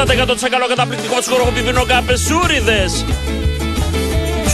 Καλώ ήρθατε, καλώ ήρθατε για το τσακαλό καταπληκτικός του χοροχοπηδινό καπεσούριδες.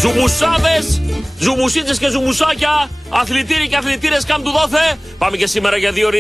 Ζουμουσάδες, ζουμουσίτσες και ζουμουσάκια, αθλητήρι και αθλητήρες καν του δόθε. Πάμε και σήμερα για δύο ώρε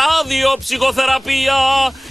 ράδιο ψυχοθεραπεία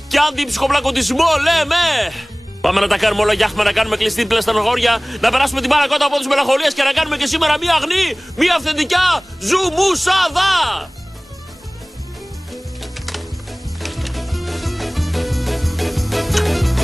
και αντιψυχοπλακωτισμό, λέμε. Πάμε να τα κάνουμε όλα γιάχμα, να κάνουμε κλειστή πλέον στα νοχώρια, να περάσουμε την πάρα κάτω από τις μελαγχολίες και να κάνουμε και σήμερα μία αγνή, μία αυθεντικά ζουμουσάδα.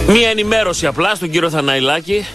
Μία ενημέρωση απλά στον κύριο Θαναϊλάκη.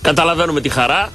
Καταλαβαίνουμε τη χαρά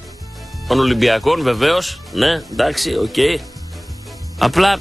των Ολυμπιακών, βεβαίως. Ναι, εντάξει, okay. Απλά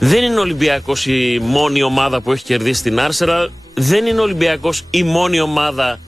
δεν είναι ο Ολυμπιακός η μόνη ομάδα που έχει κερδίσει την Arsenal. Δεν είναι ο Ολυμπιακός η μόνη ομάδα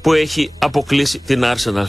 που έχει αποκλείσει την Arsenal.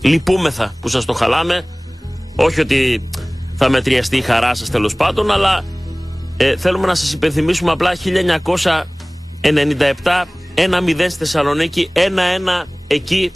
Λυπούμεθα που σας το χαλάμε. Όχι ότι θα μετριαστεί η χαρά σας τέλος πάντων, αλλά ε, θέλουμε να σας υπενθυμίσουμε απλά 1997 1-0 στη Θεσσαλονίκη, 1-1 εκεί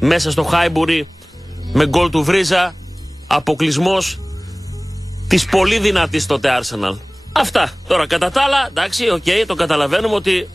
μέσα στο Χάιμπουρι με γκολ του Βρίζα. Αποκλεισμός της πολύ δυνατής τότε Arsenal. Αυτά. Τώρα κατά τα άλλα, εντάξει, okay, το καταλαβαίνουμε ότι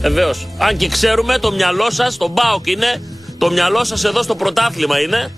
βεβαίως. Αν και ξέρουμε το μυαλό σας, το ΠΑΟΚ είναι, το μυαλό σας εδώ στο πρωτάθλημα είναι.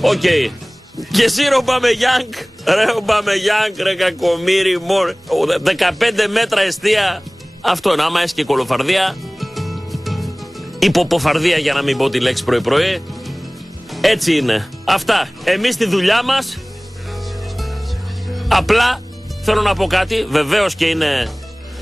Okay. Και εσύ ρε Ομπαμεγιάνγκ, ρε Ομπαμεγιάνγκ, ρε κακομοίρη, 15 μέτρα εστία αυτό είναι, άμα έχει και κωλοφαρδία, ποποφαρδία για να μην πω τη λέξη πρωί-πρωί. Έτσι είναι. Αυτά. Εμείς τη δουλειά μας, απλά θέλω να πω κάτι, βεβαίως και είναι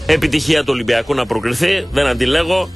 επιτυχία του Ολυμπιακού να προκριθεί, δεν αντιλέγω,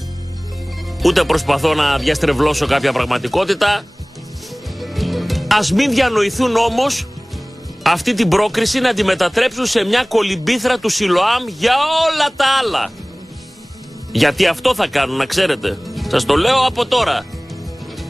ούτε προσπαθώ να διαστρεβλώσω κάποια πραγματικότητα. Ας μην διανοηθούν όμως αυτή την πρόκριση να τη μετατρέψουν σε μια κολυμπήθρα του Σιλοάμ για όλα τα άλλα. Γιατί αυτό θα κάνουν, να ξέρετε. Σας το λέω από τώρα.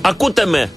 Ακούτε με.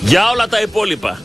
Για όλα τα υπόλοιπα.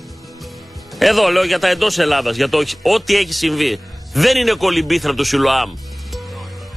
Εδώ λέω για τα εντός Ελλάδας, για το ό,τι έχει συμβεί. Δεν είναι κολυμπήθρα του Σιλοάμ.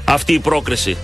Αυτή η πρόκριση.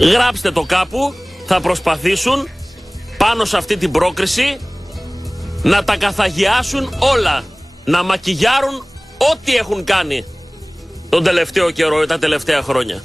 Γράψτε το κάπου, θα προσπαθήσουν πάνω σε αυτή την πρόκριση να τα καθαγιάσουν όλα. Να μακιγιάρουν ό,τι έχουν κάνει τον τελευταίο καιρό ή τα τελευταία χρόνια.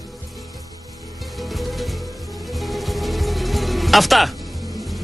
Αυτά.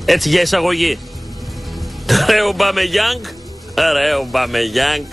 Έτσι για εισαγωγή. Ρε ο Μπαμεγιάνγκ. Ρε ο Μπαμεγιάνγκ.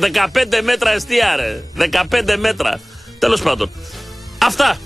15 μέτρα εστία ρε. 15 μέτρα. Τέλος πάντων. Αυτά.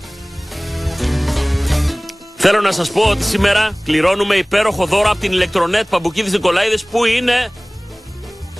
Θέλω να σας πω ότι σήμερα κληρώνουμε υπέροχο δώρο από την ηλεκτρονέτ Παμπουκίδης Νικολαίδης που είναι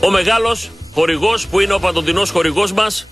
ο μεγάλος χορηγός που είναι ο παντοτινός χορηγός μας.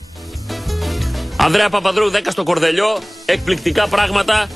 Ανδρέα Παπαδρέου 10 στο Κορδελιό εκπληκτικά πράγματα.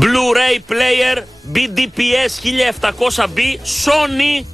Blu-ray player BDPS 1700B Sony.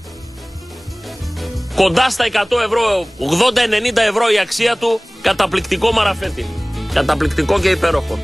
Κοντά στα 100 ευρώ 80-90 ευρώ η αξία του. Καταπληκτικό μαραφέτη. Καταπληκτικό και υπέροχο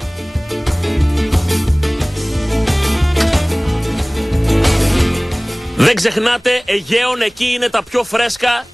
Δεν ξεχνάτε, Αιγαίων εκεί είναι τα πιο φρέσκα,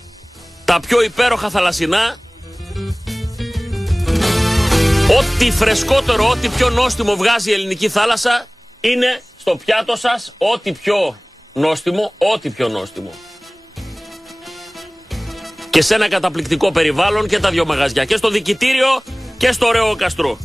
τα πιο υπέροχα θαλασσινά. Ό,τι φρεσκότερο, ό,τι πιο νόστιμο βγάζει η ελληνική θάλασσα είναι στο πιάτο σας ό,τι πιο νόστιμο, ό,τι πιο νόστιμο. Και σε ένα καταπληκτικό περιβάλλον και τα δυο μαγαζιά. Και στο δικητήριο και στο ωραίο καστρό.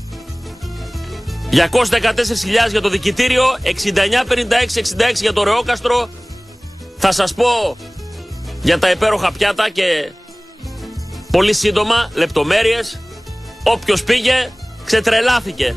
214.000 για το δικητήριο, 69,56-66 για το ρεόκαστρο, θα σας πω για τα υπέροχα πιάτα και πολύ σύντομα, λεπτομέρειες. Όποιος πήγε, ξετρελάθηκε.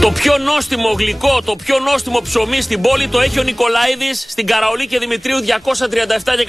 Το πιο νόστιμο γλυκό, το πιο νόστιμο ψωμί στην πόλη το έχει ο Νικολάηδης στην Καραολή και Δημητρίου 237 και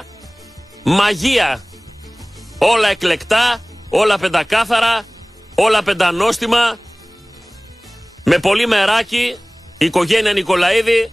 163. Μαγεία. Όλα εκλεκτά, όλα πεντακάθαρα, όλα πεντανόστιμα. Με πολύ μεράκι, η οικογένεια Νικολαίδη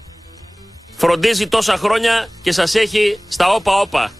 φροντίζει τόσα χρόνια και σας έχει στα όπα όπα.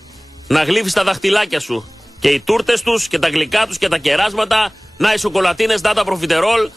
Να γλύφεις τα δαχτυλάκια σου. Και οι τούρτες τους και τα γλυκά τους και τα κεράσματα. Να οι σοκολατίνες, να τα προφιτερόλ.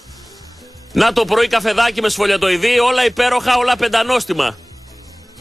Να το πρωί καφεδάκι με σφολιατοειδή. Όλα υπέροχα, όλα πεντανόστιμα.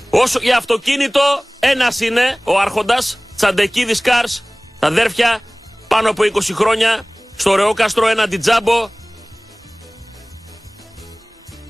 Όσο για αυτοκίνητο, ένας είναι ο Άρχοντας, Τσαντεκίδης Κάρς, τα αδέρφια, πάνω από 20 χρόνια, στο Ρεόκαστρο, ένα ντιτζάμπο.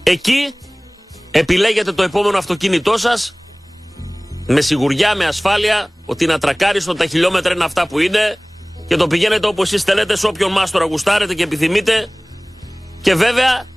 Εκεί επιλέγετε το επόμενο αυτοκίνητό σας με σιγουριά, με ασφάλεια, ότι να τρακάριστο τα χιλιόμετρα είναι αυτά που είναι και το πηγαίνετε όπου εσείς θέλετε, σε όποιον μάστορα γουστάρετε και επιθυμείτε και βέβαια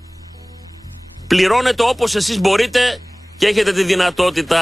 πληρώνετε όπως εσείς μπορείτε και έχετε τη δυνατότητα.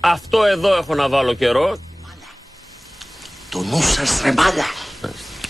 Αυτό εδώ έχω να βάλω καιρό. Το νου σας ρε μάλα.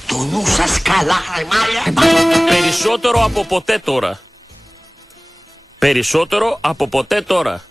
Το νου σας καλά ρε μάλα. Περισσότερο από ποτέ τώρα. Περισσότερο από ποτέ τώρα.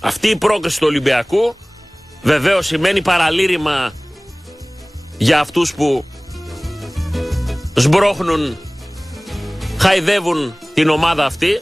Αυτή η πρόκριση του Ολυμπιακού βεβαίως σημαίνει παραλήρημα για αυτούς που σμπρώχνουν, χαϊδεύουν την ομάδα αυτή.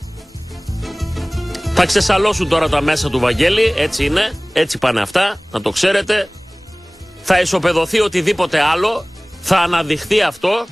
Θα ξεσαλώσουν τώρα τα μέσα του Βαγγέλη, έτσι είναι, έτσι πάνε αυτά, να το ξέρετε. Θα ισοπεδωθεί οτιδήποτε άλλο, θα αναδειχθεί αυτό.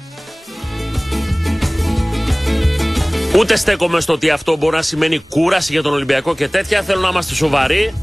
Ούτε στέκομαι στο ότι αυτό μπορεί να σημαίνει κούραση για τον Ολυμπιακό και τέτοια. Θέλω να είμαστε σοβαροί.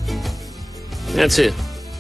Έτσι.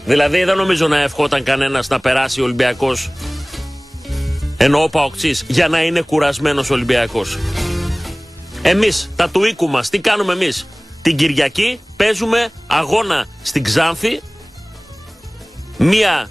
Δηλαδή δεν νομίζω να ευχόταν κανένας να περάσει ο Ολυμπιακός ενώ ο Παοξή για να είναι κουρασμένος Ολυμπιακός. Εμείς, τα του οίκου μας, τι κάνουμε εμείς; Την Κυριακή παίζουμε αγώνα στην Ξάνθη. Μία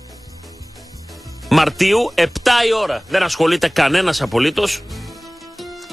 Μαρτίου, 7 η ώρα. Δεν ασχολείται κανένας απολύτως.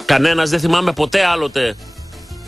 Κανένας δεν θυμάμαι ποτέ άλλοτε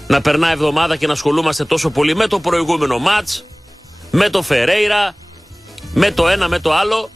να περνά εβδομάδα και να ασχολούμαστε τόσο πολύ με το προηγούμενο μάτς, με το Φερέιρα, με το ένα με το άλλο,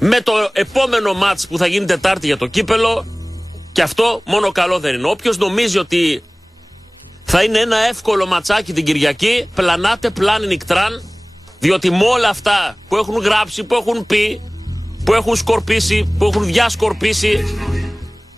με το επόμενο μάτς που θα γίνει Τετάρτη για το κύπελο και αυτό μόνο καλό δεν είναι. Όποιος νομίζει ότι θα είναι ένα εύκολο ματσάκι την Κυριακή, πλανάτε πλάνη νικτράν, διότι με όλα αυτά που έχουν γράψει, που έχουν πει, που έχουν σκορπίσει, που έχουν διασκορπίσει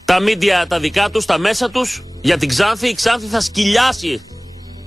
τα μίντια τα δικά τους, τα μέσα τους, για την Ξάνθη, η Ξάνθη θα σκυλιάσει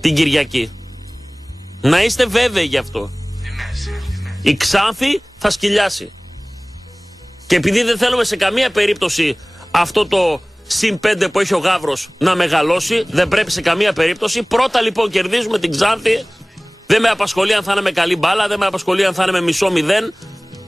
την Κυριακή. Να είστε βέβαιοι γι' αυτό. Η Ξάνθη θα σκυλιάσει. Και επειδή δεν θέλουμε σε καμία περίπτωση αυτό το συν 5 που έχει ο Γαύρος να μεγαλώσει, δεν πρέπει σε καμία περίπτωση. Πρώτα λοιπόν κερδίζουμε την Ξάνθη. Δεν με απασχολεί αν θα είναι με καλή μπάλα, δεν με απασχολεί αν θα είναι με μισό μηδέν.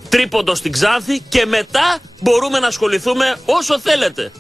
Τρίποντο στην Ξάνθη και μετά μπορούμε να ασχοληθούμε όσο θέλετε.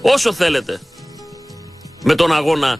Όσο θέλετε. Με τον αγώνα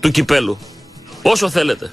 του κυπέλου. Όσο θέλετε.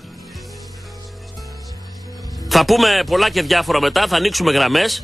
Θα πούμε πολλά και διάφορα μετά, θα ανοίξουμε γραμμές.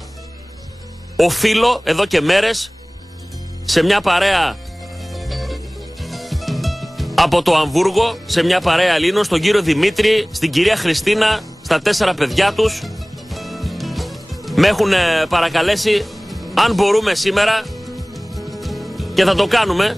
Οφείλω εδώ και μέρες σε μια παρέα από το Αμβούργο, σε μια παρέα Ελλήνων, στον κύριο Δημήτρη, στην κυρία Χριστίνα, στα τέσσερα παιδιά τους. Με έχουν παρακαλέσει αν μπορούμε σήμερα και θα το κάνουμε.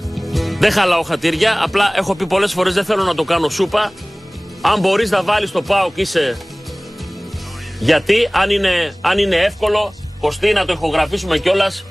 Δεν χαλάω χατήρια, απλά έχω πει πολλές φορές δεν θέλω να το κάνω σούπα. Αν μπορείς να βάλεις το ΠΑΟΚ είσαι γιατί αν είναι, αν είναι εύκολο, Κωστή να το ηχογραφήσουμε κιόλας,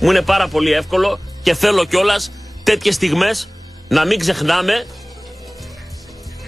μου είναι πάρα πολύ εύκολο και θέλω κιόλας τέτοιες στιγμές να μην ξεχνάμε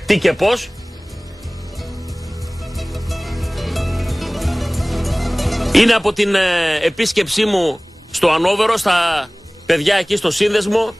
τι και πώς. Είναι από την ε, επίσκεψή μου στο Ανόβερο, στα παιδιά εκεί στο σύνδεσμο,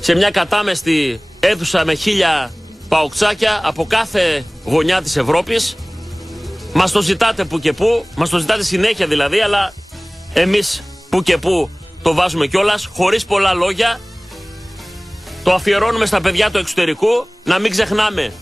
σε μια κατάμεστη αίθουσα με χίλια παοκτσάκια από κάθε γωνιά της Ευρώπης. Μας το ζητάτε που και που, μας το ζητάτε συνέχεια δηλαδή, αλλά εμείς που και που το βάζουμε κιόλας, χωρίς πολλά λόγια. Το αφιερώνουμε στα παιδιά του εξωτερικού, να μην ξεχνάμε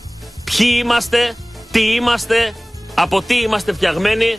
ποιοι είμαστε, τι είμαστε, από τι είμαστε φτιαγμένοι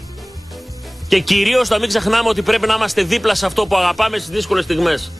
και κυρίως να μην ξεχνάμε ότι πρέπει να είμαστε δίπλα σε αυτό που αγαπάμε στις δύσκολες στιγμές.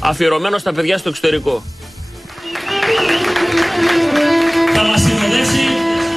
Αφιερωμένο στα παιδιά στο εξωτερικό. Θα μας συνοδεύσει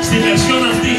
στη βερσιόν αυτή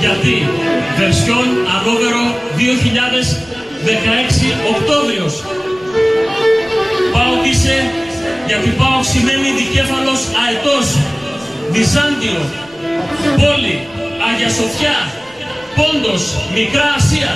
γιατί Βερσιόν Ανόβερο 2016 Οκτώβριος Πάω είσαι γιατί πάω σημαίνει δικέφαλος αετός Βυζάντιο Πόλη Αγία Σοφιά Πόντος Μικρά Ασία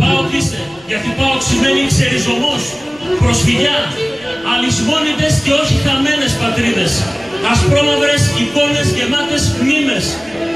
Πάω είσαι γιατί πάω σημαίνει ξεριζωμός Προσφυγιά αλυσμόνητες και όχι χαμένες πατρίδες. Ασπρόμαυρες εικόνες γεμάτες μνήμες,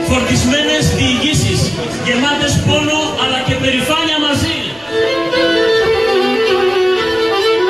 φορτισμένες διηγήσεις, γεμάτες πόνο αλλά και περηφάνεια μαζί.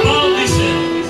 Πάω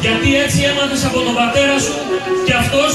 γιατί έτσι έμαθες από τον πατέρα σου και αυτός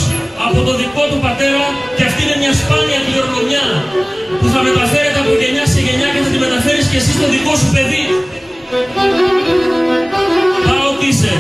από το δικό του πατέρα και αυτή είναι μια σπάνια κληρονομιά που θα μεταφέρεται από γενιά σε γενιά και θα τη μεταφέρεις και εσύ στο δικό σου παιδί. Πάω είσαι.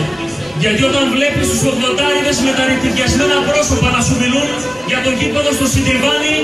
Γιατί όταν βλέπεις τους ογδοντάριδες με τα ρητικιασμένα πρόσωπα να σου μιλούν για το γήπεδο στο Σιντιβάνι,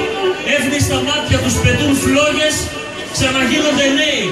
έφνεις στα μάτια τους πετούν φλόγες, ξαναγίνονται νέοι.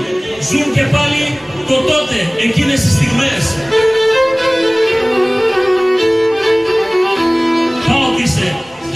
Ζουν και πάλι το τότε, εκείνες τις στιγμές.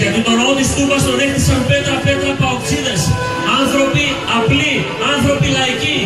Γιατί το ναό της Τούμπας τον έκτισαν πέτρα-πέτρα παοξίδες. Άνθρωποι απλοί, άνθρωποι λαϊκοί,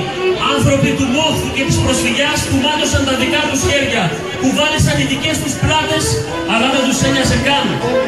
άνθρωποι του μόχθου και της προσφυγιάς που μάτωσαν τα δικά τους χέρια, που βάλισαν οι δικές τους πλάτες, αλλά δεν τους ένοιασε καν,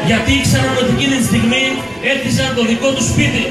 γιατί ήξεραν ότι εκείνη τη στιγμή έκτιζαν το δικό τους σπίτι.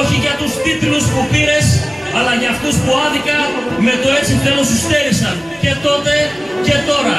Όχι για τους τίτλους που πήρες, αλλά για αυτούς που άδικα με το έτσι θέλω σου στέρισαν. Και τότε και τώρα.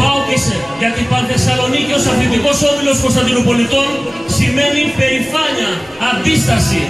Πάω πίσε, γιατί Πανθεσσαλονίκη ως αθλητικός όμιλος Κωνσταντινούπολιτών σημαίνει περηφάνεια, αντίσταση,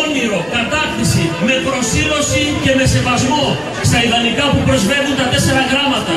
όνειρο, κατάκτηση, με προσήλωση και με σεβασμό στα ιδανικά που προσβεύουν τα τέσσερα γράμματα.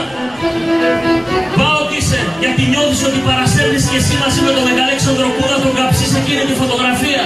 Πάω είσαι, γιατί νιώθεις ότι παρασέρνεις και εσύ μαζί με τον Μεγαλέξανδρο Κούδα τον καψί σε εκείνη τη φωτογραφία.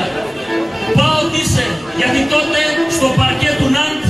Πάω είσαι, γιατί τότε στο παρκέ του Ναντ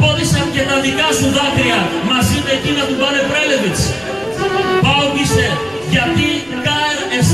πόδισαν και τα δικά σου δάκρυα μαζί με εκείνα του Μπάνε Πρέλεβιτς. Πάω είσαι, γιατί car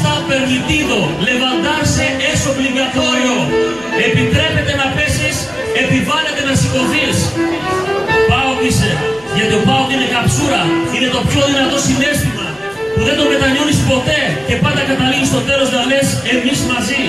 está permitido levantarse es obligatorio. Επιτρέπεται να πέσεις, επιβάλλεται να σηκωθείς. Πάω είσαι, γιατί ο Πάο είναι καψούρα, είναι το πιο δυνατό συνέστημα που δεν το μετανιώνεις ποτέ και πάντα καταλήγεις στο τέλος να λες εμείς μαζί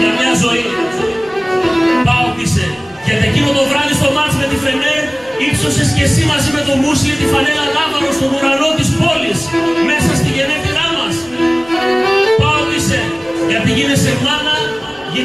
για μια ζωή. Πάω πίσε. Γιατί εκείνο το βράδυ στο μάτς με τη Φενέρ ύψωσες και εσύ μαζί με το Μούσλι τη φανέλα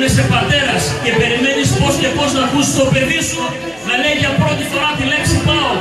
γίνεσαι πατέρας και περιμένεις πώς και πώς να ακούσεις το παιδί σου να λέει για πρώτη φορά τη λέξη πάω.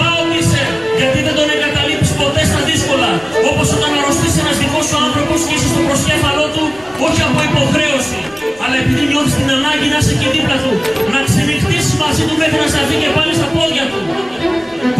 Πάω πίσε. Γιατί δεν τον εγκαταλείπεις ποτέ στα δύσκολα. Όπως όταν αρρωστείς ένας δικός σου άνθρωπος και είσαι στο προσκέφαλό του όχι από υποχρέωση αλλά επειδή νιώθεις την ανάγκη να είσαι εκεί δίπλα του, να ξενυχτήσεις μαζί του μέχρι να σταθεί και πάλι στα πόδια του.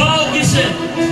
Πάω και είσαι,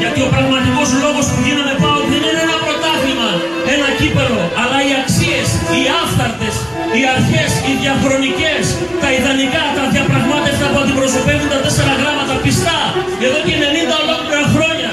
γιατί ο πραγματικός λόγος που γίναμε πάω δεν είναι ένα πρωτάθλημα, ένα κύπελο, αλλά οι αξίες, οι άφθαρτες, οι αρχές, οι διαχρονικές, τα ιδανικά, τα διαπραγμάτευτα που αντιπροσωπεύουν τα τέσσερα γράμματα πιστά, εδώ και 90 ολόκληρα χρόνια.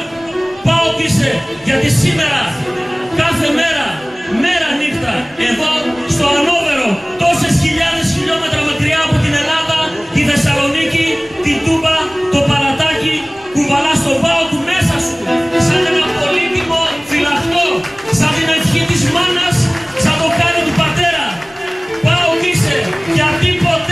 Πάω και είσαι, γιατί σήμερα, κάθε μέρα, μέρα νύχτα, εδώ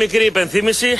μικρή υπενθύμηση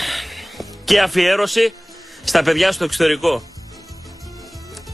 και αφιέρωση στα παιδιά στο εξωτερικό.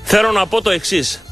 Θέλω να πω το εξής.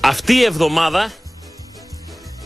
Αυτή η εβδομάδα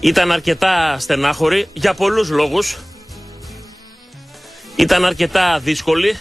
ήταν αρκετά στενάχωρη για πολλούς λόγους. Ήταν αρκετά δύσκολη.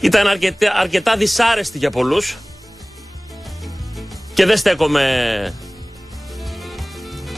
Ήταν αρκετά, αρκετά δυσάρεστη για πολλούς. Και δεν στέκομαι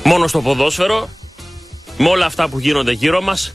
μόνο στο ποδόσφαιρο. Με όλα αυτά που γίνονται γύρω μας.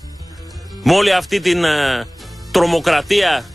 Με όλη αυτή την ε, τρομοκρατία.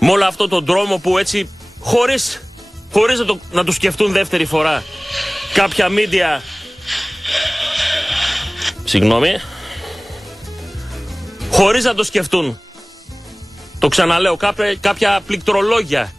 Με όλο αυτό τον δρόμο που έτσι χωρίς, χωρίς να, το, να το σκεφτούν δεύτερη φορά κάποια μίντια. Συγγνώμη. Χωρίς να το σκεφτούν. Το ξαναλέω κάποια, κάποια πληκτρολόγια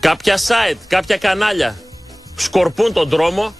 κάποια site, κάποια κανάλια σκορπούν τον δρόμο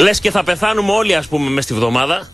λες και θα πεθάνουμε όλοι ας πούμε μες στη βδομάδα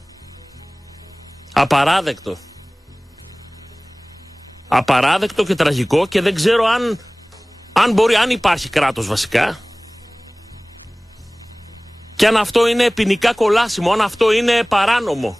απαράδεκτο απαράδεκτο και τραγικό και δεν ξέρω αν αν μπορεί, αν υπάρχει κράτος βασικά, και αν αυτό είναι ποινικά κολάσιμο, αν αυτό είναι παράνομο.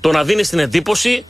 Το να δίνεις την εντύπωση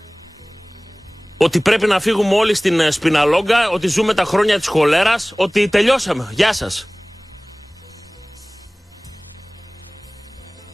ότι πρέπει να φύγουμε όλοι στην ε, Σπιναλόγκα, ότι ζούμε τα χρόνια της χολέρας, ότι τελειώσαμε. Γεια σας.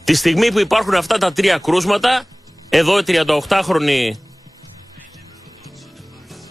Τη στιγμή που υπάρχουν αυτά τα τρία κρούσματα, εδώ η 38χρονη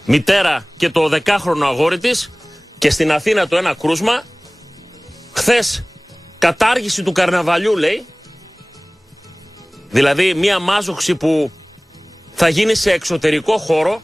μητέρα και το 10χρονο αγόρι της και στην Αθήνα το ένα κρούσμα, χθες κατάργηση του καρναβαλιού λέει, δηλαδή μία μάζοξη που θα γίνει σε εξωτερικό χώρο.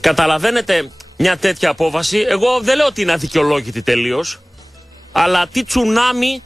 Καταλαβαίνετε μια τέτοια απόφαση. Εγώ δεν λέω ότι είναι αδικαιολόγητη τελείως. Αλλά τι τσουνάμι,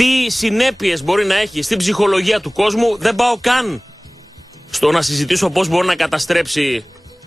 τι συνέπειες μπορεί να έχει στην ψυχολογία του κόσμου, δεν πάω καν στο να συζητήσω πώς μπορεί να καταστρέψει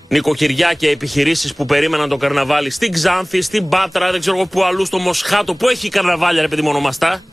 νοικοκυριά και επιχειρήσεις που περίμεναν το καρναβάλι στην Ξάνθη, στην Πάτρα, δεν ξέρω εγώ πού αλλού, στο Μοσχάτο, που έχει καρναβάλια, ρε παιδί μονομαστά.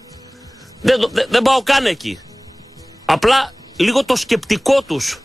Δεν, δεν, δεν πάω καν εκεί. Απλά λίγο το σκεπτικό τους.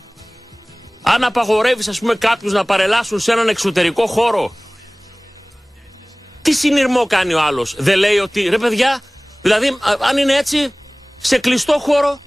Αν απαγορεύεις ας πούμε κάποιους να παρελάσουν σε έναν εξωτερικό χώρο, τι συνειρμό κάνει ο άλλος; Δεν λέει ότι ρε παιδιά, δηλαδή αν είναι έτσι, σε κλειστό χώρο,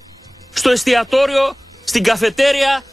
στο εστιατόριο, στην καφετέρια,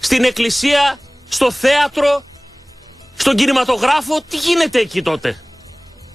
στην εκκλησία, στο θέατρο, στον κινηματογράφο, τι γίνεται εκεί τότε;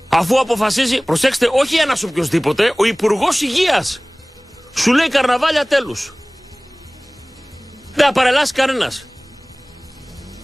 Αφού αποφασίζει, προσέξτε, όχι ένας οποιοδήποτε, ο Υπουργός Υγείας σου λέει καρναβάλια τέλους. Δεν θα παρελάσει κανένας.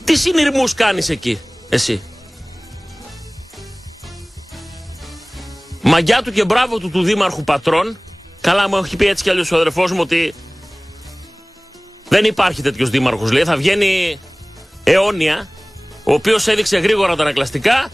Τι συνειρμούς κάνεις εκεί, εσύ; Μαγιά του και μπράβο του του Δήμαρχου Πατρών. Καλά μου έχει πει έτσι κι αλλιώς ο αδερφός μου ότι δεν υπάρχει τέτοιος δήμαρχος. Λέει θα βγαίνει αιώνια, ο οποίος έδειξε γρήγορα τα ανακλαστικά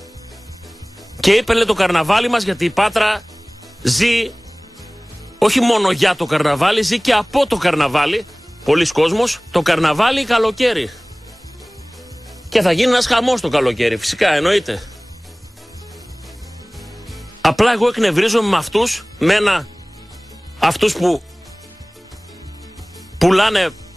και είπε λέει το καρναβάλι μας γιατί η Πάτρα ζει όχι μόνο για το καρναβάλι, ζει και από το καρναβάλι. Πολλοί κόσμος, το καρναβάλι καλοκαίρι. Και θα γίνει ένας χαμός το καλοκαίρι, φυσικά εννοείται. Απλά εγώ εκνευρίζομαι με αυτούς, με ένα. αυτούς που πουλάνε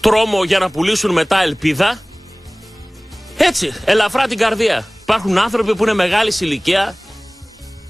τρόμο για να πουλήσουν μετά ελπίδα. Έτσι, ελαφρά την καρδία. Υπάρχουν άνθρωποι που είναι μεγάλη ηλικία,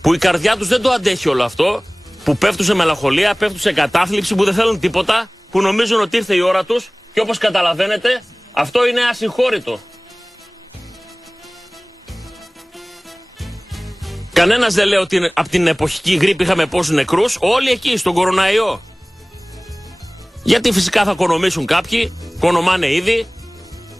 που η καρδιά τους δεν το αντέχει όλο αυτό που πέφτουν σε μελαγχολία, πέφτουν σε κατάθλιψη, που δεν θέλουν τίποτα, που νομίζουν ότι ήρθε η ώρα τους και όπως καταλαβαίνετε αυτό είναι ασυγχώρητο. Κανένας δεν λέει ότι από την εποχική γρήπη είχαμε πόσους νεκρούς. Όλοι εκεί, στον κοροναϊό. Γιατί φυσικά θα οικονομήσουν κάποιοι, οικονομάνε ήδη,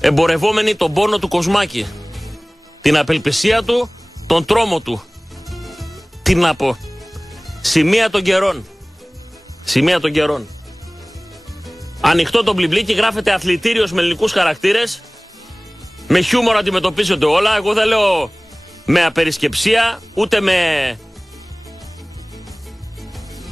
εμπορευόμενοι τον πόνο του κοσμάκι. Την απελπισία του, τον τρόμο του. Τι να πω. Σημεία των καιρών. Σημεία των καιρών. Ανοιχτό το μπλιμπλίκι γράφεται αθλητήριος με ελληνικούς χαρακτήρες. Με χιούμορ αντιμετωπίζονται όλα. Εγώ δεν λέω με απερισκεψία, ούτε με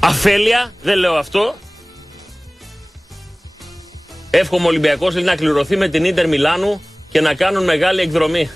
αφέλεια. Δεν λέω αυτό. Εύχομαι ο Ολυμπιακός να κληρωθεί με την Ίντερ Μιλάνου και να κάνουν μεγάλη εκδρομή.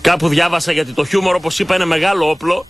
Κάπου διάβασα γιατί το χιούμορ όπως είπα είναι μεγάλο όπλο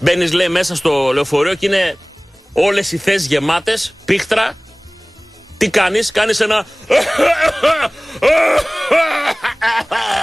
Μπαίνεις, λέει, μέσα στο λεωφορείο και είναι όλες οι θέσεις γεμάτες, πίχτρα. Τι κάνεις, κάνεις ένα.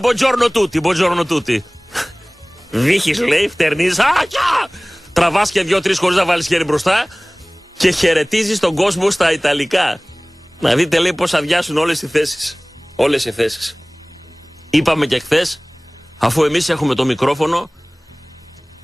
Μποτζόρνο τούτι, μποτζόρνο τούτι. Βύχει, λέει, φτερνεί. Τραβάς και δύο-τρει χωρίς να βάλεις χέρι μπροστά και χαιρετίζεις τον κόσμο στα Ιταλικά. Να δείτε, λέει, πώς αδειάσουν όλες οι θέσεις. Όλες οι θέσεις. Είπαμε και χθες, αφού εμείς έχουμε το μικρόφωνο,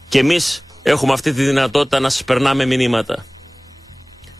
και εμείς έχουμε αυτή τη δυνατότητα να σας περνάμε μηνύματα.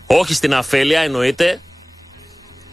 Όχι στην αφέλεια εννοείται,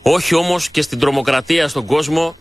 όχι όμως και στην τρομοκρατία στον κόσμο,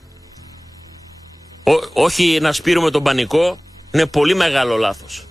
όχι να σπείρουμε τον πανικό, είναι πολύ μεγάλο λάθος.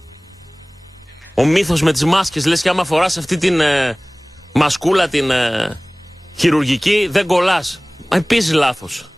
Ο μύθος με τις μάσκες, λες και άμα φοράς αυτή την ε, μασκούλα την ε, χειρουργική, δεν κολλάς. Μα επίσης λάθος.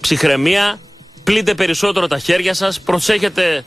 Ψυχραιμία, πλείτε περισσότερο τα χέρια σας, προσέχετε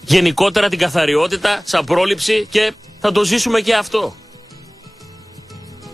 γενικότερα την καθαριότητα σαν πρόληψη και θα το ζήσουμε και αυτό.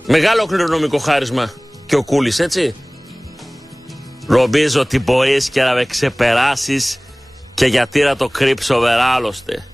Μεγάλο κληρονομικό χάρισμα και ο Κούλης, έτσι. Ρομπίζω ότι μπορείς και να με ξεπεράσεις και γιατί να το κρύψω άλλωστε.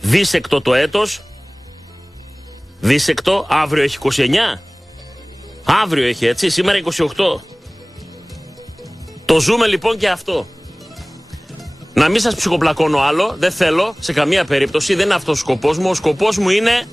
Δίσεκτο το έτος. Δίσεκτο, αύριο έχει 29. Αύριο έχει έτσι, σήμερα 28. Το ζούμε λοιπόν και αυτό. Να μην σας ψυχοπλακώνω άλλο, δεν θέλω σε καμία περίπτωση, δεν είναι αυτός ο σκοπός μου. Ο σκοπός μου είναι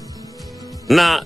να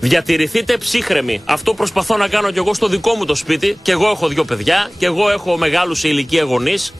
διατηρηθείτε ψύχρεμοι. Αυτό προσπαθώ να κάνω και εγώ στο δικό μου το σπίτι. Και εγώ έχω δύο παιδιά και εγώ έχω μεγάλους σε ηλικία γονείς.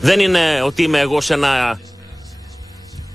Δεν είναι ότι είμαι εγώ σε ένα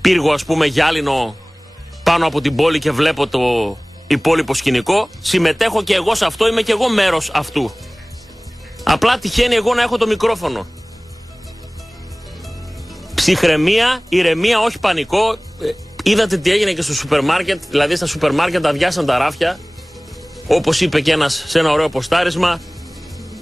πύργο ας πούμε γυάλινο πάνω από την πόλη και βλέπω το υπόλοιπο σκηνικό. Συμμετέχω και εγώ σε αυτό, είμαι και εγώ μέρος αυτού. Απλά τυχαίνει εγώ να έχω το μικρόφωνο. Ψυχραιμία, ηρεμία, όχι πανικό. Ε, είδατε τι έγινε και στο σούπερ μάρκετ. Δηλαδή στα σούπερ μάρκετ αδειάσαν τα ράφια. Όπως είπε και ένας σε ένα ωραίο ποστάρισμα.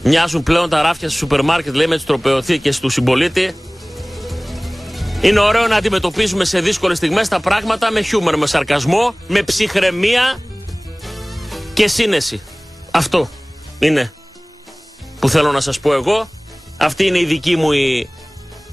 Μοιάζουν πλέον τα ράφια στο σούπερ μάρκετ, λέει με τις τροπεοθήκε του συμπολίτη. Είναι ωραίο να αντιμετωπίζουμε σε δύσκολες στιγμές τα πράγματα με χιούμορ, με σαρκασμό, με ψυχραιμία και σύνεση. Αυτό είναι που θέλω να σας πω εγώ. Αυτή είναι η δική μου η,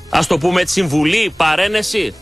ας το πούμε έτσι, συμβουλή, παρένεση.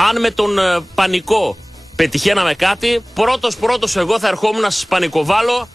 Αν με τον ε, πανικό πετυχαίναμε κάτι, πρώτος πρώτος εγώ θα ερχόμουν να σας πανικοβάλω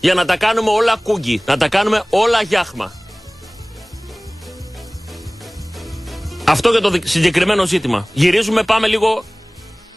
για να τα κάνουμε όλα κούγκι, να τα κάνουμε όλα γιάχμα. Αυτό για το συγκεκριμένο ζήτημα. Γυρίζουμε, πάμε λίγο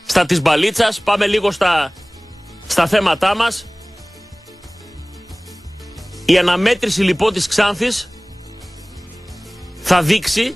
στα της μπαλίτσας, πάμε λίγο στα, στα θέματά μας. Η αναμέτρηση λοιπόν της Ξάνθης θα δείξει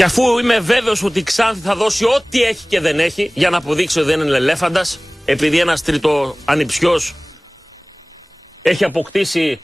και αφού είμαι βέβαιος ότι η Ξάνθη θα δώσει ό,τι έχει και δεν έχει για να αποδείξει ότι δεν είναι ελέφαντας επειδή ένας τρίτο ανιψιός έχει αποκτήσει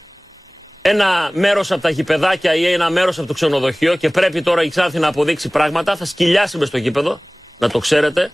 ένα μέρος από τα γηπεδάκια ή ένα μέρος από το ξενοδοχείο και πρέπει τώρα η Ξάνθη να αποδείξει πράγματα θα σκυλιάσει με στο γήπεδο, να το ξέρετε.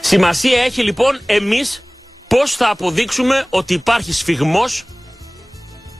Σημασία έχει λοιπόν εμείς πώς θα αποδείξουμε ότι υπάρχει σφιγμός,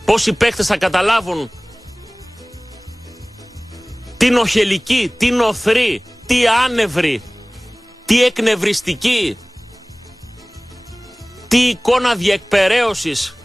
πώς οι παίκτες θα καταλάβουν τι νοχελική, τι νοθρή, τι άνευρη, τι εκνευριστική, τι εικόνα διεκπαιρέωσης,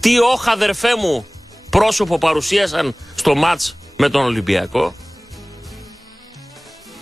τι όχα αδερφέ μου πρόσωπο παρουσίασαν στο μάτς με τον Ολυμπιακό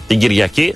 την Κυριακή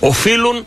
οφείλουν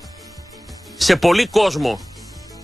σε πολύ κόσμο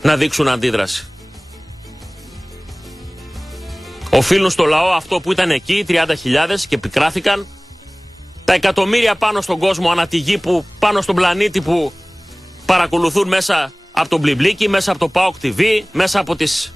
να δείξουν αντίδραση. Οφείλουν στο λαό αυτό που ήταν εκεί, 30.000 και επικράθηκαν, τα εκατομμύρια πάνω στον κόσμο ανά τη γη που, πάνω στον πλανήτη που παρακολουθούν μέσα από τον Μπλιμπλίκι, μέσα από το PAOK TV, μέσα από, τις,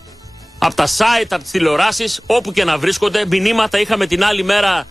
από τα site, από τις τηλεοράσεις, όπου και να βρίσκονται. Μηνύματα είχαμε την άλλη μέρα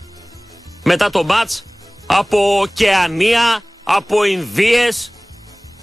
μετά το μάτς από Κεανία, από Ινδίες,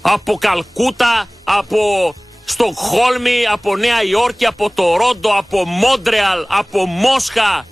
από Καλκούτα, από Στοκχόλμη, από Νέα Υόρκη, από Τορόντο, από Μόντρεαλ, από Μόσχα.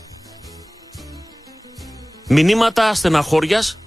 Μηνύματα στεναχώριας,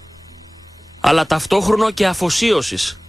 αλλά ταυτόχρονο και αφοσίωσης.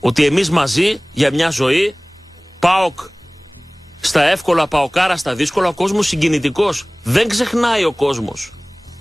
Ότι εμείς μαζί για μια ζωή, ΠΑΟΚ στα εύκολα, ΠΑΟΚάρα στα δύσκολα, ο κόσμος συγκινητικός. Δεν ξεχνάει ο κόσμος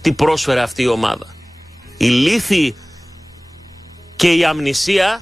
τι πρόσφερε αυτή η ομάδα. Η λύθη και η αμνησία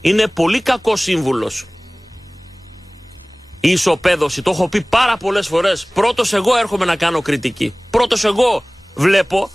είναι πολύ κακός σύμβουλος. Η ισοπαίδωση, το έχω πει πάρα πολλές φορές. Πρώτος εγώ έρχομαι να κάνω κριτική. Πρώτος εγώ βλέπω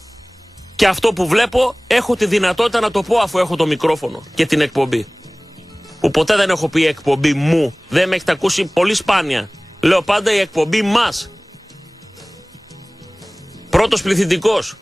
και αυτό που βλέπω έχω τη δυνατότητα να το πω αφού έχω το μικρόφωνο και την εκπομπή. Που ποτέ δεν έχω πει εκπομπή μου. Δεν με έχετε ακούσει πολύ σπάνια. Λέω πάντα η εκπομπή μας. Πρώτος πληθυντικός.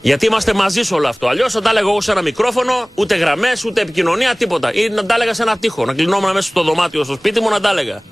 Γιατί είμαστε μαζί σε όλο αυτό. Αλλιώς θα τα έλεγα εγώ σε ένα μικρόφωνο, ούτε γραμμές, ούτε επικοινωνία, τίποτα. Ή να τα έλεγα σε ένα τείχο. Να κλεινόμουν μέσα στο δωμάτιο στο σπίτι μου να τα έλεγα.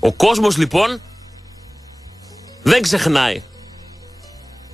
Ο κόσμος λοιπόν δεν ξεχνάει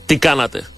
τι κάνατε.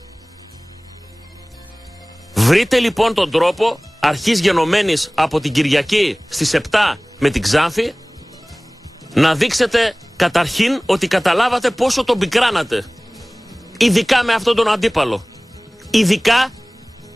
Βρείτε λοιπόν τον τρόπο αρχής γενομένης από την Κυριακή στις 7 με την Ξάνθη να δείξετε καταρχήν ότι καταλάβατε πόσο τον πικράνατε. Ειδικά με αυτόν τον αντίπαλο. Ειδικά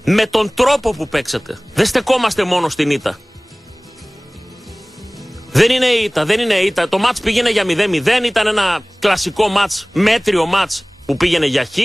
με τον τρόπο που παίξατε. Δεν στεκόμαστε μόνο στην ήττα. Δεν είναι ήττα, δεν είναι ήττα. Το μάτς πήγαινε για 0-0, ήταν ένα κλασικό μάτς, μέτριο μάτς που πήγαινε για χ,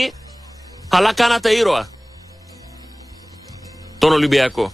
αλλά κάνατε ήρωα. Τον Ολυμπιακό.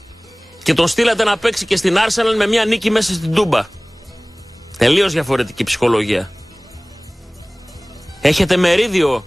Και τον στείλατε να παίξει και στην Arsenal με μια νίκη μέσα στην Τούμπα. Τελείως διαφορετική ψυχολογία. Έχετε μερίδιο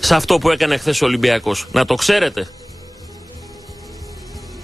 σε αυτό που έκανε χθες ο Ολυμπιακός. Να το ξέρετε.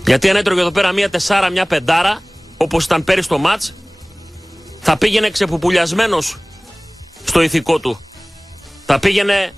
Γιατί αν έτρωγε εδώ πέρα μία τεσσάρα, μία πεντάρα, όπως ήταν πέρυσι το μάτς, θα πήγαινε ξεπουπουλιασμένος στο ηθικό του. Θα πήγαινε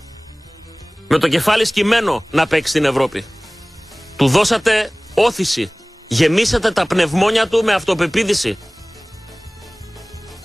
με το κεφάλι σκυμμένο να παίξει στην Ευρώπη. Του δώσατε όθηση. Γεμίσατε τα πνευμόνια του με αυτοπεποίθηση.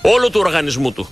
Όλου του οργανισμού του.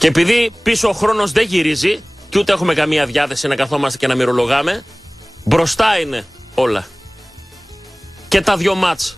Και επειδή πίσω ο χρόνος δεν γυρίζει και ούτε έχουμε καμία διάθεση να καθόμαστε και να μυρολογάμε, μπροστά είναι όλα. Και τα δυο μάτς.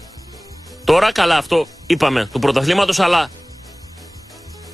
Τώρα καλά αυτό είπαμε του πρωταθλήματος, αλλά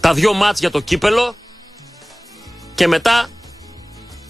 τα δυο μάτς για το κύπελο και μετά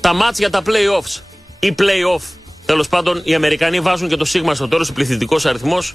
τα μάτς για τα play-offs ή play-off. Τέλος πάντων, οι Αμερικανοί βάζουν και το σίγμα στο τέλος, ο πληθυντικός αριθμός.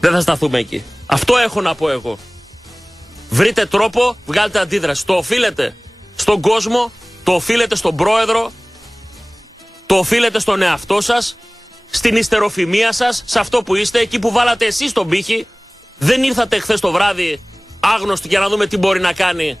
Δεν θα σταθούμε εκεί. Αυτό έχω να πω εγώ. Βρείτε τρόπο, βγάλτε αντίδραση. Το οφείλετε στον κόσμο, το οφείλετε στον πρόεδρο, το οφείλετε στον εαυτό σας, στην ιστεροφημία σας, σε αυτό που είστε, εκεί που βάλατε εσείς τον πύχη. Δεν ήρθατε χθες το βράδυ άγνωστοι για να δούμε τι μπορεί να κάνει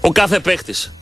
ο κάθε παίχτης.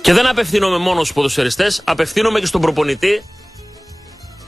Και δεν απευθύνομαι μόνος στους ποδοσφαιριστές, απευθύνομαι και στον προπονητή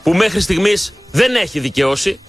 που μέχρι στιγμής δεν έχει δικαιώσει,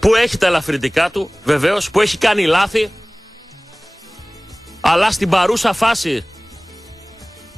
που έχει τα ελαφρυντικά του, βεβαίως, που έχει κάνει λάθη, αλλά στην παρούσα φάση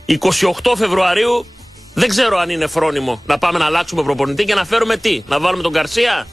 28 Φεβρουαρίου δεν ξέρω αν είναι φρόνιμο να πάμε να αλλάξουμε προπονητή και να φέρουμε τι, να βάλουμε τον Καρσία,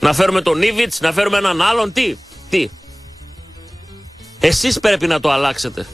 να φέρουμε τον Νίβιτς, να φέρουμε έναν άλλον, τι, τι. Εσείς πρέπει να το αλλάξετε.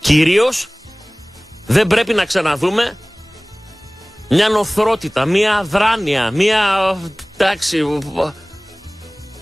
Κυρίως δεν πρέπει να ξαναδούμε μια νοθρότητα, μια αδράνεια, μια... εντάξει...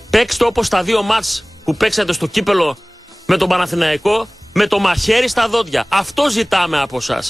Παίξτε όπως τα δύο μάτς που παίξατε στο κύπελο με τον Παναθηναϊκό, με το μαχαίρι στα δόντια. Αυτό ζητάμε από εσά.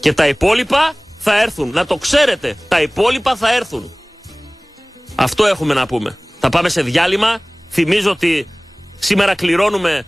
Και τα υπόλοιπα θα έρθουν. Να το ξέρετε, τα υπόλοιπα θα έρθουν. Αυτό έχουμε να πούμε. Θα πάμε σε διάλειμμα. Θυμίζω ότι σήμερα κληρώνουμε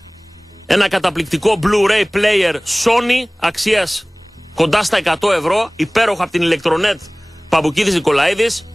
ένα καταπληκτικό Blu-ray player Sony αξίας κοντά στα 100 ευρώ, υπέροχο από την ηλεκτρονέτ Παμπουκίδης Νικολαίδης.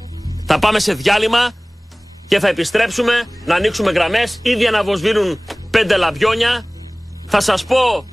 Θα πάμε σε διάλειμμα και θα επιστρέψουμε να ανοίξουμε γραμμές. Ήδη αναβοσβήνουν πέντε λαμπιόνια. Θα σας πω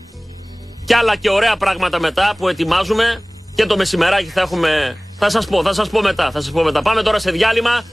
κι άλλα και ωραία πράγματα μετά που ετοιμάζουμε και το μεσημεράκι θα έχουμε... Θα σας πω, θα σας πω μετά, θα σας πω μετά. Πάμε τώρα σε διάλειμμα.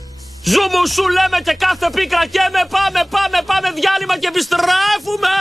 Ζούμου σου λέμε και κάθε πίκρα και με πάμε, πάμε, πάμε διάλειμμα και επιστρέφουμε.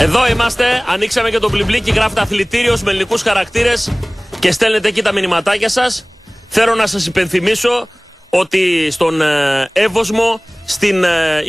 Εδώ είμαστε, ανοίξαμε και το πλημπλίκι, γράφετε αθλητήριος με ελληνικούς χαρακτήρες και στέλνετε εκεί τα μηνυματάκια σας. Θέλω να σας υπενθυμίσω ότι στον ε, Εύωσμο στην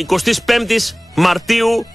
25η ε, Μαρτίου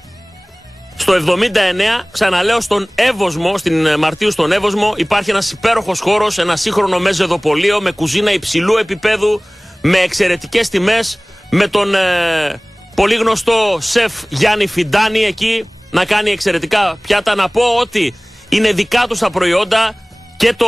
στο 79, ξαναλέω στον Εύωσμο, στην ε, Μαρτίου στον Εύωσμο, υπάρχει ένας υπέροχος χώρος, ένα σύγχρονο μέζεδοπολείο με κουζίνα υψηλού επίπεδου, με εξαιρετικές τιμές, με τον ε, πολύ γνωστό σεφ Γιάννη Φιντάνη εκεί να κάνει εξαιρετικά πιάτα. Να πω ότι είναι δικά τους τα προϊόντα και το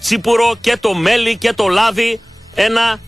τσίπουρο και το μέλι και το λάδι. Ένα,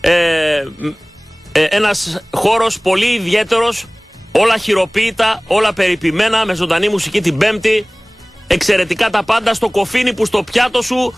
ε, ε, ένας χώρος πολύ ιδιαίτερος Όλα χειροποίητα, όλα περιποιημένα, με ζωντανή μουσική την Πέμπτη. Εξαιρετικά τα πάντα στο κοφίνι που στο πιάτο σου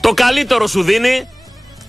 το καλύτερο σου δίνει.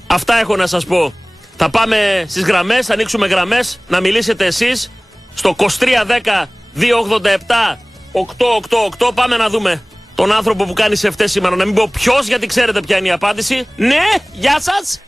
Αυτά έχω να σας πω. Θα πάμε στις γραμμές, θα ανοίξουμε γραμμές, να μιλήσετε εσείς στο 2310 287 888. Πάμε να δούμε τον άνθρωπο που κάνει σε αυτές σήμερα. Να μην πω ποιος, γιατί ξέρετε ποια είναι η απάντηση. Ναι, γεια σας.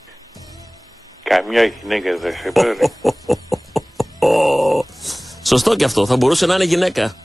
Καμιά γυναίκα δεν σε πάρει. Σωστό και αυτό. Θα μπορούσε να είναι γυναίκα.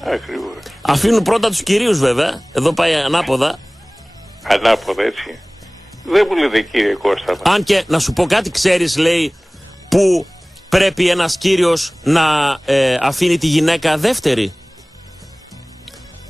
Ακριβώς. Αφήνουν πρώτα τους κυρίους βέβαια. Εδώ πάει ανάποδα. Ανάποδα έτσι. Δεν μου λέτε κύριε Κώστα. Αν και να σου πω κάτι, ξέρεις, λέει, που πρέπει ένας κύριος να ε, αφήνει τη γυναίκα δεύτερη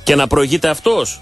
και να προηγείται αυτός.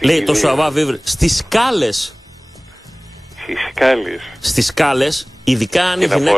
Λέει το Σουαβά Βίβρ. Στις σκάλες. Στις σκάλες. Στις σκάλες Ειδικά αν η γυναίκα.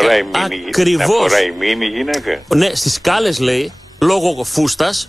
Ακριβώ. Να φοράει μήνυ γυναίκα. Ναι, στις σκάλες λέει, λόγω φούστας,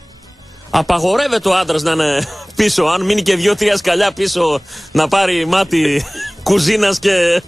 απαγορεύεται ο άντρας να είναι πίσω. Αν μείνει και δύο-τρία σκαλιά πίσω, να πάρει μάτι κουζίνας και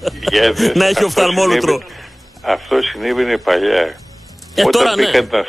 να έχει οφθαλμόλουτρο. Αυτό συνέβαινε παλιά. Ε, όταν, τώρα, ναι. μπήκαν ναι.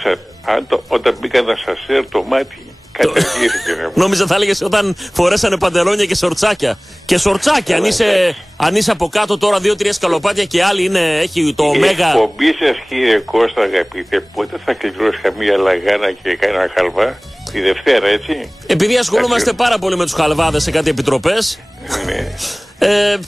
να, αν το, όταν μπήκαν να σα το μάτι, Κατεργήθηκε. ρε. Νόμιζα θα έλεγες όταν φορέσανε παντελόνια και σορτσάκια. Και σορτσάκια, αν είσαι, αν είσαι από κάτω τώρα δύο-τρία σκαλοπάτια και άλλοι είναι, έχει το Η μέγα. εκπομπή σας κύριε Κώστα αγαπητέ, πότε θα κλειδώσει καμία λαγάνα και κανένα χαλβά; Τη Δευτέρα έτσι; Επειδή ασχολούμαστε πάρα πολύ με τους χαλβάδες σε κάτι επιτροπές. Ναι. Ε,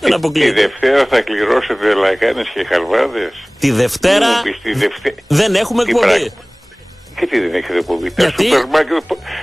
δεν Τη αποκλείεται. Δευτέρα θα κληρώσετε λαγάνες και χαλβάδες. Τη Δευτέρα Μου πεις, τη Δευτε- δεν έχουμε Τι εκπομπή. πράγμα. Γιατί δεν έχετε εκπομπή. Τα Γιατί; σούπερ μάρκετ,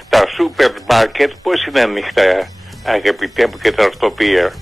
τα σούπερ μάρκετ πώς είναι ανοιχτά αγαπητέ μου και τα ορθοπία.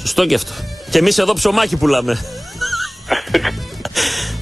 Σωστό και αυτό. Και εμείς εδώ ψωμάκι πουλάμε.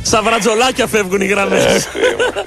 Στα βρατζολάκια φεύγουν οι γραμμές. Ε, Θεέ μου, Θεέ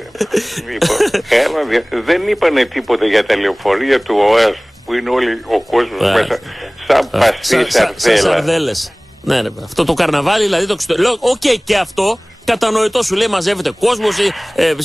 μου. λοιπόν, ένα δια- δεν είπανε τίποτα για τα λεωφορεία του ΟΑΣ; Που είναι όλοι ο κόσμος Ε. μέσα σαν παστή Σαν σαρδέλα. σαρδέλες. Ναι, ναι, αυτό το καρναβάλι, δηλαδή το εξωτερικό. Λέω, οκ, και αυτό κατανοητό σου λέει μαζεύεται κόσμος, ε, ε,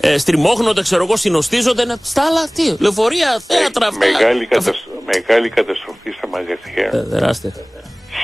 ε, ε, στριμώχνονται, ξέρω εγώ, συνοστίζονται. Ναι. Στα άλλα, τι, λεωφορεία, θέατρα, αυτά. Μεγάλη, καταστρο- μεγάλη καταστροφή στα μαγαζιά Ε, Τεράστια.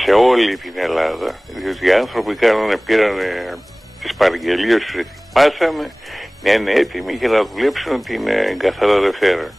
σε όλη την Ελλάδα. Διότι οι άνθρωποι κάνανε, πήρανε τις παραγγελίες τους, ετοιμάσανε να είναι έτοιμοι για να δουλέψουν την ε, καθαρά Δευτέρα.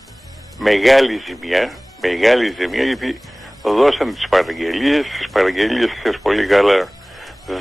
Μεγάλη ζημιά, μεγάλη ζημιά γιατί δώσαν τις παραγγελίες, τις παραγγελίες ξέρεις πολύ καλά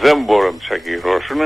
δεν μπορούν να τις ακυρώσουν.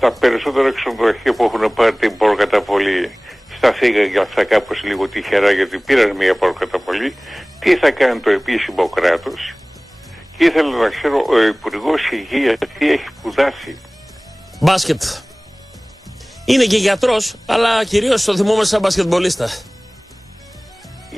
Τα περισσότερα ξενοδοχεία που έχουν πάρει την προκαταβολή σταθήκαν για αυτά κάπως λίγο τυχερά γιατί πήραν μια προκαταβολή. Τι θα κάνει το επίσημο κράτος; Και ήθελα να ξέρω ο Υπουργός Υγείας τι έχει σπουδάσει; Μπάσκετ. Είναι και γιατρός, αλλά κυρίως το θυμόμαστε σαν μπασκετμπολίστα.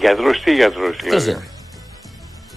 Γιατρός τι γιατρός δηλαδή.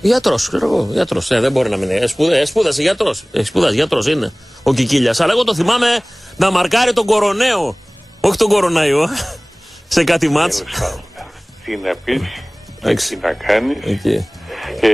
Γιατρός, ξέρω εγώ. Γιατρός. Ε, δεν μπορεί να μην είναι. Ε, σπουδα- ε, σπούδασε γιατρός. Ε, σπούδασε γιατρός είναι ο Κικίλιας. Αλλά εγώ το θυμάμαι να μαρκάρει τον κοροναίο. Όχι τον κοροναϊό. σε κάτι μάτς. Τέλος πάντων. Τι να πεις, Εντάξει. τι να κάνεις. Εκεί. Και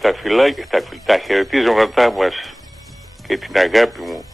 τα φυλάκια, τα, φιλ- τα χαιρετίσματά μας και την αγάπη μου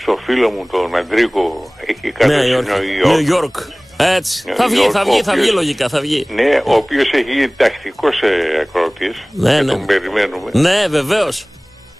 στο φίλο μου τον Αντρίκο εκεί κάτω Νέα στη Υόρκη. Νέα Νέο Υόρκ. Υόρκ. Έτσι. Νέο Θα βγει, Υόρκ, θα ο βγει, θα βγει οποίος- λογικά, θα βγει. Ναι, ο οποίος έχει γίνει τακτικός ε, ακρότης Ναι, και ναι. τον περιμένουμε. Ναι, βεβαίως.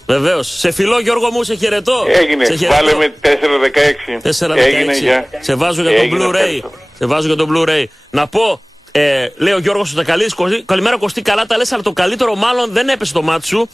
Βεβαίως. Σε φιλό Γιώργο μου, σε χαιρετώ. Έγινε, Σε χαιρετώ. βάλε με 4-16. 4-16. Έγινε για... Σε βάζω για το Έγινε, Blu-ray. ευχαριστώ. Σε βάζω για το Blu-ray. Να πω, ε, λέει ο Γιώργος Σωτακαλίδη, καλημέρα Κωστή, καλά τα λες, αλλά το καλύτερο μάλλον δεν έπεσε το μάτι σου.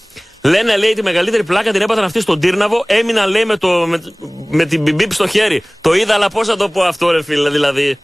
Λένε, λέει, τη μεγαλύτερη πλάκα την έπαθαν αυτή στον Τύρναβο. Έμεινα, λέει, με, το, με, με την μπιμπίπ στο χέρι. Το είδα, αλλά πώς θα το πω αυτό, ρε φίλε, δηλαδή.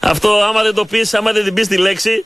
Αυτό, άμα δεν το πεις, άμα δεν την πεις τη λέξη.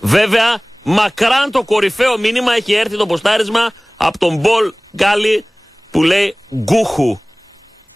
Βέβαια, μακράν το κορυφαίο μήνυμα έχει έρθει το ποστάρισμα από τον Μπολ Γκάλι που λέει Γκούχου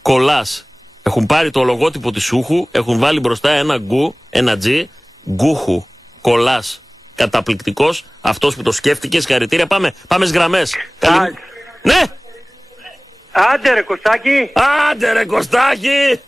κολλάς. Έχουν πάρει το λογότυπο της Σούχου, έχουν βάλει μπροστά ένα γκου, ένα G, γκούχου, κολλάς. Καταπληκτικός, αυτός που το σκέφτηκε. Συγχαρητήρια. Πάμε, πάμε στις γραμμές. Ναι! Άντε ρε Κωστάκη, Άντε ρε Κωστάκη!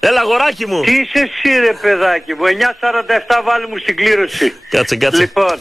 Έλα αγοράκι μου! τι είσαι εσύ ρε παιδάκι μου, 9.47 βάλει μου στην κλήρωση. Κάτσε, κάτσε. Λοιπόν,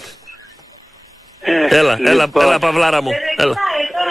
ε, Έλα, έλα, λοιπόν. έλα, παυλάρα μου. Έλα.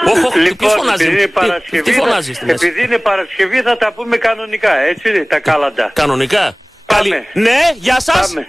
Όχ, όχ, τι Λοιπόν, φωνάζει, επειδή είναι τι- Παρασκευή, τι θα- φωνάζεις στη μέση; επειδή είναι Παρασκευή θα τα πούμε κανονικά, έτσι, τα κάλαντα. Κανονικά. Πάμε. Καλή- Ναι, γεια σας. Πάμε.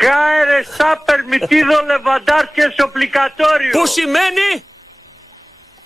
Caer está permitido, levantarse es obligatorio. Που σημαίνει;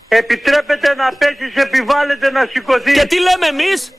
Επιτρέπεται να πέσεις, επιβάλλεται να σηκωθείς. και τι λέμε εμείς;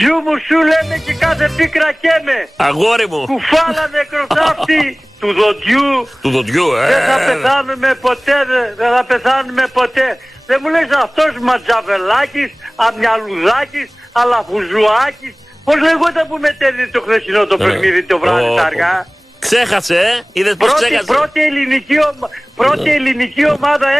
Ζου μου σου λέμε και κάθε πίκρα καίμε. Αγόρι μου. Κουφάλα νεκροτάφτη του δοντιού. Του δοντιού, ε. Δεν θα πεθάνουμε ποτέ, δε- δεν θα πεθάνουμε ποτέ. Δεν μου λες αυτός Ματζαβελάκης, Αμιαλουδάκης, Αλαφουζουάκης. Πώς λεγόταν που μετέδιδε το χθεσινό το παιχνίδι το βράδυ Ω, τα αργά. Ξέχασε, ε; Είδες πώς Πρώτη, ξέχασε; πρώτη, ελληνική, ομα- πρώτη ελληνική ομάδα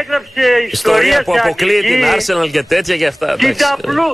έγραψε ιστορία, Ιστορία που σε αποκλείει αγγλική. την Arsenal και τέτοια και αυτά. Την εντάξει. ταμπλού,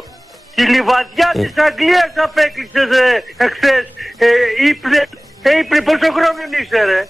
τη λιβαδιά της Αγγλίας απέκλεισε ε, εχθές. Ε, ήπνε, ε, ήπνε, πόσο χρόνο είσαι ρε;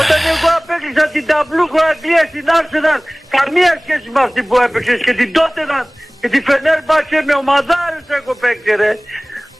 Όταν εγώ απέκλεισα την ταμπλού Αγγλία στην Arsenal, καμία σχέση με αυτή που έπαιξες και την Tottenham και τη Φενέρμπαξε με ομαδάρες έχω παίξει ρε.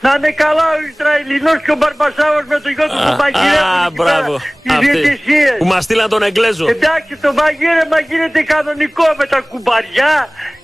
Να είναι καλά ο Ισραηλινός και ο Μπαρμπασάβος με το γιο του που μαγειρεύουν Α, εκεί πέρα μπράβο. τις Αυτοί διαιτησίες. Που μας στείλαν τον Εγγλέζο. Εντάξει, το μαγείρεμα γίνεται κανονικό με τα κουμπαριά.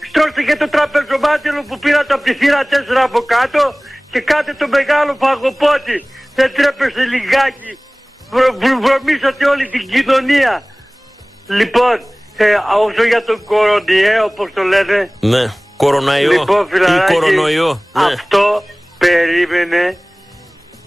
Στρώστε και το τραπεζομάτιλο που πήρατε από τη θύρα 4 από κάτω και κάτε το μεγάλο φαγοπότη. Δεν τρέπεστε λιγάκι. Βρο, βρο- βρωμίσατε όλη την κοινωνία. Λοιπόν, ε, όσο για τον κορονοϊό, όπως το λένε, Ναι. Κοροναϊό. Λοιπόν, ή φιλαράκι, κορονοϊό. Ναι. αυτό περίμενε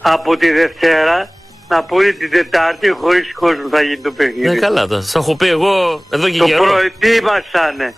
από τη Δευτέρα να πούνε την Τετάρτη χωρίς κόσμο θα γίνει το παιχνίδι. Ναι, καλά. Τα θα έχω πει εγώ εδώ και Το καιρό. προετοίμασανε.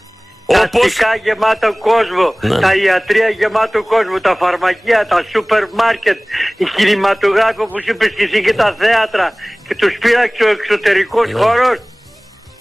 Τα Όπως- αστικά γεμάτο κόσμο, Ναι. τα ιατρία γεμάτο κόσμο, τα φαρμακεία, τα σούπερ μάρκετ, οι κινηματογράφοι όπως είπες και εσύ και τα θέατρα και τους πήραξε ο εξωτερικός Ναι. χώρος.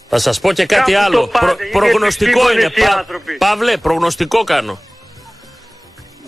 Θα σας πω και κάτι Κάπου άλλο. το πάνε, είναι προγνωστικό είναι. επιστήμονες οι Πα- άνθρωποι. Παύλε, προγνωστικό κάνω.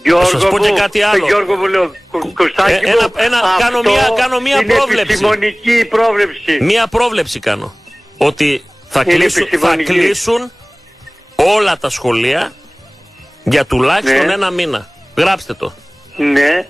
Γιώργο σας πω και μου, κάτι άλλο. ε, Γιώργο μου λέω, Κο- Κωστάκη Ε, ένα- μου, ένα- κάνω αυτό μία- κάνω μία είναι πρόβλεψη. επιστημονική πρόβλεψη. Μία πρόβλεψη κάνω. Ότι θα Είναι κλείσουν, θα επιστημονική. κλείσουν όλα τα σχολεία για τουλάχιστον Ναι. ένα μήνα. Γράψτε το. Ναι.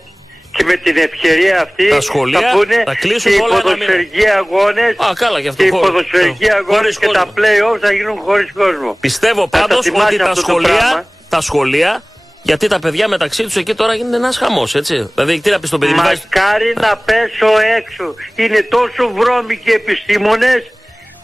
Και με την ευκαιρία αυτή Τα σχολεία θα πούνε θα κλείσουν και οι όλα ένα ποδοσφαιρικοί αγώνες Α, καλά, γι' αυτό και οι χω- ποδοσφαιρικοί χω- αγώνες χωρίς και τα κόσμο. play-off θα γίνουν χωρίς κόσμο. Πιστεύω Θα πάντως τα θυμάσαι ότι τα αυτό το σχολεία, πράγμα. τα σχολεία, γιατί τα παιδιά μεταξύ τους εκεί τώρα γίνεται ένας χαμός, έτσι. Δηλαδή, τι να πεις στον παιδί, βάζεις- Μακάρι να πέσω έξω. Είναι τόσο βρώμικοι επιστήμονες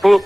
που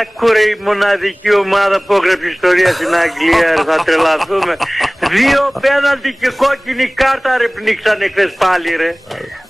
άκουρε η μοναδική ομάδα που έγραψε ιστορία στην Αγγλία, ρε, θα τρελαθούμε. Δύο πέναλτι και κόκκινη κάρτα ρε πνίξανε χθες πάλι ρε.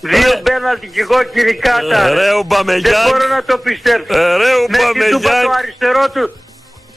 Δύο πέναλτι και κόκκινη κάρτα. Ε, ρε, ο Δεν Μπαμεγιάνγκ. μπορώ να το πιστέψω. Ε, ρε, ο Με την τούπα το Μπαμεγιάνγκ. αριστερό του.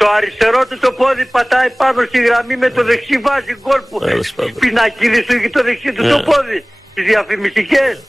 Το αριστερό του το πόδι πατάει πάνω στη γραμμή με το δεξί βάζει γκολ που Τέλος πάντων. πινακίδης του έχει το δεξί του το Ε. πόδι. Τις διαφημιστικές.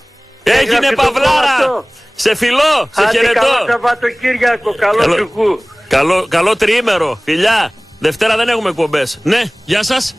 Έγινε Έγραψε το παυλάρα. κόμμα Σε φιλό, σε Άντε χαιρετώ. καλό Σαββατοκύριακο, καλό Καλό- σου κου. Καλό, καλό τριήμερο, φιλιά. Δευτέρα δεν έχουμε εκπομπές. Ναι, γεια σας.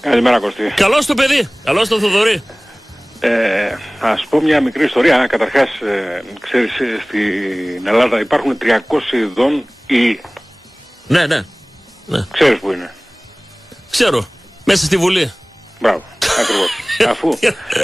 Καλημέρα Κωστή. Καλώς το παιδί. Καλώς το Θοδωρή. Ε, ας πω μια μικρή ιστορία. Καταρχάς, ε, ξέρεις, ε, στην Ελλάδα υπάρχουν 300 ειδών ή Ναι, ναι. Ξέρεις που είναι. Ξέρω. Μέσα στη Βουλή. Μπράβο. Ακριβώς. αφού,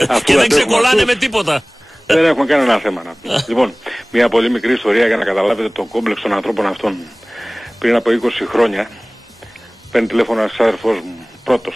αφού και δεν αντέχουμε ξεκολλάνε αυτούς, με τίποτα. Δεν έχουμε κανένα θέμα να πούμε. λοιπόν, μια πολύ μικρή ιστορία για να καταλάβετε το κόμπλεξ των ανθρώπων αυτών. Πριν από 20 χρόνια παίρνει τηλέφωνο ένας αδερφός μου, πρώτος,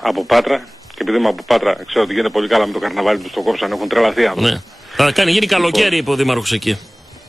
από Πάτρα. Και επειδή είμαι από Πάτρα, ξέρω ότι γίνεται πολύ καλά με το καρναβάλι του στο κόψαν, έχουν τρελαθεί άνθρωποι. Ναι. Θα κάνει γίνει καλοκαίρι, είπε ο Δήμαρχος εκεί.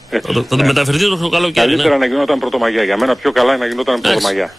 Έτσι, Θα το, θα το ναι. μεταφερθεί το καλοκαίρι. Καλύτερα Ναι. να γινόταν πρωτομαγιά. Για μένα πιο καλά είναι να γινόταν Εντάξει. πρωτομαγιά.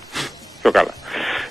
Πιο καλά.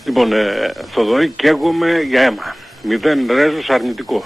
Λοιπόν, ε, Θοδωρή, καίγομαι για αίμα. Μηδέν ρέζος αρνητικό.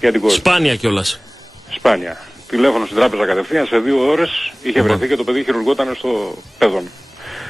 Για την κόρη. Σπάνια κιόλας. Σπάνια. Τηλέφωνο στην τράπεζα κατευθείαν σε δύο ώρες είχε βρεθεί και το παιδί χειρουργόταν στο παιδόν.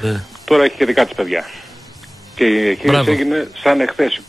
Ναι. Τώρα έχει και δικά της παιδιά. Και η εγχείρηση Μπράβο. έγινε σαν εχθές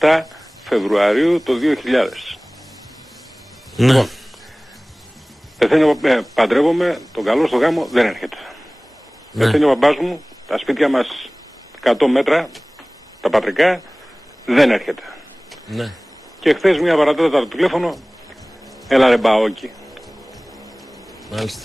27 Φεβρουαρίου το 2000. Ναι. Πεθαίνει, ο- ε, παντρεύομαι, τον καλό στο γάμο δεν έρχεται. Ναι. Πεθαίνει ο μπαμπάς μου, τα σπίτια μας 100 μέτρα, τα πατρικά, δεν έρχεται. ναι. Και χθες μία παρατέταρτα το τηλέφωνο, έλα ρε μπαόκι. Μάλιστα.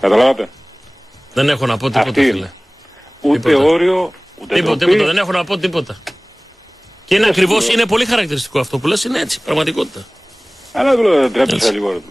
Καταλάβατε. Δεν έχω να πω τίποτα, Αυτή είναι. φίλε. Ούτε Τίποτα. όριο, ούτε Τίποτα, ντροπή. τίποτα. Δεν έχω να πω τίποτα. Και είναι ακριβώς, είναι πολύ χαρακτηριστικό αυτό που λες, είναι έτσι, πραγματικότητα. Αλλά του λέω, δεν τρέπεσαι Έτσι. λίγο.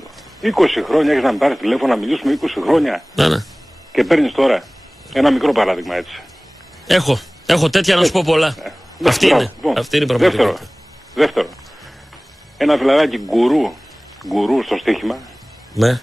Ρε, του λέω. 20 χρόνια έχεις να με πάρεις τηλέφωνο να μιλήσουμε 20 χρόνια Ναι, ναι. και παίρνεις τώρα ένα μικρό παράδειγμα έτσι. Έχω. Έχω τέτοια να σου πω πολλά. Ναι, Αυτή μπράβο. είναι. Λοιπόν, Αυτή είναι η Δεύτερο, πραγματικότητα. δεύτερο. Ένα φιλαράκι γκουρού, γκουρού στο στοίχημα, Ναι.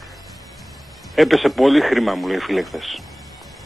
έπεσε πολύ χρήμα μου λέει φίλε χθες.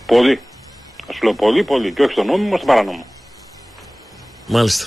Πολύ. Να σου λέω πολύ, πολύ. Και όχι στο νόμιμο, στο παρανόμο. Μάλιστα.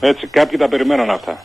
Έτσι, κάποιοι τα περιμέναν αυτά.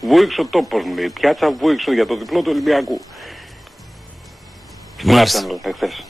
Βούηξε ο τόπος μου λέει. Πιάτσα βούηξε για το διπλό του Ολυμπιακού. Μάλιστα. Μάλιστα. χθες.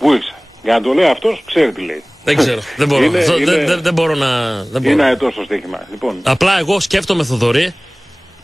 Βούηξε. Για να το λέει αυτός, ξέρει τι λέει. Δεν ξέρω. δεν μπορώ. Είναι- Αυτό- είναι- δεν, δεν, δεν μπορώ να. Δεν μπορώ. Είναι αετός στο στοίχημα. Λοιπόν, Απλά εγώ σκέφτομαι, Θοδωρή,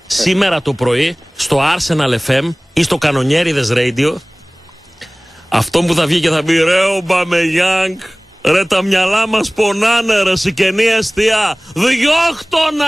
σήμερα το πρωί στο Arsenal FM ή στο Κανονιέριδες Radio αυτό που θα βγει και θα πει ρε ο Μπαμεγιάνγκ ρε τα μυαλά μας πονάνε ρε σικενή αιστεία διώχτωνα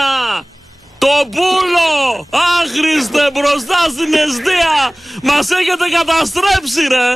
το πούλο άχρηστε μπροστά στην αιστεία μας έχετε καταστρέψει ρε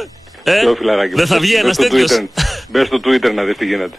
ε, ποιο φιλαράκι. δεν θα βγει Μπες ένας στο τέτοιος Twitter. Μπες στο Twitter να δεις τι γίνεται.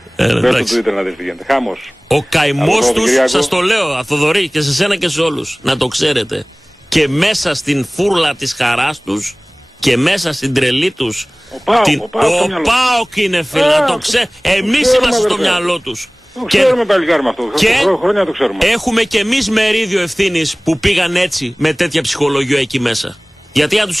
ε, ρε, Μπες εντάξει. στο Twitter να δεις τι γίνεται. Χάμος. Ο καημός Από τους, Σαββατοκύριακο. σας το λέω, Αθοδωρή, και σε σένα και σε όλους, να το ξέρετε. Και μέσα στην φούρλα της χαράς τους και μέσα στην τρελή τους. Ο Πάοκ, ο Πάοκ στο μυαλό. Πάοκ είναι φίλε, Α, να το το- ξέρει. το Εμείς ξέρουμε, είμαστε στο αδερφέ. μυαλό τους. Το ξέρουμε παλικάρι με αυτό. και- Χρο- Χρόνια το ξέρουμε. έχουμε και εμείς μερίδιο ευθύνης που πήγαν έτσι με τέτοια ψυχολογία εκεί μέσα. Γιατί αν τους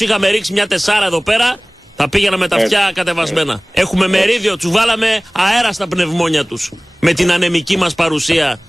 είχαμε ρίξει μια τεσσάρα εδώ πέρα, θα πήγαινα με τα Έτσι, αυτιά κατεβασμένα. Έχουμε μερίδιο, τους βάλαμε αέρα στα πνευμόνια τους. Με την ανεμική μας παρουσία.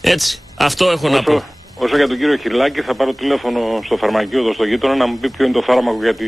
Έτσι. Αυτό έχω να πω. Όσο, Όσο για τον κύριο Χιλάκη θα πάρω τηλέφωνο στο φαρμακείο εδώ στο γείτονα να μου πει ποιο είναι το φάρμακο για τη,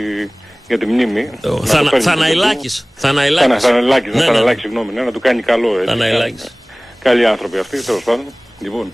για τη μνήμη. Να το Θα, παίρνει Θαναϊλάκης. το Θαναϊλάκης. του. Θαναϊλάκης, Ναι, ναι, ναι. Θαναϊλάκης, συγγνώμη, ναι, να του κάνει καλό έτσι. Θαναϊλάκης. Καλοί άνθρωποι αυτοί, τέλος πάντων. Λοιπόν,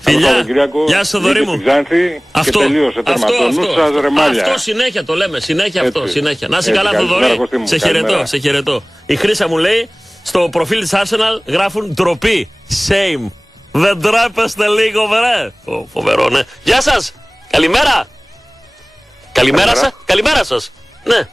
Φιλιά. καλό Σαββατοκύριακο, Γεια σου, Θοδωρή νίκη μου. στην Ξάνθη Αυτό, και τελείωσε τέρμα. αυτό, Το νου αυτό, σας, αυτό, ρε μάλια. αυτό συνέχεια το λέμε, συνέχεια αυτό, Έτσι. συνέχεια. Να είσαι Έτσι, καλά, καλημέρα, Θοδωρή. Κωστή μου, Σε χαιρετώ, καλημέρα. σε χαιρετώ. Η Χρύσα μου λέει, στο προφίλ της Arsenal γράφουν ντροπή, shame. Δεν τρέπεστε λίγο, βρε. Ω, Φοβερό, ναι. Γεια σας, καλημέρα. Καλημέρα σας, καλημέρα σας. Ναι.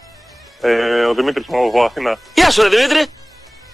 Ε, ο Δημήτρης μου από Αθήνα. Γεια σου, ρε Δημήτρη.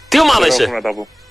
Τι ομάδα είσαι;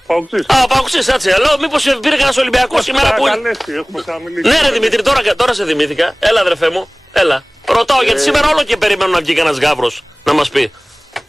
Έχουμε να τα πω. Παοξής. Α, παουξής, έτσι. Λέω, μήπως πήρε κανένας Ολυμπιακός σήμερα που είναι. καλέσει, έχουμε ξαναμιλήσει. Ναι, ρε Δημήτρη, τώρα, τώρα σε θυμήθηκα. Έλα, αδερφέ μου. Έλα. Ρωτάω γιατί σήμερα όλο και περιμένουν να βγει κανένας γάβρο να μας πει.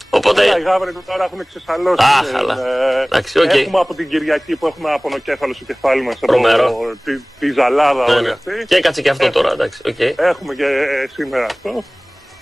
Οπότε. Καλά, οι γάβροι του τώρα έχουν ξεσαλώσει. Α, ε, καλά. ε, Εντάξει, οκ. Έχουμε από την Κυριακή που έχουμε απονοκέφαλο στο κεφάλι μας εδώ, Τρομερό. τη, τη ζαλάδα Ναι, όλη ναι. αυτή. Και έκατσε και αυτό τώρα, εντάξει. οκ. Έχουμε και ε, σήμερα αυτό.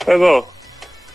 Εδώ.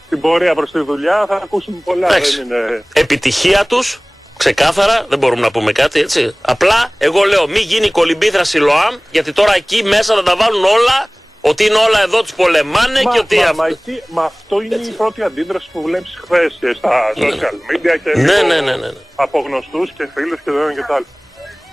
Την πορεία προς τη δουλειά θα ακούσουμε πολλά. Εντάξει. Δεν είναι... Επιτυχία τους, ξεκάθαρα, δεν μπορούμε να πούμε κάτι έτσι. Απλά εγώ λέω μην γίνει κολυμπήθρα Σιλοάμ, γιατί τώρα εκεί μέσα θα τα βάλουν όλα, ότι είναι όλα εδώ τους πολεμάνε Μα, και ότι. μα, αυ- μα, εκεί, μα αυτό είναι η πρώτη αντίδραση που βλέπεις χθες και στα social media και Ναι, λίγο ναι, ναι, ναι, ναι. από γνωστούς και φίλους και το ένα και το άλλο.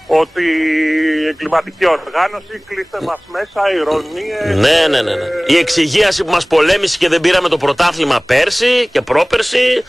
Ότι η εγκληματική οργάνωση κλείστε μας μέσα, ηρωνίες... Ναι, ναι, ναι, ναι. ε, Η εξυγίαση που μας πολέμησε και δεν πήραμε το πρωτάθλημα πέρσι και πρόπερσι.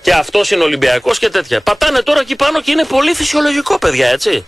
Και αυτός είναι Ολυμπιακός και τέτοια. Πατάνε τώρα εκεί πάνω και είναι πολύ φυσιολογικό, παιδιά, έτσι.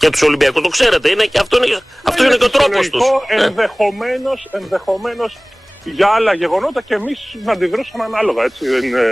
Για τους Ολυμπιακούς, το ξέρετε. Είναι, και αυτό είναι, αυτός είναι και ο τρόπος τους. φυσιολογικό, Ενδεχομένως, ενδεχομένως για άλλα γεγονότα και εμείς να αντιδρούσαμε ανάλογα, έτσι. Δεν, είναι,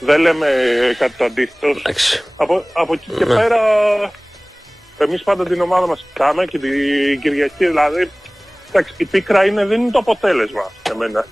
δεν λέμε κάτι το αντίθετο. Από, από εκεί και Ναι. πέρα, εμείς πάντα την ομάδα μας κοιτάμε και την Κυριακή, δηλαδή, εντάξει, η πίκρα είναι, δεν είναι το αποτέλεσμα για μένα.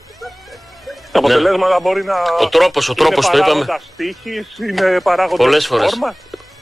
Τα αποτελέσματα μπορεί να... Ναι. Ο τρόπος, ο τρόπος, το είναι είπαμε. παράγοντας τύχης, είναι παράγοντας Πολλές φορές. φόρμα.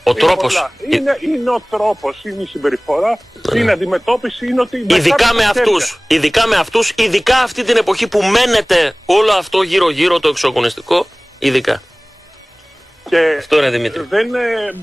Ο Είναι τρόπος. πολλά. Είναι, είναι ο τρόπος, είναι η συμπεριφορά, είναι η αντιμετώπιση, είναι ότι... Ειδικά μετά με τα χέρια. αυτούς. Ειδικά με αυτούς, ειδικά αυτή την εποχή που μένεται όλο αυτό γύρω-γύρω το εξωγωνιστικό. Ειδικά. Και Αυτό είναι Δημήτρη. δεν ε,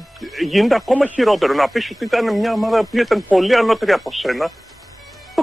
γίνεται ακόμα χειρότερο. Να πεις ότι ήταν μια ομάδα που ήταν πολύ ανώτερη από σένα.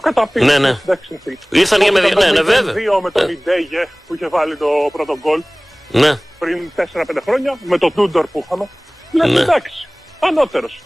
Το καταπίνει. Ναι, ναι. Εντάξει, φίλε. Ήρθαν για με Όταν δι- ναι, το ναι, βέβαια. 0-2 με τον Ναι. Ιντέγε που είχε βάλει το πρώτο γκολ Ναι. πριν 4-5 χρόνια, με τον Τούντορ που είχαμε. Λέμε Ναι. εντάξει, ανώτερος.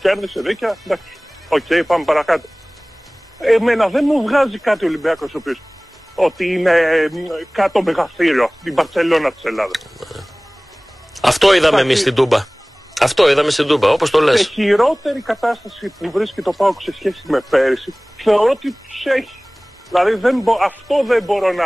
Κέρδισε δίκαια, εντάξει. Οκ, πάμε παρακάτω. Εμένα δεν μου βγάζει κάτι ο Ολυμπιακός ο οποίος ότι είναι ε, κάτω μεγαθύριο, την Μπαρτσελώνα της Ελλάδας. Αυτό είδαμε Εντάξει. εμείς στην Τούμπα. Αυτό είδαμε στην Τούμπα, όπως το λες. Σε χειρότερη κατάσταση που βρίσκει το ΠΑΟΚ σε σχέση με πέρυσι, θεωρώ ότι τους έχει. Δηλαδή δεν μπο- αυτό δεν μπορώ να...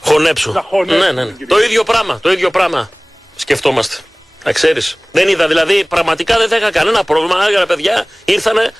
Χωνέψω. Να χωνέψω Ναι, ναι, ναι. την κυρία. Το ίδιο πράγμα. Το ίδιο πράγμα σκεφτόμαστε. Να ξέρεις. Δεν είδα, δηλαδή, πραγματικά δεν θα είχα κανένα πρόβλημα. Άγια παιδιά, ήρθανε.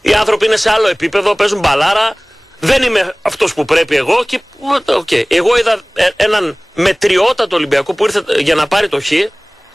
Οι άνθρωποι είναι σε άλλο επίπεδο, παίζουν μπαλάρα. Δεν είμαι αυτός που πρέπει εγώ. Και, οκ. Εγώ είδα ε, έναν μετριότατο Ολυμπιακό που ήρθε για να πάρει το χ.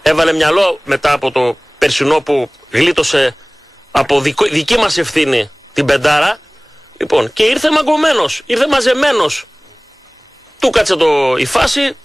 Έβαλε μυαλό μετά από το περσινό που γλίτωσε από δικο- δική μας ευθύνη την πεντάρα. Λοιπόν, και ήρθε μαγκωμένος, ήρθε μαζεμένος. Του κάτσε το, η φάση,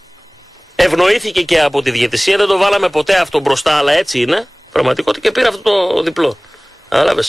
ευνοήθηκε και από τη διαιτησία, δεν το βάλαμε ποτέ αυτό μπροστά, αλλά έτσι είναι. Πραγματικότητα και πήρε αυτό το διπλό. Κατάλαβε.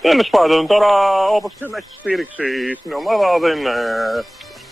Τέλος πάντων, τώρα όπως και να έχει στήριξη στην ομάδα δεν, ε,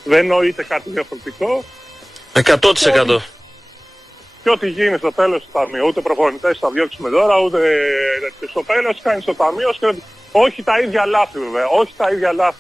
δεν νοείται κάτι διαφορετικό. 100%. Και ό,τι γίνει στο τέλος του ταμείου, ούτε προπονητές θα διώξουμε τώρα, ούτε τέτοιο. στο τέλος κάνει το ταμείο και όχι τα ίδια λάθη βέβαια, όχι τα ίδια λάθη.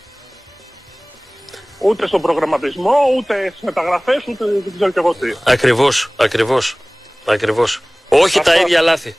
Ούτε στον προγραμματισμό, ούτε στις μεταγραφές, ούτε δεν ξέρω και εγώ τι. Ακριβώς, ακριβώς. Ακριβώς. Όχι τα Αυτά. ίδια λάθη.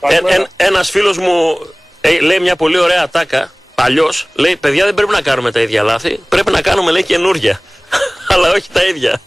Ε, Καλημέρα. ε, Ένας φίλος μου ε, λέει μια πολύ ωραία ατάκα. Παλιός λέει: Παιδιά, δεν πρέπει να κάνουμε τα ίδια λάθη. Πρέπει να κάνουμε, λέει, καινούρια. Αλλά όχι τα ίδια.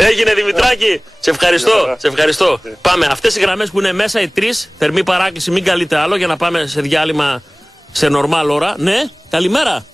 Έγινε Δημητράκη, σε ευχαριστώ. Μια χαρά. Σε ευχαριστώ. Πάμε. Αυτές οι γραμμές που είναι μέσα, οι τρεις, θερμή παράκληση, μην καλείτε άλλο για να πάμε σε διάλειμμα σε νορμάλ ώρα. Ναι, καλημέρα.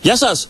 Γεια σας.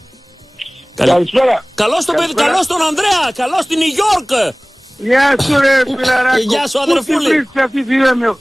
Καλησπέρα. Καλώς τον, παιδί, Καλησπέρα. καλώς τον Ανδρέα, καλώς την Νιου Γιόρκ. Γεια σου ρε φιλαράκο. Γεια σου, Πού αδερφούλη. τη βρίσκεις αυτή τη δύναμη.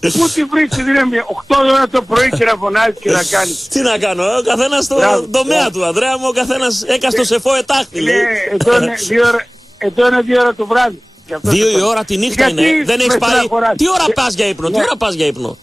Πού τη βρίσκεις τη δύναμη; 8 ώρα το πρωί και να φωνάζεις και να κάνεις. Τι να κάνω, ο καθένας στο Μπράβο, τομέα μπράβο. του. Ανδρέα μου, ο καθένας έκαστος σε φω ετάχτη. Ναι, λέει. εδώ είναι δύο ώρα, εδώ είναι δύο ώρα το βράδυ. Γι' αυτό Δύο το η πω. ώρα τη νύχτα Γιατί είναι. Δεν έχεις με πάρει. στεναχωράς. Τι ώρα Και- πας για ύπνο, τι Ναι. ώρα πας για ύπνο;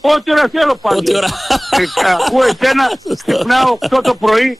Ό,τι ώρα θέλω πάλι. Ό,τι ώρα. Ε, Ακούω εσένα, ξυπνάω 8 το πρωί,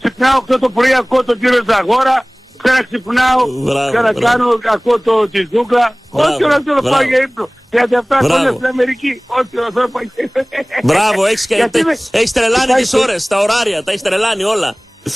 ξυπνάω 8 το πρωί, ακούω τον κύριο Ζαγόρα, ξαναξυπνάω, Μπράβο, ξανακάνω, ακούω το τη Δούκλα. Μπράβο, Ό,τι ώρα θέλω μπράβο. πάω για ύπνο. 37 χρόνια Μπράβο. στην Αμερική. Ό,τι ώρα θέλω πάω για ύπνο. Μπράβο, έχεις Γιατί με- έχεις τρελάνει Υπάρχει- τι ώρες, τα ωράρια, τα έχεις τρελάνει όλα. Ε,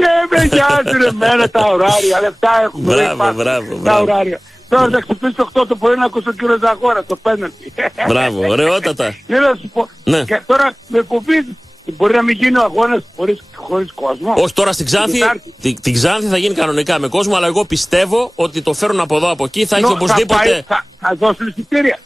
δεν με νοιάζουν εμένα τα ωράρια, λεφτά έχουμε. δεν Μπράβο, υπάρχουν μπράβο, Τα μπράβο. ωράρια. Τώρα θα ξυπνήσω 8 το πρωί να ακούσω τον κύριο Ζαγόρα, το πέναλτι. Μπράβο, ωραιότατα. Ναι, να σου πω. Ναι. Και τώρα με φοβίζει. Μπορεί να μην γίνει ο αγώνας χωρίς χωρίς κόσμο. Όχι τώρα στην Ξάνθη, Την Τετάρτη. την, την Ξάνθη θα γίνει κανονικά με κόσμο, αλλά εγώ πιστεύω ότι το φέρουν από εδώ από εκεί. Θα έχει Νο, οπωσδήποτε. Θα, πάει, θα, θα δώσουν εισιτήρια.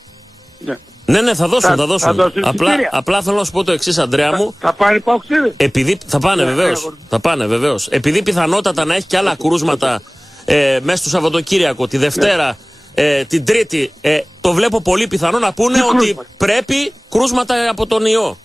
Ναι. Ναι, ναι, θα δώσουν, Θα- θα, θα δώσουν. δώσουν απλά, εισιτήρια. απλά θέλω να σου πω το εξής, Αντρέα μου. Θα πάνε παοξίδες. Επειδή, θα πάνε Ναι, βεβαίως. ναι, Θα πάνε βεβαίως. Επειδή πιθανότατα να έχει και άλλα κρούσματα ε, μέσα στο Σαββατοκύριακο, τη Δευτέρα, ε, την Τρίτη, ε, το βλέπω πολύ πιθανό να πούνε Τι ότι κρούσματα; πρέπει κρούσματα από τον ιό.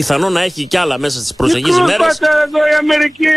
Πιθανό να έχει κι άλλα μέσα στις Τι προσεγγεί ημέρες. κρούσματα εδώ η Αμερική,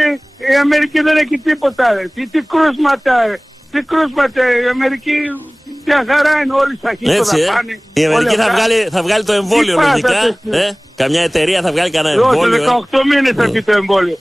η Αμερική δεν έχει τίποτα. Ρε. Τι, τι κρούσματα, ρε. τι κρούσματα, η Αμερική μια χαρά είναι όλοι στα χείλη Έτσι, ε. πάνε. Η Αμερική όλα θα αυτά. βγάλει, θα βγάλει το εμβόλιο Τι λογικά. πάθατε, εσύ. Ε. Καμιά εταιρεία θα βγάλει κανένα Όχι, εμβόλιο. ε. 18 μήνες θα βγει το εμβόλιο.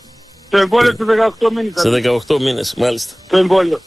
Το εμβόλιο του 18 μήνες θα Σε βγει 18 μήνες, μάλιστα. το εμβόλιο.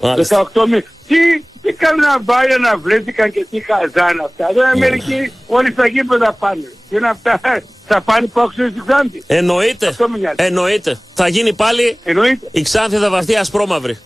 μάλιστα. 18 μήνες. Τι, τι κάνουν μπάλια να βρέθηκαν και τι χαζάνε αυτά. Εδώ η Αμερική όλοι στα γήπεδα πάνε. Τι είναι αυτά, θα πάνε πόξε στη Ξάνθη. Εννοείται. Αυτό με νοιάζει. Εννοείται. Θα γίνει πάλι Εννοείται. η Ξάνθη θα βαφτεί ασπρόμαυρη.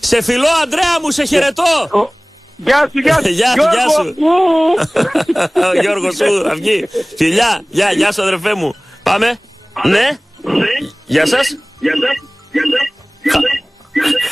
Σε φιλό, Αντρέα μου, σε χαιρετώ. Ο- Γεια σου, γεια σου. Γεια σου, γεια σου. Γιώργο, ου. Ο Γιώργο σου θα βγει. Φιλιά, γεια, γεια σου αδερφέ μου. Πάμε. Ναι. Γεια σας.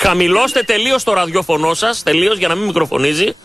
Χαμηλώστε τελείως το ραδιόφωνο σας, τελείως για να μην μικροφωνίζει.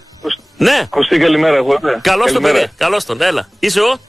Ναι, Κωστή, καλημέρα. Εγώ, ναι. καλώς τον Καλημέρα. παιδί. Καλώς τον, έλα. Είσαι ο;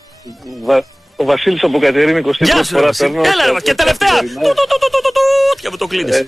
Βα- Ο Βασίλης από Κατερίνη, Κωστή. Γεια πρώτη σου, ρε φορά Βασίλη. παίρνω Έλα, ρε στο- Βασίλη. Και τελευταία. καθημερινά. Του, του, του, του, του, του, του, Και από το κλείνεις. Ε.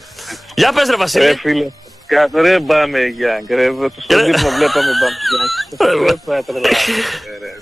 Για πες, ρε Ρε Βασίλη. φίλε, κα- ρε πάμε Γιάνγκ, ρε, στο Ρε. δείπνο βλέπαμε πάμε Γιάνγκ. Ρε, θα τρελαθούμε, ρε.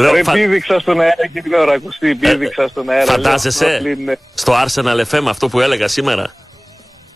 Λέω, Ρε φα- πήδηξα στον αέρα και την ώρα, Κωστή, πήδηξα στον αέρα. λέω, Φαντάζεσαι Brooklyn, ε, στο Arsenal FM αυτό που έλεγα σήμερα;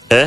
Ε,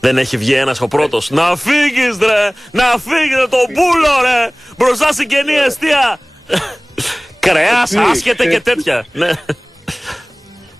δεν έχει βγει ένας ο πρώτος. Να φύγεις, ρε! Να φύγεις, ρε, το μπούλο, ρε! Μπροστά στην κενή αιστεία! Κρέας, Τι, άσχετε και ξέρεις- τέτοια. Ναι.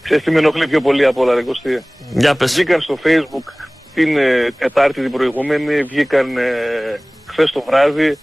Ξέρεις τι με ενοχλεί πιο πολύ από όλα, ρε Κωστή. Για πες. Βγήκαν στο facebook την ε, Τετάρτη την προηγούμενη, βγήκαν ε, χθες το βράδυ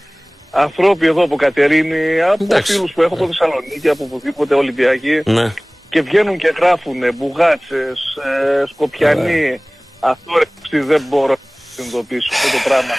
ανθρώποι εδώ από Κατερίνη, από Εντάξει. φίλους που έχω από Θεσσαλονίκη, από οπουδήποτε Ολυμπιακοί Ναι. και βγαίνουν και γράφουν μπουγάτσες, ε, σκοπιανοί. Αυτό ρε Κωστή, δεν μπορώ να συνειδητοποιήσω αυτό το πράγμα.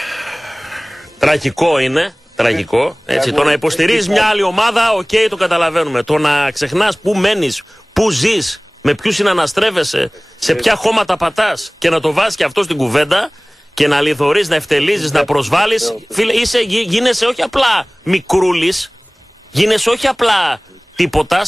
Τραγικό είναι. Τραγικό. Έτσι. Εγώ- Το να υποστηρίζεις έτσι, μια άλλη ομάδα, οκ, το καταλαβαίνουμε. Το να ξεχνάς πού μένεις, πού ζεις, με ποιους συναναστρέφεσαι, σε ποια χώματα πατάς και να το βάζεις και αυτό στην κουβέντα και να λοιδορείς, να ευτελίζεις, να προσβάλλεις. Φίλε, είσαι, γι- γίνεσαι όχι απλά μικρούλης, γίνεσαι όχι απλά τίποτα.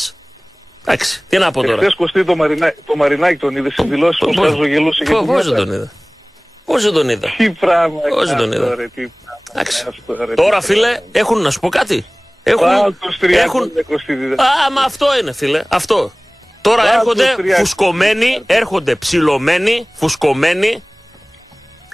Εντάξει, τι να πω τώρα. Εχθές Κωστή το, μαρινα... το Μαρινάκι τον είδες στις δηλώσεις πως Πώς- χαζογελούσε και Πώ τη δεν μέσα. τον είδα; Πώς δεν τον είδα; Τι πράγμα Πώς δεν τον είναι αυτό, είδα. Ρε, τι πράγμα Εντάξει. είναι αυτό, ρε, Τώρα, τι φίλε, πράγμα. έχουν να σου πω κάτι; Έχουν. Πάω τους 30 έχουν ρε, Κωστή, δίδε. Α, μα αυτό είναι, φίλε. Αυτό. Τώρα Πάω έρχονται τους 30. φουσκωμένοι, έρχονται ψηλωμένοι, φουσκωμένοι,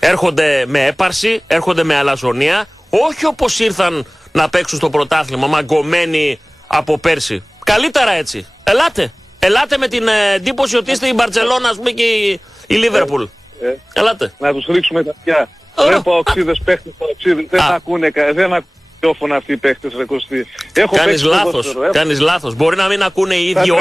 έρχονται με έπαρση, έρχονται με αλαζονία. Όχι όπως ήρθαν να παίξουν στο πρωτάθλημα, μαγκωμένοι από πέρσι. Καλύτερα έτσι. Ελάτε. Ελάτε με την ε, εντύπωση ότι είστε η Μπαρσελόνα, ας πούμε, και η, η Λίβερπουλ. Ε, Ελάτε. να τους ρίξουμε τα πια. Ωραία. Ρε παοξίδες παίχτες παοξίδες. Δεν Α. ακούνε, κα- δεν ακούνε ραδιόφωνα αυτοί οι παίχτες ρε Κωστή. Έχω Κάνεις παίξει λάθος. ποδόσφαιρο, ε. Κάνεις λάθος. Μπορεί να μην ακούνε οι ίδιοι Θα όλοι.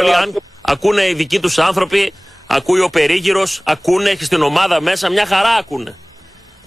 τρελαθώ. Αν ακούνε οι δικοί τους άνθρωποι, ακούει ο περίγυρος, ακούνε, έχεις την ομάδα μέσα, μια χαρά ακούνε.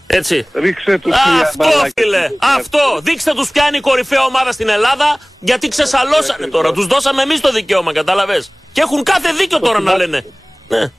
Έτσι. Ρίξε τους Αυτό φίλε, αυτό. Δείξτε τους ποια είναι η κορυφαία ομάδα στην Ελλάδα, γιατί ξεσαλώσανε τώρα. Τους δώσαμε εμείς το δικαίωμα, κατάλαβες. Και έχουν κάθε δίκιο τώρα να λένε. Ναι.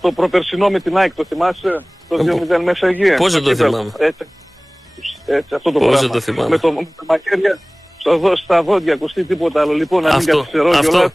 Το προπερσινό με την ΑΕΚ το θυμάσαι; Το 2-0 μέσα εκεί. πώς δεν Στο το κύπελλο. θυμάμαι. Έτσι, έτσι αυτό το Πώς πράγμα. δεν το θυμάμαι. Με, το, με τα μαχαίρια στο δω- στα δόντια, Κωστή τίποτα άλλο. Λοιπόν, να μην Αυτό. καθυστερώ αυτό. κιόλας.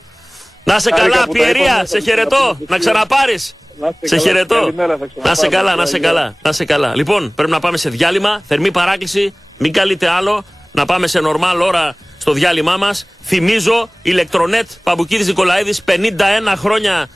Να σε Χάρηκα καλά, που τα Πιερία, είπαμε, σε θα χαιρετώ. ξαναπούμε. Να ξαναπάρεις. Να είστε Σε καλά. χαιρετώ. Καλημέρα, θα Να σε ξαναπάρουμε. καλά, να σε Γεια. καλά, να σε καλά. Λοιπόν, πρέπει να πάμε σε διάλειμμα. Θερμή παράκληση. Μην καλείτε άλλο. Να πάμε σε νορμάλ ώρα στο διάλειμμά μας. Θυμίζω, ηλεκτρονέτ Παμπουκίδης Νικολαίδης, 51 χρόνια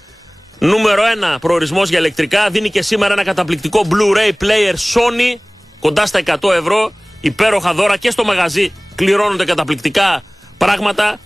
νούμερο 1 προορισμός για ηλεκτρικά. Δίνει και σήμερα ένα καταπληκτικό Blu-ray player Sony κοντά στα 100 ευρώ. Υπέροχα δώρα και στο μαγαζί κληρώνονται καταπληκτικά πράγματα.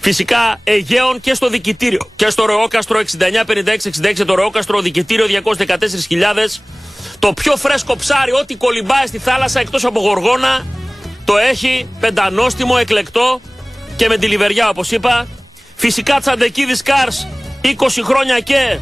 Φυσικά Αιγαίων και στο δικητήριο. Και στο Ρεόκαστρο 695666 το Ρεόκαστρο δικητήριο 214.000. Το πιο φρέσκο ψάρι, ό,τι κολυμπάει στη θάλασσα εκτός από γοργόνα, το έχει πεντανόστιμο, εκλεκτό και με τη λιβεριά όπως είπα. Φυσικά Τσαντεκίδης Κάρς, 20 χρόνια και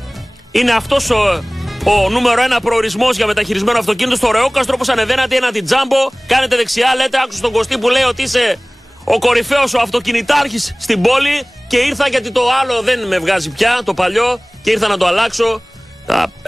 είναι αυτός ο, ο νούμερο ένα προορισμός για μεταχειρισμένο αυτοκίνητο στο Ρεόκαστρο όπως ανεβαίνατε ένα τζάμπο, κάνετε δεξιά, λέτε άκουσα τον Κωστή που λέει ότι είσαι ο κορυφαίος ο αυτοκινητάρχης στην πόλη και ήρθα γιατί το άλλο δεν με βγάζει πια, το παλιό και ήρθα να το αλλάξω.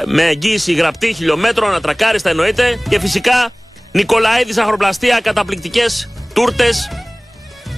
Με εγγύηση γραπτή χιλιόμετρων, να τρακάριστα εννοείται. Και φυσικά Νικολαίδης Αχροπλαστία, καταπληκτικές τούρτες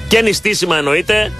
και νηστίσιμα εννοείται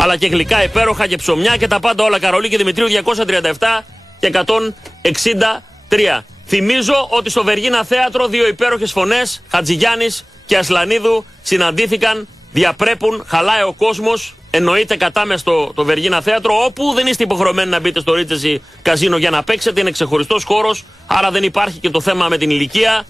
αλλά και γλυκά υπέροχα και ψωμιά και τα πάντα όλα Καρολί και Δημητρίου 237 και 163. Θυμίζω ότι στο Βεργίνα Θέατρο δύο υπέροχες φωνές, Χατζηγιάννης και Ασλανίδου, συναντήθηκαν, διαπρέπουν, χαλάει ο κόσμος, εννοείται κατάμε στο το Βεργίνα Θέατρο, όπου δεν είστε υποχρεωμένοι να μπείτε στο Ρίτσεση Καζίνο για να παίξετε, είναι ξεχωριστός χώρος, άρα δεν υπάρχει και το θέμα με την ηλικία.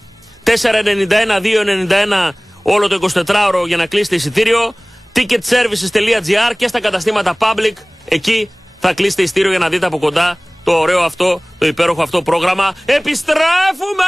491-291 όλο το 24ωρο για να κλείσετε εισιτήριο ticketservices.gr και στα καταστήματα public. Εκεί θα κλείσετε ειστήριο για να δείτε από κοντά το ωραίο αυτό, το υπέροχο αυτό πρόγραμμα. Επιστρέφουμε!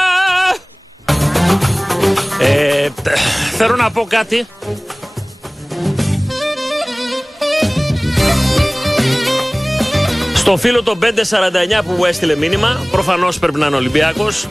Ε, θέλω να πω κάτι. Στο φίλο το 549 που μου έστειλε μήνυμα, προφανώς πρέπει να είναι Ολυμπιάκος.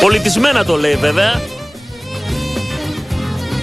Πολιτισμένα το λέει βέβαια,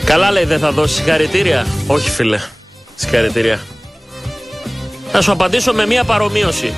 Καλά λέει δεν θα δώσει συγχαρητήρια. Όχι φίλε. Συγχαρητήρια. Θα σου απαντήσω με μία παρομοίωση.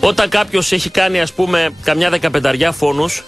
Όταν κάποιος έχει κάνει ας πούμε καμιά δεκαπενταριά φόνους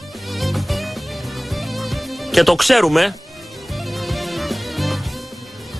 και το ξέρουμε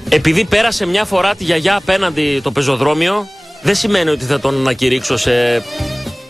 επειδή πέρασε μια φορά τη γιαγιά απέναντι το πεζοδρόμιο δεν σημαίνει ότι θα τον ανακηρύξω σε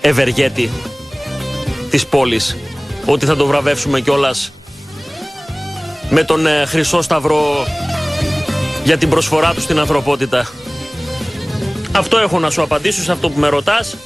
ευεργέτη της πόλης ότι θα τον βραβεύσουμε κιόλας με τον ε, Χρυσό Σταυρό για την προσφορά του στην ανθρωπότητα. Αυτό έχω να σου απαντήσω σε αυτό που με ρωτάς.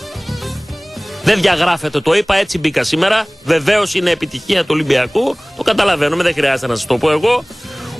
Δεν διαγράφεται, το είπα έτσι μπήκα σήμερα. Βεβαίως είναι επιτυχία του Ολυμπιακού. Το καταλαβαίνουμε, δεν χρειάζεται να σας το πω εγώ.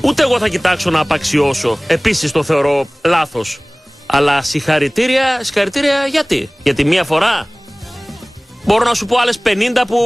Ούτε εγώ θα κοιτάξω να απαξιώσω. Επίσης το θεωρώ λάθος. Αλλά συγχαρητήρια, συγχαρητήρια γιατί; Γιατί μία φορά. Μπορώ να σου πω άλλες 50 που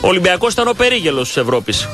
ο Ολυμπιακός ήταν ο περίγελος της Ευρώπης.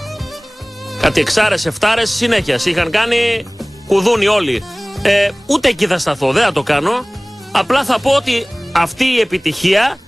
Κάτι εξάρες, εφτάρες συνέχεια. Είχαν κάνει κουδούνι όλοι. Ε, ούτε εκεί θα σταθώ, δεν θα το κάνω. Απλά θα πω ότι αυτή η επιτυχία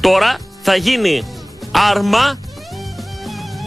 τώρα θα γίνει άρμα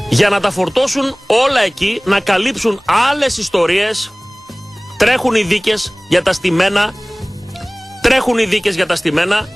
για να τα φορτώσουν όλα εκεί, να καλύψουν άλλες ιστορίες. Τρέχουν οι δίκες για τα στημένα. Τρέχουν οι δίκες για τα στημένα.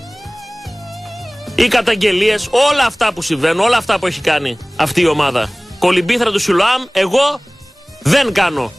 Οι καταγγελίες, όλα αυτά που συμβαίνουν, όλα αυτά που έχει κάνει αυτή η ομάδα κολυμπήθρα του Σιλουάμ, εγώ δεν κάνω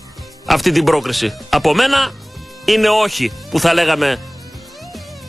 αυτή την πρόκριση. Από μένα είναι όχι που θα λέγαμε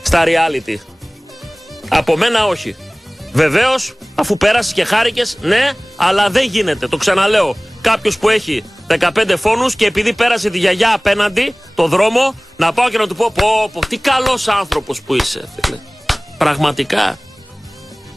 στα reality. Από μένα όχι. Βεβαίως, αφού πέρασε και χάρηκες, ναι, αλλά δεν γίνεται. Το ξαναλέω. Κάποιος που έχει 15 φόνους και επειδή πέρασε τη γιαγιά απέναντι το δρόμο, να πάω και να του πω: Πω, πω τι καλός άνθρωπος που είσαι, φίλε. Πραγματικά.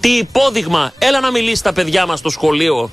Τι υπόδειγμα. Έλα να μιλήσεις τα παιδιά μας στο σχολείο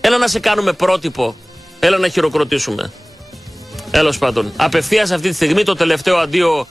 Έλα να σε κάνουμε πρότυπο. Έλα να χειροκροτήσουμε. Έλος πάντων. Απευθείας αυτή τη στιγμή το τελευταίο αντίο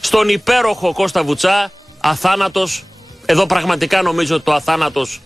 στον υπέροχο Κώστα Βουτσά. Αθάνατος. Εδώ πραγματικά νομίζω ότι το αθάνατος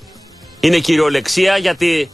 είναι κυριολεξία γιατί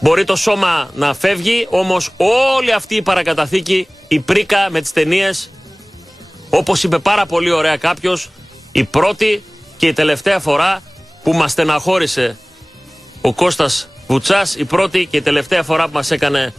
μπορεί το σώμα να φεύγει όμως όλη αυτή η παρακαταθήκη, η πρίκα με τις ταινίες, όπως είπε πάρα πολύ ωραία κάποιος, η πρώτη και η τελευταία φορά που μας στεναχώρησε ο Κώστας Βουτσά η πρώτη και η τελευταία φορά που μας έκανε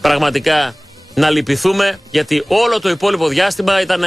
πραγματικά να λυπηθούμε γιατί όλο το υπόλοιπο διάστημα ήταν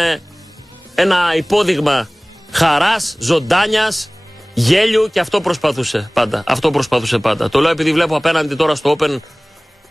ένα υπόδειγμα χαράς, ζωντάνιας, γέλιου και αυτό προσπαθούσε πάντα. Αυτό προσπαθούσε πάντα. Το λέω επειδή βλέπω απέναντι τώρα στο Open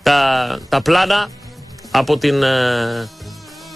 τα, τα πλάνα από, την, ε,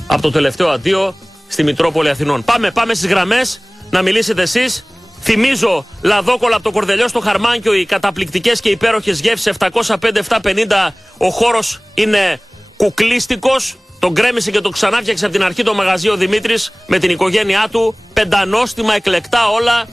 από το τελευταίο αντίο στη Μητρόπολη Αθηνών. Πάμε, πάμε στις γραμμές να μιλήσετε εσείς. Θυμίζω λαδόκολα από το κορδελιό στο Χαρμάνκιο, οι καταπληκτικές και υπέροχες γεύσεις 705-750. Ο χώρος είναι κουκλίστικος. Τον γκρέμισε και το ξανάφτιαξε από την αρχή το μαγαζί ο Δημήτρης με την οικογένειά του. Πεντανόστιμα, εκλεκτά όλα.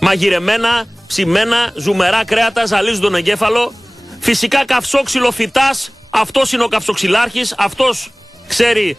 Μαγειρεμένα, ψημένα, ζουμερά κρέατα, ζαλίζουν τον εγκέφαλο. Φυσικά καυσόξυλο φυτάς, αυτός είναι ο καυσοξυλάρχης, αυτός ξέρει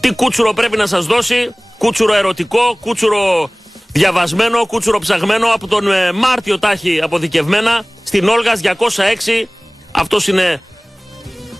τι κούτσουρο πρέπει να σας δώσει, κούτσουρο ερωτικό, κούτσουρο διαβασμένο, κούτσουρο ψαγμένο, από τον ε, Μάρτιο τα έχει αποθηκευμένα, στην Όλγας 206, αυτός είναι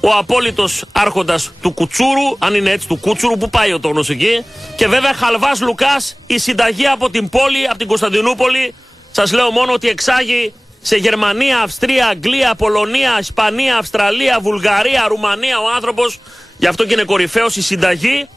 ο απόλυτος άρχοντας του κουτσούρου, αν είναι έτσι του κούτσουρου, που πάει ο τόνος εκεί. Και βέβαια Χαλβάς Λουκάς, η συνταγή από την πόλη, από την Κωνσταντινούπολη. Σας λέω μόνο ότι εξάγει σε Γερμανία, Αυστρία, Αγγλία, Πολωνία, Ισπανία, Αυστραλία, Βουλγαρία, Ρουμανία ο άνθρωπος. Γι' αυτό και είναι κορυφαίος η συνταγή.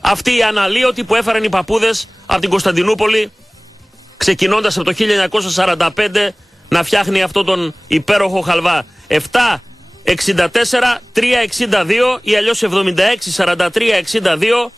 Αυτή η αναλύωτη που έφεραν οι παππούδες από την Κωνσταντινούπολη, ξεκινώντας από το 1945 να φτιάχνει αυτόν τον υπέροχο χαλβά. 7 64 362 ή αλλιώς 76 43 62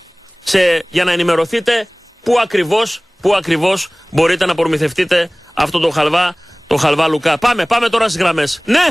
σε, για να ενημερωθείτε πού ακριβώς, πού ακριβώς μπορείτε να προμηθευτείτε αυτό το χαλβά, το χαλβά Λουκά. Πάμε, πάμε τώρα στις γραμμές. Ναι!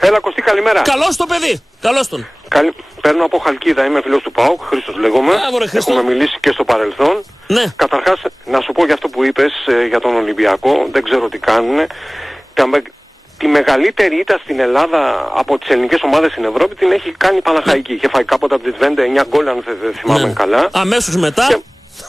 Έλα Κωστή καλημέρα. Καλώς το παιδί. Καλώς τον. Καλη... Παίρνω από Χαλκίδα, είμαι φίλος του ΠΑΟΚ, Χρήστος λέγομαι. Μπράβο, ρε, Χρήστο. Έχουμε μιλήσει και στο παρελθόν. Ναι. Καταρχάς να σου πω για αυτό που είπες ε, για τον Ολυμπιακό, δεν ξέρω τι κάνουν. Τα, με- τη μεγαλύτερη ήττα στην Ελλάδα από τις ελληνικές ομάδες στην Ευρώπη την έχει κάνει η Παναχαϊκή. Είχε φάει κάποτε από τη Τβέντε 9 γκολ αν δεν δεν θυμάμαι ναι. καλά. Αμέσως μετά. Και,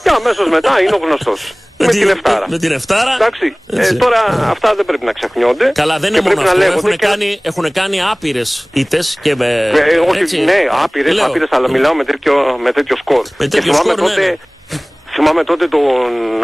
και αμέσως μετά είναι ο γνωστός. με, τη- την Εφτάρα. Με την Εφτάρα. Εντάξει, ε, Έτσι. τώρα αυτά δεν πρέπει να ξεχνιόνται. Καλά, δεν και είναι μόνο πρέπει αυτό. να λέγονται Έχουν, και- κάνει, έχουν κάνει άπειρες ήττες και με. Ε, όχι, έτσι. ναι, άπειρες, Λέω. άπειρες, αλλά μιλάω με τέτοιο, με τέτοιο σκορ. Με και τέτοιο θυμάμαι σκορ, ναι, τότε, ναι. θυμάμαι τότε τον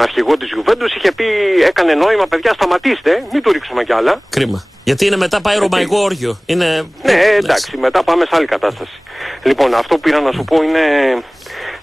αρχηγό της Γιουβέντους είχε πει, έκανε νόημα, παιδιά σταματήστε, μην του ρίξουμε κι άλλα. Κρίμα. Γιατί είναι μετά πάει ρωμαϊκό όργιο. Είναι... Ναι, εντάξει, μετά πάμε σε άλλη κατάσταση. Λοιπόν, αυτό που πήρα να σου πω είναι,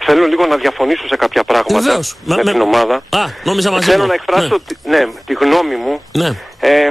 θέλω λίγο να διαφωνήσω σε κάποια πράγματα Βεβαίως. με, Με- με- την ομάδα. Α, νόμιζα μαζί Θέλω μου. να εκφράσω Ναι. τη, ναι, τη γνώμη μου. Ναι. Ε,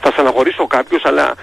θα στεναχωρήσω κάποιους, αλλά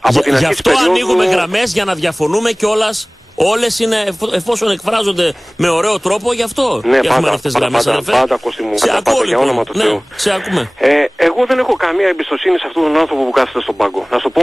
από Για- την Γι' αρχή αυτό της περίοδου... ανοίγουμε γραμμές για να διαφωνούμε κιόλας. Όλες είναι, εφ- εφόσον εκφράζονται με ωραίο τρόπο, γι' αυτό Ναι, και έχουμε πάντα, αυτές τις πάντα, γραμμές, πάντα, αδερφέ. πάντα, Κώστη μου, Σε πάντα, ακούω, πάντα, για λοιπόν. όνομα του Ναι, Θεού. σε ακούμε. Ε, εγώ δεν έχω καμία εμπιστοσύνη σε αυτόν τον άνθρωπο που κάθεται στον πάγκο. Να σου πω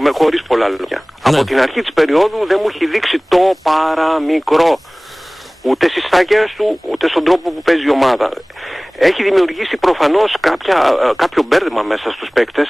με χωρίς πολλά λόγια. Ναι. Από την αρχή της περίοδου δεν μου έχει δείξει το παραμικρό. Ούτε στις στάκες του, ούτε στον τρόπο που παίζει η ομάδα. Έχει δημιουργήσει προφανώς κάποια, ε, κάποιο μπέρδεμα μέσα στους παίκτες.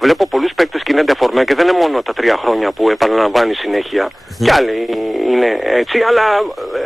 Βλέπω πολλούς παίκτες κινούνται φορμέ και δεν είναι μόνο τα τρία χρόνια που επαναλαμβάνει συνέχεια. Κι άλλοι είναι έτσι, αλλά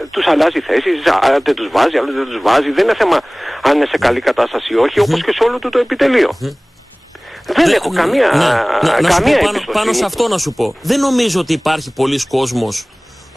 ε, τους αλλάζει θέσεις, α, δεν τους βάζει, άλλους δεν τους βάζει. Δεν είναι θέμα αν είναι σε καλή κατάσταση ή όχι, όπως και σε όλο του το επιτελείο. Δεν Ναι, έχω ναι, καμία, ναι. Να- να σου καμία πω πάνω, εμπιστοσύνη. πάνω σε αυτό να σου πω. Δεν νομίζω ότι υπάρχει πολλοί κόσμος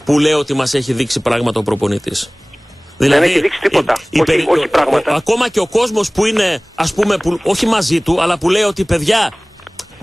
που λέει ότι μας έχει δείξει πράγματα ο προπονητής. Δεν έχει δείξει τίποτα. Όχι- όχι πράγματα. ο- ακόμα και ο κόσμος που είναι, ας πούμε, που, όχι μαζί του, αλλά που λέει ότι παιδιά,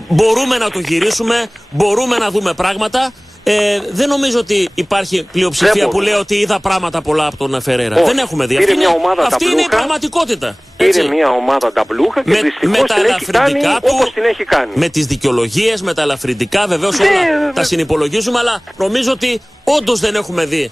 μπορούμε να το γυρίσουμε, μπορούμε να δούμε πράγματα. Ε, δεν νομίζω ότι υπάρχει πλειοψηφία Δεν που μπορούμε. λέει ότι είδα πράγματα πολλά από τον Φεραίρα. Όχι. Δεν έχουμε δει. Πήρε Αυτή, μια είναι, ομάδα αυτή είναι η ταμπλούχα. πραγματικότητα. Πήρε έτσι. μια ομάδα ταμπλούχα και με, δυστυχώς με τα την έχει κάνει ελαφρυντικά του, όπως την έχει κάνει. με τις δικαιολογίες, με τα ελαφρυντικά, βεβαίως Ναι, όλα βέβαια. τα συνυπολογίζουμε, αλλά νομίζω ότι όντως δεν έχουμε δει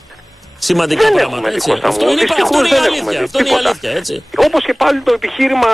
σημαντικά Δεν πράγματα. έχουμε δει έτσι. Κώστα μου. Αυτό είναι, η- Δυστυχώς αυτό είναι η δεν έχουμε αλήθεια. δει Αυτό είναι η τίποτα. αλήθεια, έτσι. Όπως και πάλι το επιχείρημα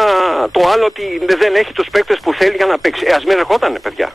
το άλλο ότι δεν έχει τους παίκτες που θέλει για να παίξει. Ε, ας μην ερχότανε παιδιά.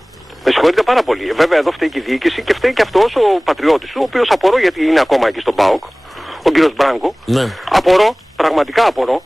Με συγχωρείτε πάρα πολύ. Βέβαια εδώ φταίει και η διοίκηση και φταίει και αυτός ο πατριώτης του, ο οποίος απορώ γιατί είναι ακόμα εκεί στον ΠΑΟΚ, ο κύριος Μπράγκο. Ναι. Απορώ, πραγματικά απορώ.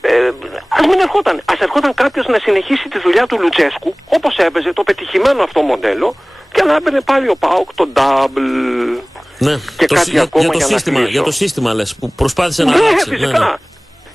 Ε, ας μην ερχόταν. Ας ερχόταν κάποιος να συνεχίσει τη δουλειά του Λουτσέσκου, όπως έπαιζε το πετυχημένο αυτό μοντέλο, και να έμπαινε πάλι ο ΠΑΟΚ το double. Ναι. Και το, κάτι για, ακόμα για το για να σύστημα, κλείσω. για το σύστημα λες, που προσπάθησε να Ναι, αλλάξει. φυσικά.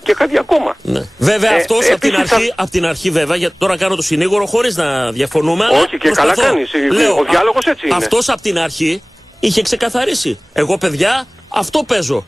Και κάτι ακόμα. Ναι. Βέβαια Ε, αυτός από την, επίσης θα- αρχή, απ' την αρχή βέβαια, γιατί τώρα κάνω το συνήγορο χωρίς να διαφωνούμε. αλλά Όχι, και καλά προσπαθώ. κάνεις. Ο διάλογος έτσι είναι. Αυτός από την αρχή είχε ξεκαθαρίσει. Εγώ παιδιά αυτό παίζω.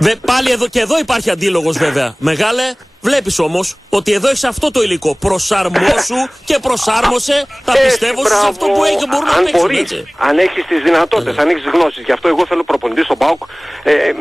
Βε, πάλι εδώ και εδώ υπάρχει αντίλογος βέβαια. Μεγάλε, βλέπεις όμως ότι εδώ έχεις αυτό το υλικό. Προσαρμόσου και προσάρμοσε τα Έτσι, πιστεύω σου σε αυτό μπράβο. που έχει και μπορούν να αν παίξουν μπορείς, έτσι. αν έχεις τις δυνατότητες, αν έχεις γνώσεις. Γι' αυτό εγώ θέλω προπονητή στον ΠΑΟΚ. Ε, ε,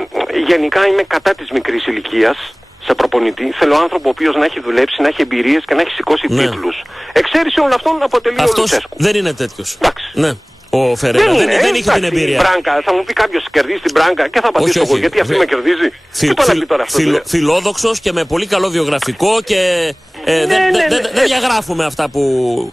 γενικά είμαι κατά της μικρής ηλικίας σε προπονητή. Θέλω άνθρωπο ο οποίος να έχει δουλέψει, να έχει εμπειρίες και να έχει σηκώσει Ναι. τίτλους. Εξαίρεση όλων αυτών αποτελεί ο Αυτός Λουτσέσκου. δεν είναι τέτοιος. Εντάξει. Ναι. Ο Φεραίρα δεν, είναι, δεν είχε την εντάξει, εμπειρία. Η μπράγκα, θα μου πει κάποιος κερδίζει την μπράγκα και θα απαντήσω Όχι, εγώ όχι. γιατί αυτή Βε- με κερδίζει. Φι- Τι πάει να φι- πει τώρα αυτός. φιλο- δηλαδή; φιλόδοξος και με πολύ καλό βιογραφικό και ε, Ναι, δεν ναι, δεν- ναι, δεν ναι. διαγράφουμε αυτά που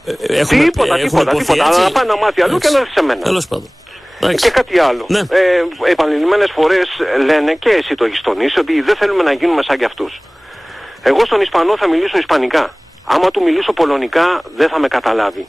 ε, έχουμε, Τίποτα, έχουμε τίποτα, υποθεί, τίποτα. έτσι. Αλλά να πάει να μάθει αλλού και να έρθει σε μένα. Τέλος πάντων. Και Εντάξει. κάτι άλλο. Ναι. Ε, επανειλημμένες φορές λένε και εσύ το έχεις τονίσει ότι δεν θέλουμε να γίνουμε σαν κι αυτούς. Εγώ στον Ισπανό θα μιλήσω Ισπανικά. Άμα του μιλήσω Πολωνικά δεν θα με καταλάβει.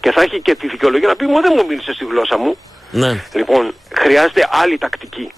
Και θα έχει και τη δικαιολογία να πει μου δεν μου μίλησες στη γλώσσα μου. Ναι. Λοιπόν, χρειάζεται άλλη τακτική.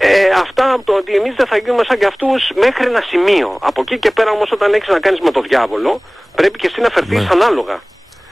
Ε, αυτά από το ότι εμείς δεν θα γίνουμε σαν και αυτούς μέχρι ένα σημείο. Από εκεί και πέρα όμως όταν έχεις να κάνεις με το διάβολο πρέπει και εσύ να φερθείς Ναι. ανάλογα.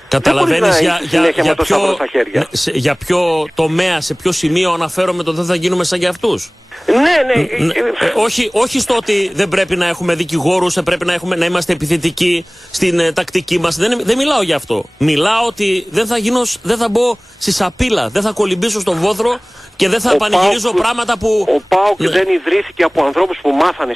Καταλαβαίνεις Δεν μπορείς να για, έχεις για, συνέχεια για, με το ποιο, σταυρό στα χέρια. ναι, σε- για ποιο τομέα, σε ποιο σημείο αναφέρομαι το δεν θα γίνουμε σαν για αυτούς; Ναι, ναι. Ναι, ε, ε, ε, όχι, όχι στο ότι δεν πρέπει να έχουμε δικηγόρους, πρέπει να, έχουμε, να είμαστε επιθετικοί στην ε, τακτική μας. Δεν, δεν μιλάω για αυτό. Μιλάω ότι δεν θα, γίνω, σ- δεν θα μπω στη σαπίλα, δεν θα κολυμπήσω στον βόθρο και δεν θα ο πανηγυρίζω ΠΑΟΚ- πράγματα που. Ο ΠΑΟΚ Ναι. δεν ιδρύθηκε από ανθρώπους που μάθανε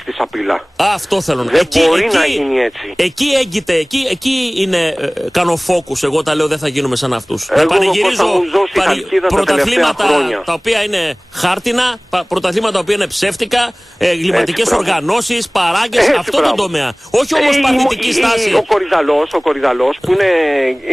στη σαπίλα. Α, αυτό θέλω να Δεν μπορεί να γίνει έτσι. Εκεί έγκυται, εκεί, εκεί είναι. Ε, ε, κάνω focus. Εγώ τα λέω δεν θα γίνουμε σαν αυτούς. Εγώ, Να πανηγυρίζω Κώστα μου, ζω στη Χαλκίδα τα πρωταθλήματα τελευταία χρόνια. τα οποία είναι χάρτινα, πα- πρωταθλήματα τα οποία είναι ψεύτικα, ε, εγκληματικέ μπράβο. οργανώσεις, παράγκες, Έτσι, αυτό το μπράβο. τομέα. Όχι όμως Ε, η- παθητική η- στάση. Ο Κορυδαλός, ο Κορυδαλός που είναι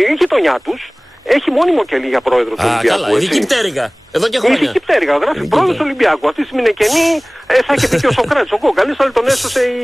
η γειτονιά τους, έχει μόνιμο κελί για πρόεδρος του Α, Ολυμπιακού. καλά, ειδική έτσι. πτέρυγα. Εδώ και Είναι χρόνια. ειδική πτέρυγα, γράφει Ειδική πρόεδρος του πτέρυγα. Ολυμπιακού. Αυτή τη στιγμή είναι κενή, ε, θα είχε πει και ο Σοκράτης, ο Κόκαλης, αλλά τον έσωσε η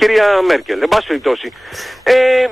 κυρία Μέρκελ. Εν πάση περιπτώσει. Ε, ε,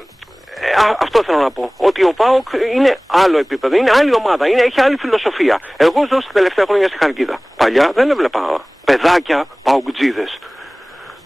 α- αυτό θέλω να πω. Ότι ο ΠΑΟΚ είναι άλλο επίπεδο, είναι άλλη ομάδα, είναι, έχει άλλη φιλοσοφία. Εγώ ζω στα τελευταία χρόνια στη Χαλκίδα. Παλιά δεν έβλεπα παιδάκια παουκτζίδες.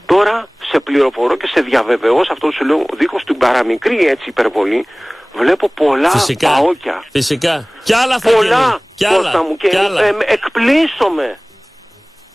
Τώρα σε πληροφορώ και σε διαβεβαιώ σε αυτό που σου λέω, δίχως την παραμικρή έτσι υπερβολή, βλέπω πολλά Φυσικά. παόκια. Φυσικά. Κι άλλα θα Πολλά, γίνουν. Κι άλλα. Κώστα μου, και Κι άλλα. ε, με- εκπλήσωμαι.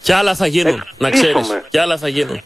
Κι άλλα θα γίνουν. Να ξέρεις. Εκπλήσωμαι. Κι άλλα θα γίνουν.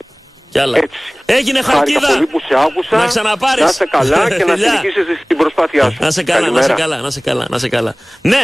Κι άλλα. Έτσι. Έγινε Χάρηκα χαλκίδα. πολύ που σε άκουσα. Να ξαναπάρεις. Να είσαι καλά και να Φιλιά. συνεχίσεις την προσπάθειά σου. Να σε καλά, να Καλημέρα. σε καλά, να σε καλά, να σε καλά. Ναι!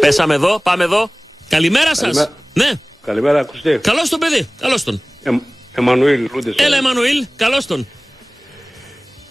Πέσαμε εδώ, πάμε εδώ. Καλημέρα σας. Καλημέρα. Ναι, Καλημέρα, ακουστέ. καλώς τον παιδί, καλώς τον. Ε, Εμμανουήλ Λούντες. Έλα, Εμμανουήλ, καλώς τον.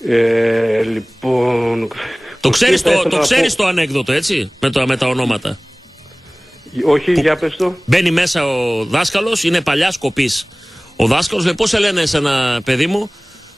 Ε, λοιπόν... Το Κωστή, ξέρεις θα το, ήθελα το, να ξέρεις πω- το ανέκδοτο, έτσι, με, το, με τα ονόματα; Όχι, για πες το. Μπαίνει μέσα ο δάσκαλος, είναι παλιά κοπή. Ο δάσκαλος λέει: Πώς σε λένε σε ένα παιδί μου,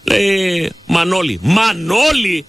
λέει Μανώλη. Μανώλη!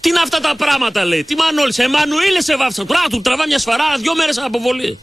Τι είναι αυτά τα πράγματα, λέει; Τι Μανώλη, σε Εμμανουήλ σε βάφτισαν. Τώρα του τραβά μια σφαρά, δύο μέρες αποβολή.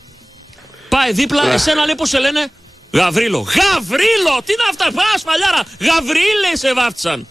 Πάει δίπλα, εσένα λέει πώς σε λένε; Γαβρίλο. Γαβρίλο! Τι είναι αυτά, πας παλιάρα. Γαβρίλε σε βάφτισαν.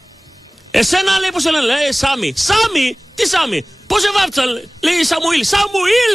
Εσένα λέει πώ σε λένε, λέει Σάμι. Σάμι! Τι Σάμι! Πώς σε βάφτισαν, λέει Σαμουήλ. Σαμουήλ!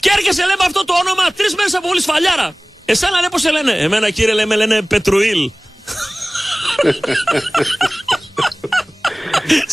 Και έρχεσαι λέμε αυτό το όνομα τρεις μέρες από πολύ σφαλιάρα. Εσένα λέει πώ σε λένε. Εμένα κύριε λέει με λένε Πετρουήλ.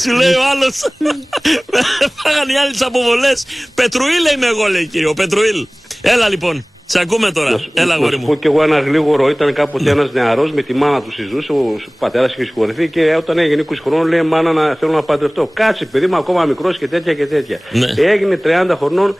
Σου λέει ο άλλος. Φάγανε οι άλλοι τις αποβολές. Πετρουήλ είμαι εγώ, λέει κύριο. Πετρουήλ. Έλα λοιπόν. Σε ακούμε τώρα. Έλα, να αγόρι σου πω μου. κι εγώ ένα γλίγορο. Ήταν κάποτε ένας νεαρός με τη μάνα του συζούσε. Ο πατέρας είχε συγχωρηθεί και όταν έγινε 20 χρόνων λέει μάνα να θέλω να παντρευτώ. Κάτσε παιδί μου ακόμα μικρός και τέτοια και τέτοια. Ναι. Έγινε 30 χρονών.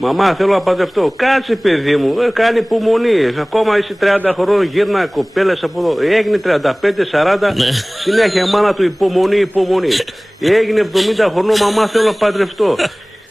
Μαμά θέλω να παντρευτώ. Κάτσε παιδί μου. Ε, κάνει υπομονή. Ακόμα είσαι 30 χρονών γύρνα κοπέλες από εδώ. Έγινε 35-40. Ναι. Συνέχεια η μάνα του υπομονή υπομονή. Έγινε 70 χρονών μαμά θέλω να παντρευτώ.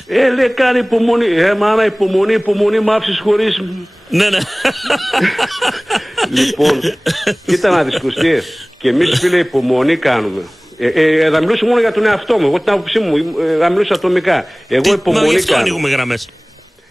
Ε, λέει κάνει υπομονή. Ε, μάνα υπομονή, υπομονή, μ' άφησες χωρίς... Ναι, ναι. Λοιπόν, κοίτα να δεις Κωστή, και εμείς φίλε υπομονή κάνουμε. Ε, ε, θα μιλήσω μόνο για τον εαυτό μου, εγώ την άποψή μου, ε, θα μιλήσω ατομικά. Εγώ Τι- Μα γι' υπομονή αυτό κάνω. ανοίγουμε γραμμές.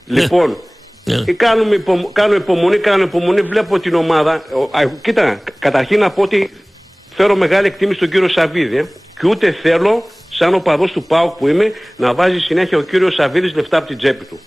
Λοιπόν, Ναι. ε, κάνουμε υπομο- κάνω υπομονή, κάνω υπομονή, βλέπω την ομάδα. Ο- α, κοίτα, καταρχήν να πω ότι φέρω μεγάλη εκτίμηση στον κύριο Σαββίδη ε, και ούτε θέλω, σαν οπαδός του ΠΑΟΚ που είμαι, να βάζει συνέχεια ο κύριος Σαββίδης λεφτά από την τσέπη του.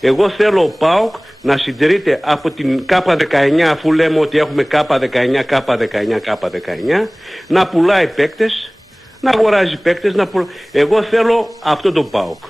Εγώ θέλω ο ΠΑΟΚ να συντηρείται από την ΚΑΠΑ19 αφού λέμε ότι έχουμε ΚΑΠΑ19, ΚΑΠΑ19, ΚΑΠΑ19 να πουλάει παίκτες, να αγοράζει παίκτες, να πουλ... Εγώ θέλω αυτό το ΠΑΟΚ.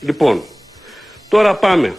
Λοιπόν, τώρα πάμε.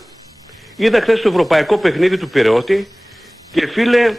Είδα χθες το ευρωπαϊκό παιχνίδι του Πυραιώτη και φίλε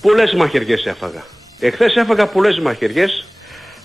πολλές μαχαιριές έφαγα. Εχθές έφαγα πολλές μαχαιριές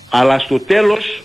αλλά στο τέλος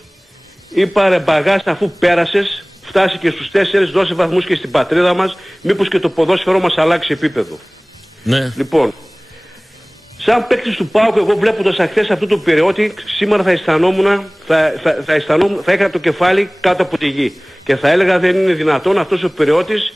είπα ρε μπαγάς αφού πέρασες φτάσει και στους τέσσερις δώσε βαθμούς και στην πατρίδα μας μήπως και το ποδόσφαιρό μας αλλάξει επίπεδο. Ναι. Λοιπόν, σαν παίκτης του ΠΑΟΚ εγώ βλέποντας χθες αυτό το Πυραιώτη σήμερα θα αισθανόμουν, θα, θα, θα, αισθανόμουν, θα είχα το κεφάλι κάτω από τη γη και θα έλεγα δεν είναι δυνατόν αυτός ο Πυραιώτης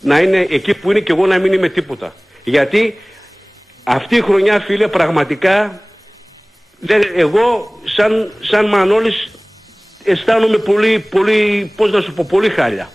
να είναι εκεί που είναι και εγώ να μην είμαι τίποτα. Γιατί αυτή η χρονιά φίλε πραγματικά δεν, εγώ σαν, σαν Μανώλης αισθάνομαι πολύ, πολύ, πώς να σου πω, πολύ χάλια.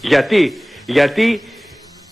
Γιατί, γιατί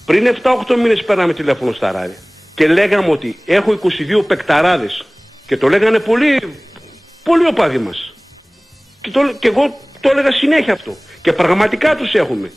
πριν 7-8 μήνες πέραμε τηλέφωνο στα ράδια και λέγαμε ότι έχω 22 πεκταράδες και το λέγανε πολύ, πολύ οπαδοί μας. Και, το, και εγώ το έλεγα συνέχεια αυτό. Και πραγματικά τους έχουμε.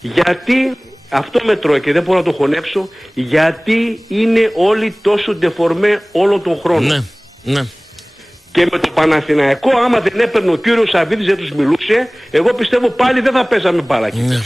Γιατί αυτό με τρώει και δεν μπορώ να το χωνέψω, γιατί είναι όλοι τόσο ντεφορμέ όλο τον χρόνο. Ναι, ναι. Και με το Παναθηναϊκό, άμα δεν έπαιρνε ο κύριος Σαββίδης δεν τους μιλούσε, εγώ πιστεύω πάλι δεν θα παίζαμε μπάλα εκεί. Ναι.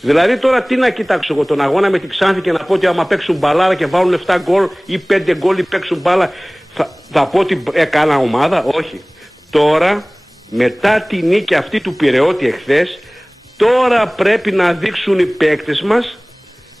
Δηλαδή τώρα τι να κοιτάξω εγώ τον αγώνα με την Ξάνθη και να πω ότι άμα παίξουν μπαλάρα και βάλουν 7 γκολ ή 5 γκολ ή παίξουν μπάλα θα, θα πω ότι έκανα ομάδα. Όχι. Τώρα μετά τη νίκη αυτή του Πυραιώτη εχθές τώρα πρέπει να δείξουν οι παίκτες μας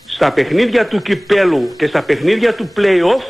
στα παιχνίδια του κυπέλου και στα παιχνίδια του play-off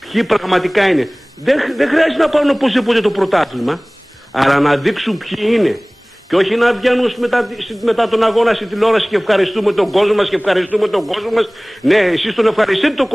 ποιοι πραγματικά είναι. Δεν, δεν χρειάζεται να πάρουν οπωσδήποτε το πρωτάθλημα αλλά να δείξουν ποιοι είναι. Και όχι να βγαίνουν μετά, μετά τον αγώνα στην τηλεόραση και ευχαριστούμε τον κόσμο μας και ευχαριστούμε τον κόσμο μας. Ναι, εσείς τον ευχαριστείτε, τον,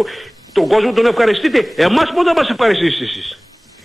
τον κόσμο τον ευχαριστείτε. Εμάς πότε μας ευχαριστήσετε εσείς;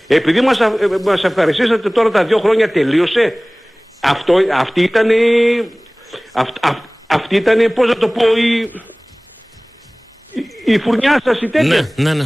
Επειδή μας, α- ε, μας ευχαριστήσατε τώρα τα δύο χρόνια τελείωσε. Αυτό, αυτή ήταν η, αυ- αυ- αυτή ήταν, πώς να το πω, η, η, η φουρνιά σας η τέτοια. Ναι, ναι, ναι.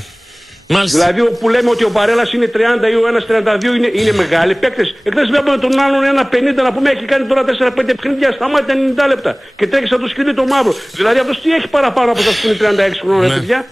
Μάλιστα. Δηλαδή που λέμε ότι ο Παρέλας είναι 30 ή ο ένας 32 είναι, είναι μεγάλοι παίκτες. Εχθές βλέπουμε τον άλλον ένα 50 να πούμε έχει κάνει τώρα 4-5 παιχνίδια σταμάτητα 90 λεπτά και τρέχει σαν το σκυλί το μαύρο. Δηλαδή αυτός τι έχει παραπάνω από σας που είναι 36 χρόνια Ναι. παιδιά;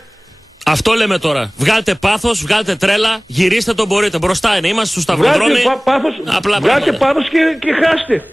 Αυτό λέμε τώρα. Βγάλτε πάθος, βγάλτε τρέλα, γυρίστε τον μπορείτε. Μπροστά είναι. Είμαστε στο Βγάλτε σταυροδρόμι. πά- πάθος, Απλά βγάλτε πράγματα. πάθος και, και χάστε.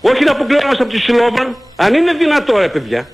Όχι να αποκλείομαστε από τη Σιλόβαν. Αν είναι δυνατό ρε παιδιά.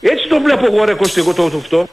Έτσι το βλέπω εγώ ρε Κώστη, εγώ το, το αυτό.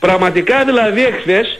Πραγματικά δηλαδή εχθές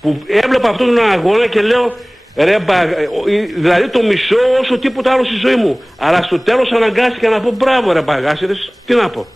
που έβλεπα αυτόν τον αγώνα και λέω ρε μπα, ε, ο- ε, δηλαδή το μισό όσο τίποτα άλλο στη ζωή μου. Αλλά στο τέλος αναγκάστηκα να πω μπράβο ρε μπαγάσιδες. Τι να πω.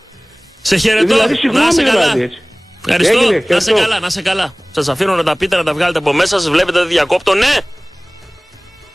Σε χαιρετώ. Δηλαδή να συγγνώμη είσαι καλά. δηλαδή έτσι. Ευχαριστώ. Έγινε, να είσαι ευχαριστώ. καλά, να είσαι καλά. Σας αφήνω να τα πείτε, να τα βγάλετε από μέσα σας. Βλέπετε, δεν διακόπτω. Ναι!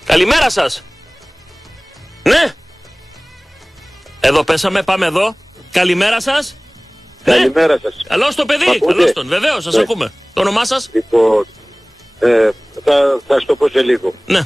Καλημέρα σας. Ναι! Εδώ πέσαμε, πάμε εδώ. Καλημέρα σας. Καλημέρα σας. Καλώ το παιδί. Μ' ακούτε; Καλώς τον. Βεβαίως, σας Ναι. ακούμε. Το όνομά σας; Λοιπόν, ε, θα, θα σου το πω σε λίγο. Ναι.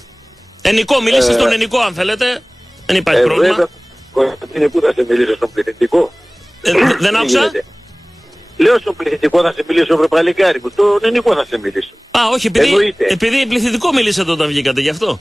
Ενικό, μιλήστε Ε, στον ενικό αν θέλετε. Δεν υπάρχει Ε, πρόβλημα. βέβαια, Κωνσταντίνε, πού θα σε μιλήσω στον πληθυντικό; Ε, δεν Τι άκουσα; γίνεται; Λέω στον πληθυντικό θα σε μιλήσω over παλικάρι μου. Στον ενικό θα σε μιλήσω. Α, όχι, επειδή, Εννοείται. επειδή πληθυντικό μιλήσατε όταν βγήκατε γι' αυτό.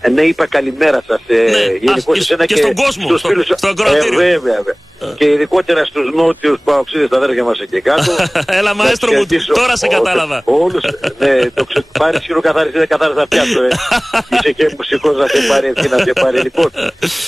Ε, ναι, είπα καλημέρα σας ε, Ναι, γενικώς α, και- εσένα και στον κόσμο, στους στο- φίλους- στο ακροατήριο. Ε, βέβαια, βέβαια. Και ειδικότερα στους νότιους παοξίδες τα αδέρφια μας εκεί κάτω. Έλα, Να μαέστρο τους μου, χαιρετήσω τώρα σε ό- κατάλαβα. Όλους, ναι, το ξε... πάρεις χειρό καθάριση, δεν καθάρισα να πιάσω, ε. Είσαι και μουσικός να σε πάρει εκεί, να σε πάρει. Λοιπόν,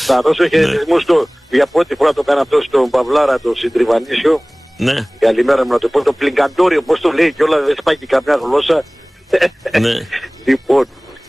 θα δώσω Ναι. χαιρετισμούς στο, για πρώτη φορά το κάνω αυτό στον Παυλάρα, τον Συντριβανίσιο. Ναι, Καλημέρα μου να το πω, το πλυγκαντόριο, πώς το λέει και όλα, δεν σπάει και καμιά γλώσσα. ναι. Λοιπόν,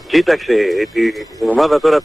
κοίταξε, την ομάδα τώρα,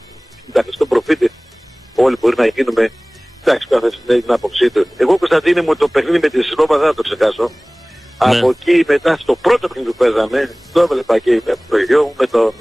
τα στον προφήτη, όλοι μπορεί να γίνουμε, εντάξει, κάθε έχει την άποψή του. Εγώ, Κωνσταντίνε μου, το παιχνίδι με τη Σλόβα δεν θα το ξεχάσω. Ναι. Από εκεί μετά, στο πρώτο παιχνίδι που παίζαμε, το έβλεπα εκεί με το γιο μου, με τον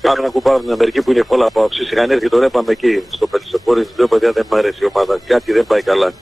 Κάνω να κουμπάρω την Αμερική που είναι φόλα από αύξηση. Είχαν έρθει το ρέπαμε εκεί στο Περιστοφόρη. Λέω παιδιά δεν μου αρέσει η ομάδα. Κάτι δεν πάει καλά.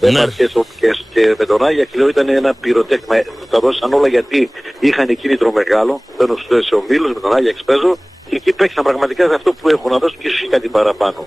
Δεν Ναι. μ' αρέσει και, και με τον Άγια λέω ήταν ένα πυροτέχνημα. Ε, Τα δώσαν όλα γιατί είχαν κίνητρο μεγάλο. Μπαίνω στο σε ομίλους με τον Άγια παίζω και εκεί παίξαν πραγματικά αυτό που έχουν να δώσουν και ίσως κάτι παραπάνω.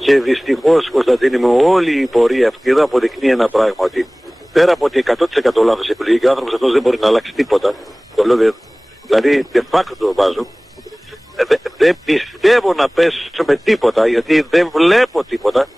Και δυστυχώς Κωνσταντίνη μου όλη η πορεία αυτή εδώ αποδεικνύει ένα πράγμα ότι πέρα από ότι 100% λάθος επιλογή και ο άνθρωπος αυτός δεν μπορεί να αλλάξει τίποτα. Το λέω δε- δηλαδή de facto το βάζω. Ε, δε- Δεν πιστεύω να πέσω με τίποτα γιατί δεν βλέπω τίποτα.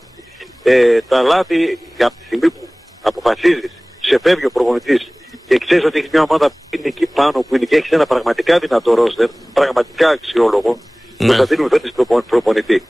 Ε, τα λάθη από τη στιγμή που αποφασίζεις, σε φεύγει ο προπονητής και ξέρεις ότι έχεις μια ομάδα που είναι εκεί πάνω που είναι και έχεις ένα πραγματικά δυνατό ρόστερ, πραγματικά αξιόλογο, Ναι. ναι. Κωνσταντίνου μου φέρνεις προπο- προπονητή.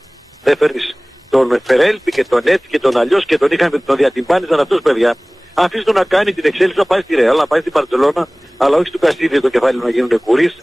Δεν φέρνεις τον Φερέλπη και τον έτσι και τον αλλιώς και τον είχαμε τον διατυμπάνιζαν αυτούς παιδιά. Αφήστε τον να κάνει την εξέλιξη να πάει στη Ρεάλ, να πάει στην Παρσελώνα, αλλά όχι του Καστίδη το κεφάλι να γίνουν κουρίς.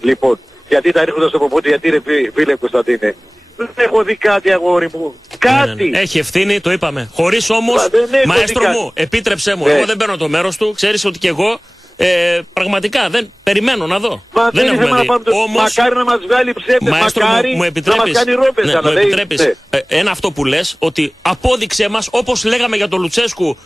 Λοιπόν, γιατί τα ρίχνοντας στο προπονητή, γιατί ρε φι- φίλε Κωνσταντίνε. Δεν έχω δει κάτι αγόρι μου. Κάτι. Ναι, ναι. Έχει ευθύνη, το είπαμε. Χωρίς όμως, Μα δεν έχω μαέστρο δει κάτι. μου, επίτρεψέ μου, Ναι. εγώ δεν παίρνω το μέρος του. Ξέρεις ότι και εγώ ε, πραγματικά δεν περιμένω να δω. Μα δεν, έχουμε ήθελα να δει. πάμε το... Όμως, Μακάρι να μας βγάλει ψεύτες, Μαέστρο μακάρι μου, μου να επιτρέπεις, μας κάνει ρόμπες. ναι, αλλά μου δεν- επιτρέπεις ναι. ε, ένα αυτό που λες, ότι απόδειξε μας, όπως λέγαμε για τον Λουτσέσκου, δ-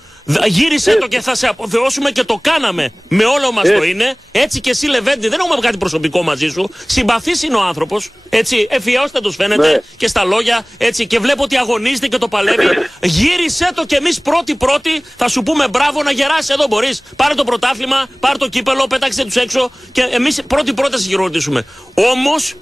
γύρισε Ναι. το και θα σε αποθεώσουμε και το κάναμε. Με όλο μας Ναι. το είναι. Έτσι και εσύ Λεβέντη, δεν έχουμε κάτι προσωπικό μαζί σου. Συμπαθής είναι ο άνθρωπος, έτσι, εφιέστατος φαίνεται Ναι. και στα λόγια, έτσι, και βλέπω ότι αγωνίζεται και το παλεύει. Γύρισε το και εμείς πρώτοι-πρώτοι θα σου πούμε μπράβο να γεράσεις εδώ μπορείς. Πάρε το πρωτάθλημα, πάρε το κύπελο, πέταξε τους έξω και εμείς πρώτοι-πρώτοι θα σε χειροκροτήσουμε. Όμως,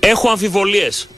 έχω αμφιβολίες.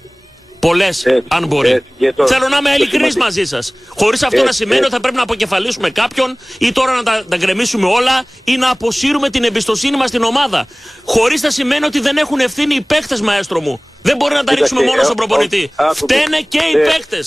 Πολλές, αν μπορεί. έτσι. Και το- Θέλω να είμαι το ειλικρινής σημαντικό- μαζί σας. Χωρίς αυτό να Έτσι, σημαίνει έτσι. ότι θα πρέπει να αποκεφαλίσουμε κάποιον ή τώρα να τα, τα γκρεμίσουμε όλα ή να αποσύρουμε την εμπιστοσύνη μας στην ομάδα. Χωρίς να σημαίνει ότι δεν έχουν ευθύνη οι παίχτε, μαέστρο μου. Δεν μπορεί να τα Κοίταξε, ρίξουμε μόνο ε, στον προπονητή. ο- άκουμε. Φταίνε και οι Ε, παίχτε.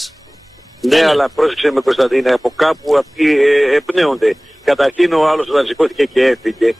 Ναι, αλλά πρόσεξε με Κωνσταντίνε, από κάπου αυτοί ε, εμπνέονται. Καταρχήν ο άλλος όταν σηκώθηκε και έφυγε,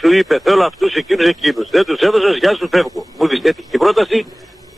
σου είπε θέλω αυτούς εκείνους εκείνους. Δεν τους έδωσες, γεια σου φεύγω. Μου δεις έτυχε η πρόταση,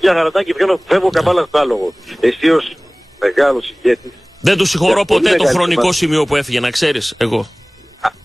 για χαρατάκι βγαίνω, φεύγω καμπάλα στο άλογο. Εσύ ως μεγάλος ηγέτης, Δεν του συγχωρώ πολύ ποτέ το μεγάλη χρονικό ομάδα. σημείο που έφυγε, να ξέρεις. Εγώ.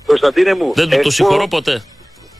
Κωνσταντίνε μου, Δεν του εγώ το συγχωρώ ποτέ.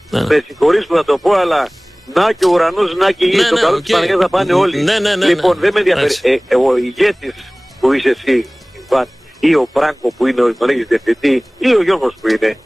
Ναι. με συγχωρείς που θα το πω, αλλά να και ο ουρανός, να και η γη, Ναι, το ναι, καλό οκ. της Παναγιάς θα πάνε όλοι. Ναι, ναι, ναι, λοιπόν, ναι. δεν με ενδιαφέρει. Εντάξει. Ε, ο ηγέτης που είσαι εσύ, Ιβάν, ή ο Φράγκο που είναι ο τον έχεις διευθυντή, ή ο Γιώργος που είναι,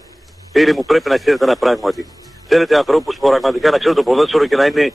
φίλοι μου πρέπει να ξέρετε ένα πράγμα ότι θέλετε ανθρώπους που πραγματικά να ξέρουν το ποδόσφαιρο και να, είναι,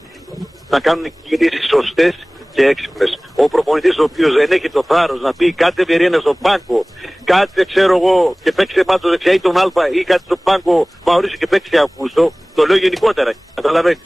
να κάνουν κινήσεις σωστές και έξυπνες. Ο προπονητής ο οποίος δεν έχει το θάρρος να πει κάτσε Βιερίνα στον πάγκο, κάτσε ξέρω εγώ και παίξε μάτως δεξιά ή τον Α ή κάτσε στον πάγκο Μαουρίσιο και παίξε Αυγούστο, το λέω γενικότερα, καταλαβαίνεις.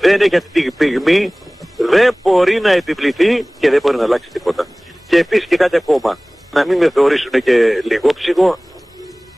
Δεν έχει αυτή τη πυγμή, δεν μπορεί να επιβληθεί και δεν μπορεί να αλλάξει τίποτα. Και επίσης και κάτι ακόμα, να μην με θεωρήσουν και λιγόψυχο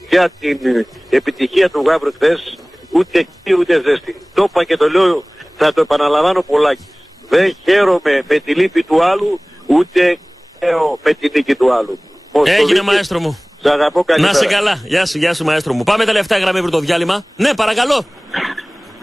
για την επιτυχία του Γάβρου χθες, ούτε εκεί ούτε ζέστη. Το είπα και το λέω, θα το επαναλαμβάνω πολλάκις. Δεν χαίρομαι με τη λύπη του άλλου, ούτε χαίρομαι με τη νίκη του άλλου. Έγινε Μοσκοβίτη, μαέστρο μου. Σ' αγαπώ καλή Να σε μέρα. καλά. Γεια σου, γεια σου, μαέστρο μου. Πάμε τελευταία γραμμή πριν το διάλειμμα. Ναι, παρακαλώ.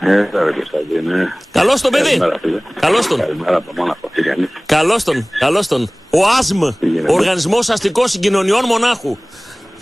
Ε, θα ρε Κωνσταντίνε. Καλώς τον παιδί. Καλημέρα, φίλε. Καλώς τον. Καλημέρα από μόνο αυτό. Τι κάνεις. Καλώς τον. Καλώς τον. Ο ΑΣΜ. γίνεται; Οργανισμός Αστικών Συγκοινωνιών Μονάχου.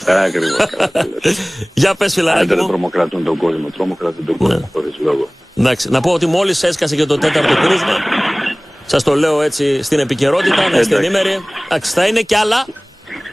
Ακριβώς. καλά το λες. Για πες, Άντε φιλαράκι δεν μου. τρομοκρατούν τον κόσμο. Τρομοκρατούν τον Ναι. κόσμο χωρίς λόγο. Εντάξει, να πω ότι μόλις έσκασε και το τέταρτο κρούσμα. Σας το λέω έτσι στην επικαιρότητα, να είστε Εντάξει. ενήμεροι. Εντάξει, θα είναι κι άλλα.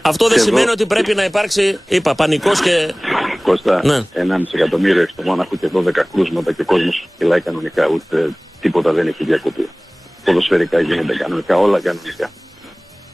Αυτό δεν Και εδώ- σημαίνει ότι πρέπει να υπάρξει, είπα, πανικός και. Κώστα, Ναι. 1,5 εκατομμύριο έχεις στο Μόναχο και 12 κρούσματα και ο κόσμος κυλάει κανονικά. Ούτε τίποτα δεν έχει διακοπεί. Ποδοσφαιρικά γίνεται κανονικά, όλα κανονικά.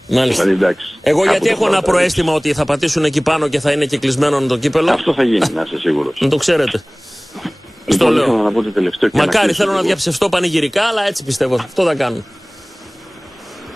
Μάλιστα. Δηλαδή εντάξει. Εγώ κάπου γιατί το έχω ένα πρώτο προαίσθημα ότι θα πατήσουν εκεί πάνω και θα είναι και κλεισμένο το κύπελο. Αυτό θα γίνει, να είσαι σίγουρος. Να το ξέρετε. Στο Λοιπόν, λέω. ήθελα να πω το τελευταίο και Μακάρι κλείσω θέλω να λίγο. διαψευστώ πανηγυρικά, αλλά έτσι πιστεύω. Αυτό θα κάνω.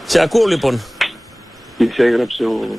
Σε ακούω λοιπόν. Τι σε έγραψε ο,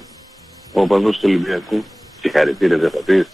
ο οπαδός του Ολυμπιακού. Συγχαρητήρια δεν θα πεις.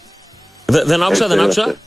Δε- δεν άκουσα, Έτσι δεν άκουσα. έγραψε.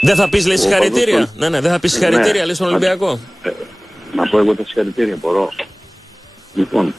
Δεν θα πεις λέει Ο συγχαρητήρια. οπαδός του- Ναι, ναι, δεν θα πεις συγχαρητήρια, Ναι. λέει στον Ολυμπιακό. Ε, να πω εγώ τα συγχαρητήρια, μπορώ. Λοιπόν,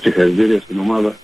συγχαρητήρια στην ομάδα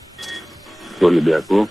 του Ολυμπιακού,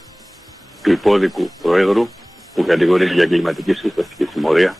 του υπόδικου Προέδρου, που κατηγορείται για κλιματική σύσταση και συμμορία.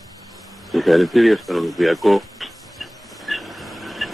Συγχαρητήρια στον Ολυμπιακό,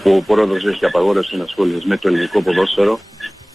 που ο Πρόεδρος έχει απαγόρευση να ασχοληθεί με το ελληνικό ποδόσφαιρο.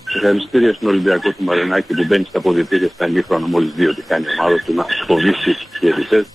Συγχαρητήρια στον Ολυμπιακό του Μαρινάκη που μπαίνει στα αποδυτήρια στα ημίχρονα μόλις δει ότι χάνει η ομάδα του να φοβήσει τους διαιτητές.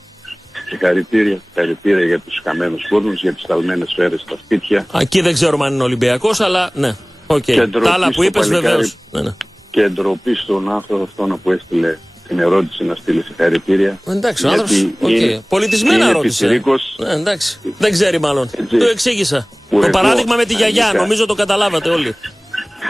Συγχαρητήρια, συγχαρητήρια για τους καμένους κόσμους, για τις σταλμένες σφαίρες στα σπίτια Εκεί δεν ξέρουμε αν είναι Ολυμπιακός, αλλά ναι. Οκ. Και ντροπή Τα άλλα που στο είπες παλικάρι. βεβαίως. Ναι, ναι. και ντροπή στον άνθρωπο αυτόν που έστειλε την ερώτηση να στείλει συγχαρητήρια. Εντάξει, ο Γιατί άνθρωπο. είναι- Πολιτισμένα είναι ρώτησε. πιτσιρίκος. Ναι, εντάξει. Δεν ξέρει μάλλον. Έτσι. Το εξήγησα. Που το εγώ, παράδειγμα με τη γιαγιά, αντικά. νομίζω το καταλάβατε όλοι.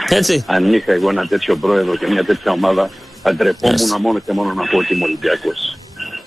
Έτσι. Αν είχα εγώ ένα τέτοιο πρόεδρο και μια τέτοια ομάδα, θα ντρεπόμουν Yes. μόνο και μόνο να πω ότι είμαι Ολυμπιακός.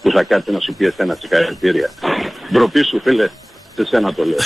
Που θα κάτσει να σου πει εσένα συγχαρητήρια. Ντροπή σου φίλε, σε σένα το λέω.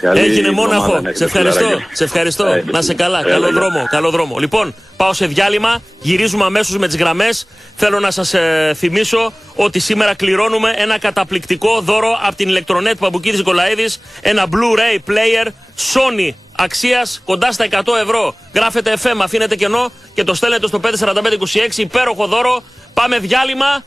Καλή Έγινε εβδομάδα μόναχο. να έχετε, Σε ευχαριστώ. φιλαράκια. Σε ευχαριστώ. Ε, Να σε καλά. έλα, Καλό γεια. δρόμο. Καλό δρόμο. Λοιπόν, πάω σε διάλειμμα. Γυρίζουμε αμέσως με τις γραμμές. Θέλω να σας θυμίσω ότι σήμερα κληρώνουμε ένα καταπληκτικό δώρο από την ηλεκτρονέτ Παμπουκίδη Νικολαίδης. Ένα Blu-ray player Sony αξίας κοντά στα 100 ευρώ. Γράφετε FM, αφήνετε κενό και το στέλνετε στο 54526. Υπέροχο δώρο. Πάμε διάλειμμα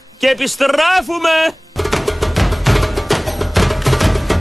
και επιστρέφουμε.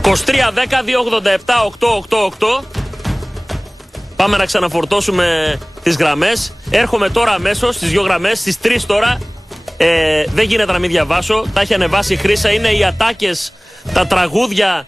23-10-287-888. Πάμε να ξαναφορτώσουμε τις γραμμές. Έρχομαι τώρα αμέσως στις δύο γραμμές, στις τρεις τώρα. Ε, δεν γίνεται να μην διαβάσω. Τα έχει ανεβάσει η Χρύσα. Είναι οι ατάκες, τα τραγούδια.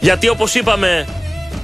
Γιατί όπως είπαμε,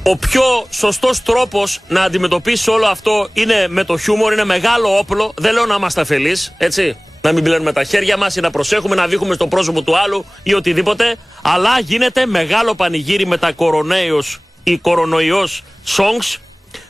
ο πιο σωστός τρόπος να αντιμετωπίσεις όλο αυτό είναι με το χιούμορ. Είναι μεγάλο όπλο. Δεν λέω να είμαστε αφελείς, έτσι. Να μην πλένουμε τα χέρια μας ή να προσέχουμε να δείχνουμε στο πρόσωπο του άλλου ή οτιδήποτε. Αλλά γίνεται μεγάλο πανηγύρι με τα κοροναίος ή κορονοϊός songs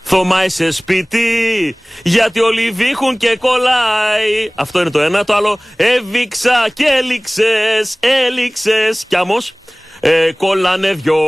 Θωμάει σε σπίτι, γιατί όλοι βήχουν και κολλάει. Αυτό είναι το ένα. Το άλλο, έβηξα και έληξες, έληξες. Κι άμως, ε, κολλάνε δυο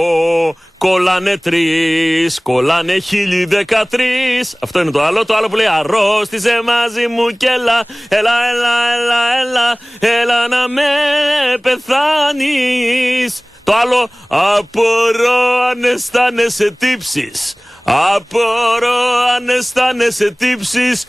κολλάνε τρεις, κολλάνε χίλιοι δεκατρεις. Αυτό είναι το άλλο. Το άλλο που λέει αρρώστησε μαζί μου και έλα, έλα, έλα, έλα, έλα, έλα να με πεθάνεις. Το άλλο, απορώ αν αισθάνεσαι τύψεις. Απορώ αν αισθάνεσαι τύψεις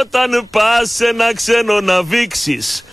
όταν πας σε ένα ξένο να βήξεις.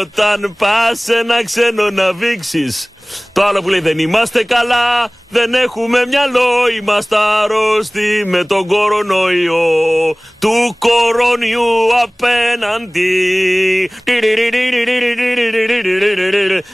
Όταν πας σε ένα ξένο να βήξεις. Το άλλο που λέει δεν είμαστε καλά, δεν έχουμε μυαλό, είμαστε αρρώστοι με τον κορονοϊό του κορονιού απέναντι.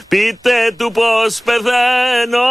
Πείτε του πως πεθαίνω.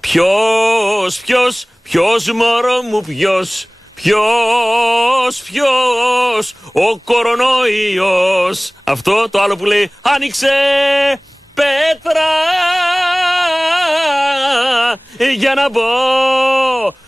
Ποιος, ποιος, ποιος μωρό μου ποιος, Ποιος, ποιος, ο κορονοϊός. Αυτό το άλλο που λέει άνοιξε πέτρα για να μπω.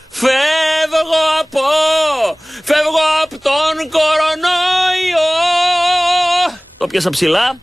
Φεύγω από, φεύγω από τον κορονοϊό. Το πιάσα ψηλά.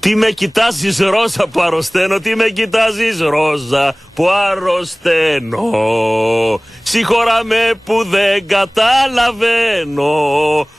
Τι με κοιτάζεις ρόζα που αρρωσταίνω, τι με κοιτάζεις ρόζα που αρρωσταίνω. Συγχώρα με που δεν καταλαβαίνω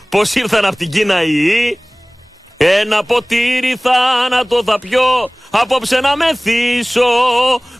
πως ήρθαν από την Κίνα οι ένα ποτήρι θάνατο θα πιω, απόψε να μεθύσω.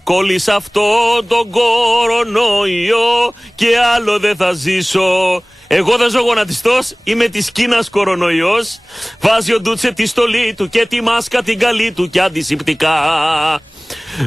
Κόλλεις αυτό τον κορονοϊό και άλλο δεν θα ζήσω. Εγώ δεν ζω γονατιστός, είμαι της Κίνας κορονοϊός. Βάζει ο Ντούτσε τη στολή του και τη μάσκα την καλή του και αντισηπτικά.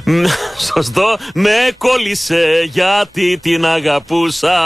Μ, Σωστό, με κόλλησε γιατί την αγαπούσα.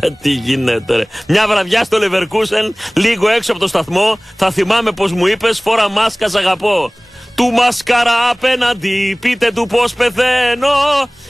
Ε, Τι γίνεται ρε. Μια βραδιά στο Leverkusen, λίγο έξω από το σταθμό, θα θυμάμαι πως μου είπες φόρα μάσκα σ' αγαπώ. Του μασκαρά απέναντι, πείτε του πως πεθαίνω.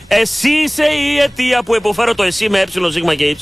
Εσύ είσαι η αιτία που υποφέρω το εσύ με ε, σίγμα και ε.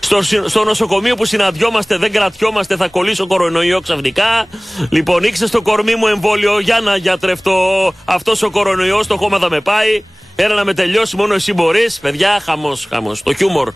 Στο, συ- στο νοσοκομείο που συναντιόμαστε δεν κρατιόμαστε, θα κολλήσω κορονοϊό ξαφνικά. Λοιπόν, ήξε στο κορμί μου εμβόλιο για να γιατρευτώ. Αυτός ο κορονοϊός το χώμα θα με πάει. Έλα να με τελειώσει, μόνο εσύ μπορείς. Παιδιά, χαμός, χαμός. Το χιούμορ.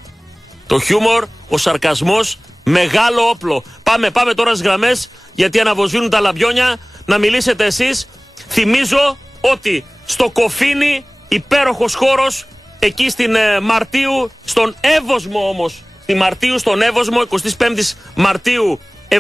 Το χιούμορ, ο σαρκασμός, μεγάλο όπλο. Πάμε, πάμε τώρα στις γραμμές, γιατί αναβοζούν τα λαμπιόνια. Να μιλήσετε εσείς. Θυμίζω ότι στο Κοφίνι, υπέροχος χώρος, εκεί στην ε, Μαρτίου, στον Εύωσμο όμως, στη Μαρτίου, στον Εύωσμο, 25 Μαρτίου 79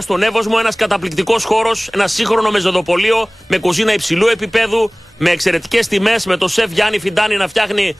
στον Εύωσμο, ένας καταπληκτικός χώρος, ένα σύγχρονο μεζοδοπολείο με κουζίνα υψηλού επίπεδου, με εξαιρετικές τιμές, με το σεφ Γιάννη Φιντάνη να φτιάχνει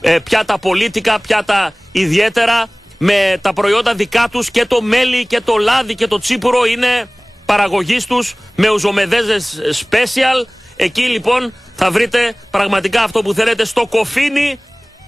ε, πιάτα πολίτικα, πιάτα ιδιαίτερα, με τα προϊόντα δικά τους και το μέλι και το λάδι και το τσίπουρο είναι παραγωγής τους με ουζομεδέζες special. Εκεί λοιπόν θα βρείτε πραγματικά αυτό που θέλετε στο κοφίνι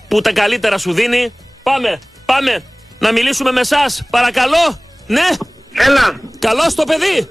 που τα καλύτερα σου δίνει. Πάμε, πάμε να μιλήσουμε με εσά. Παρακαλώ. Ναι. Έλα. Καλώς το παιδί.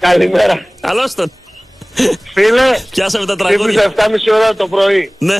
Καλημέρα. Καλώς τον. Φίλε, Πιάσαμε τα τραγούδια. ξύπνησα 7.30 ώρα το πρωί. Ναι.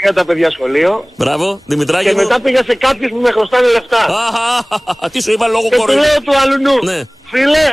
Πήγα τα παιδιά σχολείο Μπράβο, Δημητράκη και μου. μετά πήγα σε κάποιους που με χρωστάνε λεφτά. Α, τι σου είπα λόγω Και του κοροϊδού. λέω του αλουνού, Ναι. φίλε,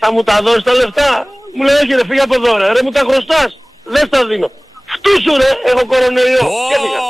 θα μου τα δώσεις τα λεφτά; Μου λέει, όχι ρε, φύγε από εδώ ρε, ρε μου τα χρωστάς. Δεν στα δίνω. Φτούσου ρε, έχω κορονοϊό. Και έφυγα.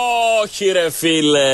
Όχι ρε φίλε.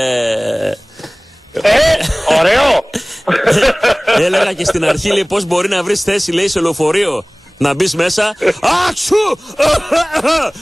Ε, ωραίο. Έλεγα και στην αρχή λέει πώς μπορεί να βρεις θέση λέει σε λεωφορείο; Να μπεις μέσα. Άξου!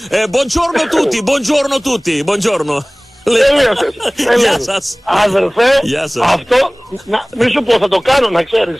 Ε, Buongiorno tutti, buongiorno tutti, buongiorno. Λέει, Τελείωσες. Γεια Τελείωσες. σας. Αδερφέ, Γεια σας. αυτό, να, μη σου πω, θα το κάνω, να ξέρεις.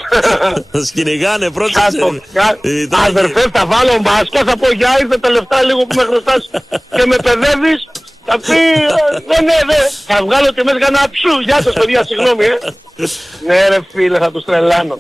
Θα σε κυνηγάνε Θα πρόσεξε. το κα- Ήταν- Αδερφέ, θα βάλω μάσκα, θα πω γεια, ήρθε τα λεφτά λίγο που με χρωστάς και με παιδεύεις. Θα πει, ε, δεν ναι, δεν. Θα βγάλω τιμές για να ψου. Γεια σας παιδιά, συγγνώμη, ε. ναι ρε φίλε, θα τους τρελάνω.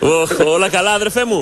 Οχ, Όλα καλά αδερφέ μου;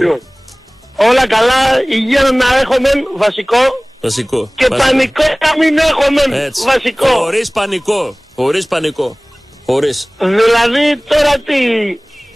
Όλα καλά, υγεία να έχω μεν, βασικό. Βασικό. Και Βασικό. πανικό να μην έχω μεν, Έτσι. βασικό. Χωρίς πανικό. Χωρίς πανικό. Χωρίς. Δηλαδή τώρα τι,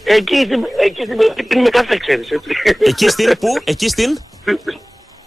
εκεί, στην- εκεί στην περιοχή πίνουμε καφέ, ξέρεις, έτσι. Εκεί στην, πού, εκεί στην;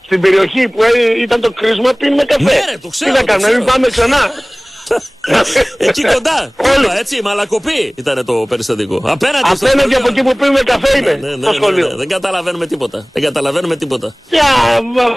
Στην περιοχή που ε, ήταν το κρίσμα πίνουμε καφέ. Ναι, ρε, το ξέρω, Τι θα το κάνουμε, να μην ξέρω. πάμε ξανά. Εκεί κοντά. Όλοι. Κούπα, έτσι, μαλακοπή ήταν το περιστατικό. Απέναντι στο Απέναντι σχολείο. από εκεί που πίνουμε καφέ είναι Ναι, ναι, το ναι, σχολείο. ναι, Δεν καταλαβαίνουμε τίποτα. Δεν καταλαβαίνουμε τίποτα. Για,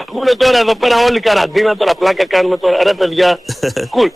ακούνε τώρα εδώ πέρα όλη η καραντίνα, τώρα πλάκα κάνουμε τώρα, ρε παιδιά. Κουλ.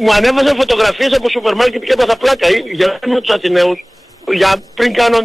Μου ανέβαζαν φωτογραφίες από σούπερ μάρκετ και έπαθα πλάκα ή, για με τους Αθηναίους, για πριν κάνω,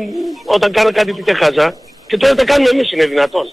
όταν κάνω κάτι τέτοια χαζά. Και τώρα τα κάνουμε εμείς, είναι δυνατόν.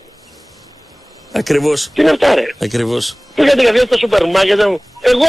Ακριβώς. Τι είναι αυτά ρε; Ακριβώς. Πήγατε καθόλου στο σούπερ μάρκετ. Εγώ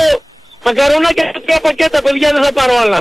μακαρονάκια και τρία πακέτα παιδιά δεν θα πάρω άλλα.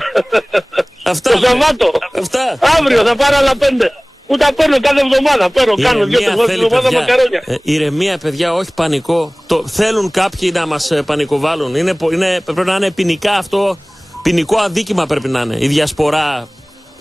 Αυτά. Το Σαββάτο. Αυτά. Αύριο θα πάρω άλλα πέντε. Που τα παίρνω κάθε εβδομάδα. Παίρνω, κάνω δύο Ηρεμία τρεις φορές την θέλει, εβδομάδα παιδιά. μακαρόνια. Ε, ηρεμία, παιδιά, όχι πανικό. Το, θέλουν κάποιοι να μας πανικοβάλουν. Είναι, πο- είναι, πρέπει να είναι ποινικά αυτό. Ποινικό αδίκημα πρέπει να είναι. Η διασπορά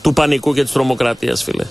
του πανικού και της τρομοκρατίας, φίλε.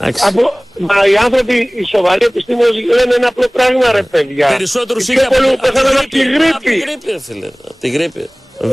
Εντάξει. Από, μα οι άνθρωποι, οι σοβαροί επιστήμονες λένε ένα απλό πράγμα ρε παιδιά. Περισσότερου Οι είχε πιο από, πολλοί από τη πεθαίνουν από τη γρήπη. Από τη γρήπη. γρήπη, ρε φίλε. Από τη γρήπη. Ε,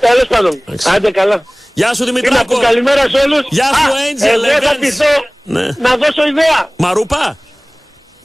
Τέλος πάντων. Άντε καλά. Γεια σου Τι να πω, Δημητράκο. καλημέρα σε όλους. Γεια σου, Α, Angel, Εγώ θα Evans. τηθώ Ναι. να δώσω ιδέα. Μαρούπα.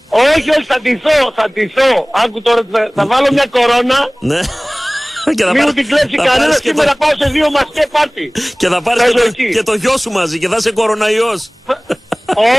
Όχι, όχι, θα τηθώ, θα τηθώ. Άκου τώρα, θα, θα βάλω μια κορώνα. Ναι. και θα Μην μου πάρεις- την κλέψει θα κανένα πάρεις και σήμερα το- πάω σε δύο μασκέ πάρτι. Και θα πάρεις Θα και, ζω το- εκεί. και το γιο σου μαζί και θα είσαι κοροναϊός.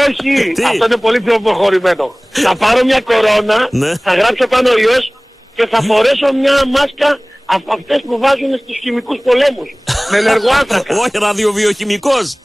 Όχι, Τι; αυτό είναι πολύ πιο προχωρημένο. θα πάρω μια κορώνα, Ναι. θα γράψω πάνω ιός και θα φορέσω μια μάσκα από αυτές που βάζουν στους χημικούς πολέμους. με ενεργοάνθρακα. Όχι, ραδιοβιοχημικός.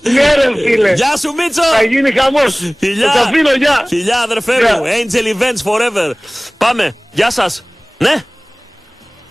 Ναι ρε φίλε. Γεια σου Μίτσο. Θα γίνει χαμός. Φιλιά. Θα αφήνω, γεια. Φιλιά αδερφέ Γεια. μου. Angel Events Forever. Πάμε. Γεια σας. Ναι.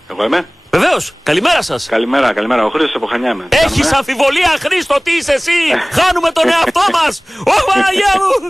Εγώ είμαι. Βεβαίως. Καλημέρα σας. Καλημέρα, καλημέρα. Ο Χρήστος από Χανιά είμαι. Έχεις Κάνουμε. αμφιβολία Χρήστο τι είσαι εσύ; Χάνουμε τον εαυτό μας. Ω Παναγία μου.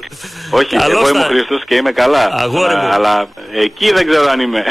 Όχι, Καλώς εγώ είμαι τα- ο Χρήστος και είμαι καλά. Αγόρι αλλά, μου. αλλά εκεί δεν ξέρω αν είμαι.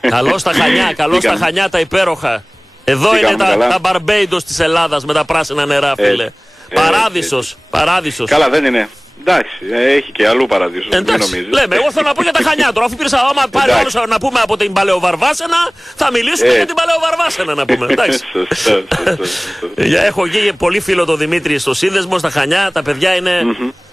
Καλώς τα Χανιά. Καλώς Τι τα κάνουμε. Χανιά τα υπέροχα. Εδώ Τι είναι κάνουμε, τα, καλά; τα Μπαρμπέιντος της Ελλάδας με τα πράσινα νερά Ε, φίλε. ε, Παράδεισος. Παράδεισος. καλά δεν είναι. Εντάξει, ε, έχει και αλλού παραδείσου. Μην Εντάξει, νομίζεις. λέμε, εγώ θέλω να πω για τα Χανιά τώρα. Αφού πήρες άμα πάρει Εντάξει. όλος να πούμε από την Παλαιοβαρβάσενα, θα μιλήσουμε Ε. για την Παλαιοβαρβάσενα να πούμε. Εντάξει. Σωστό, σωστό, σωστό. Για- Έχω εκεί πολύ φίλο το Δημήτρη στο σύνδεσμο, στα Χανιά. Τα παιδιά είναι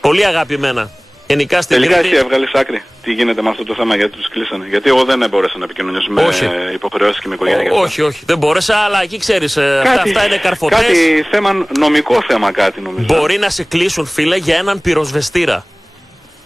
πολύ αγαπημένα. Γενικά στην Τελικά εσύ Κρήτη. έβγαλες άκρη. Τι γίνεται με αυτό το θέμα, γιατί τους κλείσανε; Γιατί εγώ δεν μπόρεσα να επικοινωνήσω με Όχι. ε, υποχρεώσεις και με οικογένεια. και Ό- αυτά. όχι, όχι. Δεν μπόρεσα, αλλά εκεί ξέρεις. Αυτά, αυτά είναι καρφωτές. Κάτι θέμα, νομικό θέμα κάτι νομίζω. Μπορεί να σε κλείσουν, φίλε, για έναν πυροσβεστήρα.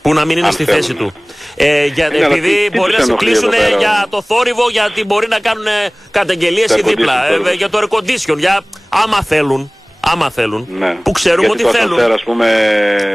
Που να μην είναι Αν στη θέλουν. θέση του. Ε, για, Είναι, αλλά επειδή τι- τι μπορεί τους να σε ενοχλεί κλείσουν εδώ πέρα, για ο- το θόρυβο, γιατί μπορεί να κάνουν καταγγελίες Τα εκεί air δίπλα. condition, Ε, θόρυβο. για το air condition. Για, άμα θέλουν. Άμα θέλουν. Ναι. Που ξέρουμε γιατί ότι το θέλουν. ασανσέρ, ας πούμε,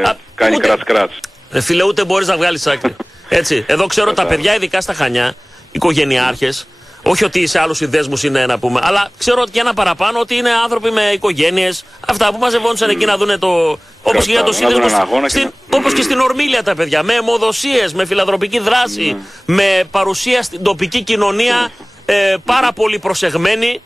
Α, κάνει ούτε. κράτς κράτς. Ε, φίλε, ούτε μπορείς να βγάλεις άκρη. Έτσι. Εδώ ξέρω τα Κατάλαβα. παιδιά, ειδικά στα Χανιά, οικογενειάρχες. Όχι ότι σε άλλους συνδέσμους είναι να πούμε, αλλά ξέρω ότι και ένα παραπάνω ότι είναι άνθρωποι με οικογένειες. Αυτά που μαζευόντουσαν εκεί να δουν το. Όπως και για το Κατάλαβα, να δουν σύνδεσμο. ένα αγώνα και Στην, να- Όπως και στην Ορμήλια τα παιδιά. Με αιμοδοσίες, με φιλανθρωπική δράση, με παρουσία στην τοπική κοινωνία ε, πάρα πολύ προσεγμένη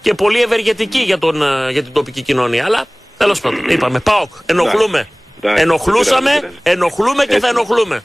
και πολύ ευεργετική για, τον, ε, για την τοπική κοινωνία. Αλλά τέλος πάντων, είπαμε, ΠΑΟΚ, ενοχλούμε. Εντάξει, Ενοχλούσαμε, δεν πειράζει, δεν πειράζει. ενοχλούμε και θα Έτσι. ενοχλούμε.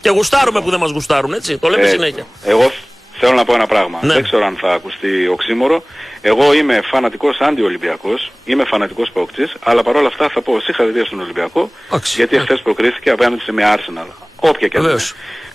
Και γουστάρουμε που δεν μας γουστάρουν, έτσι. Το λέμε Ε, συνέχεια. Εγώ θέλω να πω ένα πράγμα. Ναι. Δεν ξέρω αν θα ακουστεί οξύμορο. Εγώ είμαι φανατικός αντιολυμπιακός, είμαι φανατικός παοκτής, αλλά παρόλα αυτά θα πω συγχαρητήρια στον Ολυμπιακό, Εντάξει. γιατί Ναι. χθες προκρίθηκε απέναντι σε μια Arsenal. Όποια και αν είναι. Βεβαίως.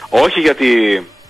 Όχι γιατί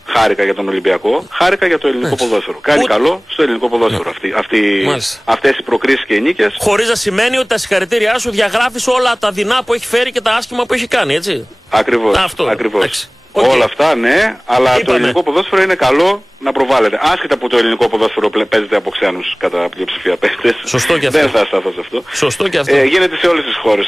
χάρηκα για τον Ολυμπιακό, χάρηκα για το ελληνικό ποδόσφαιρο. Κάνει Ούτε- καλό στο ελληνικό ποδόσφαιρο αυτή, αυτή, Μάλιστα. αυτές οι προκρίσεις και οι νίκες. Χωρίς να σημαίνει ότι τα συγχαρητήριά σου διαγράφεις όλα τα δεινά που έχει φέρει και τα άσχημα που έχει κάνει, έτσι; Ακριβώς. Αυτό, ακριβώς. εντάξει. Οκ. Όλα αυτά ναι, αλλά το Είπαμε. ελληνικό ποδόσφαιρο είναι καλό να προβάλλεται. Άσχετα που το ελληνικό ποδόσφαιρο πλε- παίζεται από ξένους κατά πλειοψηφία παίχτες. Σωστό και αυτό. Δεν θα σταθώ σε αυτό. Σωστό και αυτό. Ε, γίνεται σε όλες τις χώρες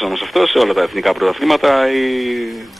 όμως αυτό, σε όλα τα εθνικά πρωταθλήματα. Οι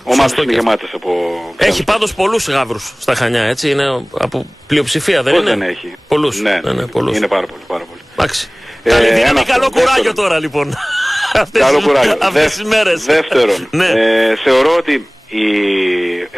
ομάδες Σωστό είναι και αυτό. γεμάτες από Έχει ξένους. πάντως πολλούς γάβρους στα Χανιά, έτσι. Είναι από πλειοψηφία, δεν Πώς είναι; δεν έχει. Πολλούς. Ναι, ναι, ναι, πολλούς. είναι πάρα πολύ, πάρα πολύ. Εντάξει. Ε, Καλή ένα δύναμη, αυτό. καλό κουράγιο Δεύτερον. τώρα λοιπόν. Αυτές Καλό τις- κουράγιο. Αυτές Δευ- τις μέρες. Δεύτερον, ναι. ε, θεωρώ ότι η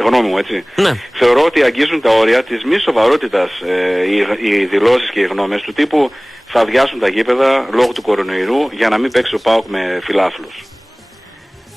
γνώμη μου έτσι, Ναι. θεωρώ ότι αγγίζουν τα όρια της μη σοβαρότητας ε, οι, οι δηλώσεις και οι γνώμες του τύπου θα αδειάσουν τα γήπεδα λόγω του κορονοϊρού για να μην παίξει ο ΠΑΟΚ με φιλάθλους.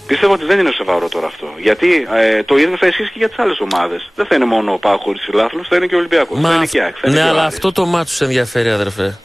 Πιστεύω ότι δεν είναι σοβαρό τώρα αυτό. Γιατί ε, το ίδιο θα ισχύσει και για τις άλλες ομάδες. Δεν θα είναι μόνο ο ΠΑΟΚ χωρίς φιλάθλους, θα είναι και ο Ολυμπιακός. θα είναι και η ΑΕΚ, θα είναι ναι, και ο αλλά Άρης. αυτό το μάτι σε ενδιαφέρει, αδερφέ.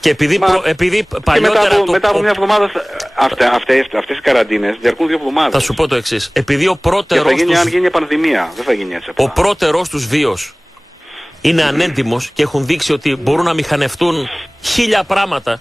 Και επειδή, Μα- προ- επειδή Και μετά παλιότερα. από, το- μετά από ο- μια εβδομάδα, θα- αυτά, αυτές, αυτές οι καραντίνες διαρκούν δύο εβδομάδες. Θα σου πω το εξής. Επειδή ο Και πρώτερος θα γίνει, αν τους, γίνει πανδημία. Δεν θα γίνει έτσι ο απλά. πρώτερός τους βίος είναι ανέντιμος και έχουν δείξει ότι μπορούν να μηχανευτούν χίλια πράγματα.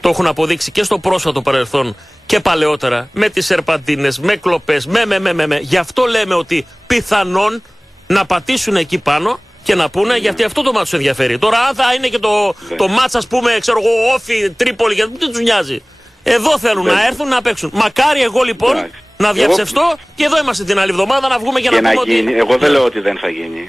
Το έχουν αποδείξει και στο πρόσφατο παρελθόν και παλαιότερα. Με τις σερπαντίνες, με κλοπές, με με με με. με. Γι' αυτό λέμε ότι πιθανόν να πατήσουν εκεί πάνω και να πούνε γιατί αυτό το μάτι τους ενδιαφέρει. Τώρα αν θα είναι και το, Ναι. το μάτς ας πούμε ξέρω εγώ όφι, τρίπολη γιατί δεν τους νοιάζει. Εδώ θέλουν Δεν- να έρθουν να παίξουν. Μακάρι εγώ λοιπόν Εντάξει. να διαψευστώ και εδώ είμαστε την άλλη εβδομάδα να βγούμε και, και να να πούμε γίνει. ότι. Ναι. Εγώ δεν λέω ότι δεν θα γίνει.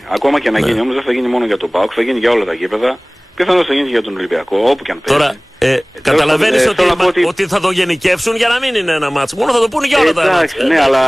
Ακόμα και να γίνει όμως δεν θα γίνει μόνο για τον ΠΑΟΚ, θα γίνει για όλα τα γήπεδα. Πιθανώς θα γίνει και για τον Ολυμπιακό, όπου και αν πέσει. Τώρα, ε, καταλαβαίνεις ε, ότι, θέλω να πω ότι- ότι θα το γενικεύσουν για να μην είναι ένα μάτσο. Μόνο θα το πούνε για όλα τα Εντάξει, μάτς. ναι, αλλά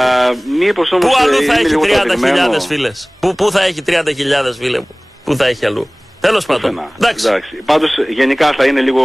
μήπως όμως Πού ε, αλλού θα είναι έχει λίγο 30.000 τραβηγμένο. φίλες; Πού, πού θα έχει 30.000 φίλε. Πού θα έχει αλλού; Τέλος πάντων. Πουθενά. Εντάξει. Εντάξει. Πάντως γενικά θα είναι λίγο...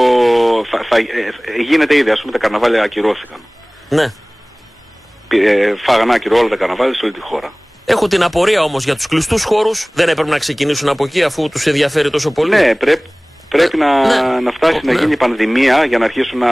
Θα, θα- ε, ε, γίνεται ήδη, ας πούμε τα καρναβάλια ακυρώθηκαν. Ναι. Ε, φάγανε άκυρο όλα τα καρναβάλια σε όλη τη χώρα. Έχω την απορία όμως για τους κλειστούς χώρους. Δεν έπρεπε να ξεκινήσουν από εκεί αφού τους ενδιαφέρει τόσο πολύ. Ναι, πρέπει, πρέπει να, ναι. να φτάσει να Ναι. γίνει πανδημία για να αρχίσουν να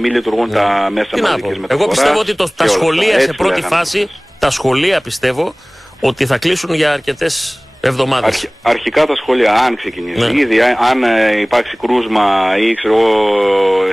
μην λειτουργούν τα μέσα Τι να πω. μαζικής μεταφοράς. Εγώ πιστεύω ότι το, και τα όλα αυτά. σχολεία σε Έτσι πρώτη λέγανε. φάση, τα σχολεία πιστεύω ότι θα κλείσουν για αρκετές εβδομάδες. Αρχι- αρχικά τα σχόλια, αν ξεκινήσει, Ναι. ήδη α- αν ε, υπάρξει κρούσμα ή ξέρω εγώ,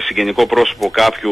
συγγενικό πρόσωπο κάποιου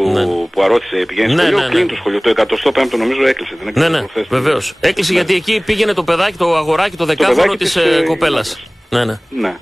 που αρρώστησε πηγαίνει Ναι, στο σχολείο, ναι, ναι. κλείνει το σχολείο. Το 105ο νομίζω έκλεισε. Δεν Ναι, έκλεισε ναι, προχθές. βεβαίως. Έκλεισε γιατί εκεί πήγαινε το παιδάκι, το αγοράκι, το δεκάχρονο παιδάκι της της, ε, κοπέλας. Ναι, ναι. Ναι.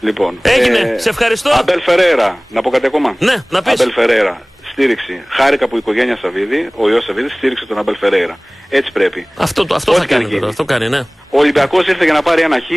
Λοιπόν. Έγινε. Σε ευχαριστώ. Αμπέλ Φερέρα. Να πω κάτι ακόμα. Ναι, να πεις. Αμπέλ Φερέρα. Στήριξη. Χάρηκα που η οικογένεια Σαββίδη, ο υιός Σαββίδης, στήριξε τον Αμπέλ Φερέρα. Έτσι πρέπει. Αυτό, το- αυτό Ό,τι θα και αν κάνει τώρα. γίνει. Αυτό κάνει, ναι. Ο Ολυμπιακός ήρθε για να πάρει ένα χ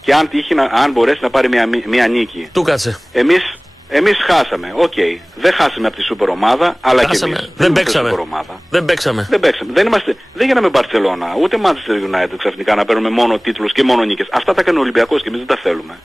και αν, τύχει, να, αν μπορέσει να πάρει μια, μια νίκη. Του κάτσε. Εμείς, εμείς χάσαμε. Οκ. Δεν χάσαμε από τη σούπερ ομάδα, αλλά Χάσαμε. και εμείς. Δεν είμαστε παίξαμε. σούπερ ομάδα. Δεν παίξαμε. Δεν παίξαμε. Δεν, είμαστε, δεν γίναμε Μπαρτσελώνα, ούτε Manchester United ξαφνικά να παίρνουμε μόνο τίτλους και μόνο νίκες. Αυτά τα κάνει ο Ολυμπιακός και εμείς δεν τα θέλουμε.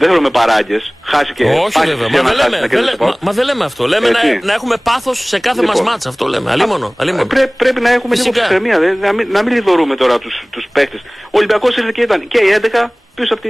Δεν θέλουμε παράγκες. Χάσει και Όχι πάσει βέβαια. και Μα να δεν, χάσει, λέμε, να δεν, κερδίσει λέ- το μα, ΠΑΟΚ. μα δεν λέμε αυτό. Λέμε Έτσι. να, να έχουμε πάθος σε κάθε Λοιπόν. μας μάτς. Αυτό λέμε. Αλίμονο. αλίμονο. Πρέ, πρέπει να έχουμε λίγο Φυσικά. ψυχραιμία, δε, να, μην, να μην λιδωρούμε τώρα τους, τους παίκτες. Ο Ολυμπιακός ήρθε και ήταν και οι 11 πίσω από, τη,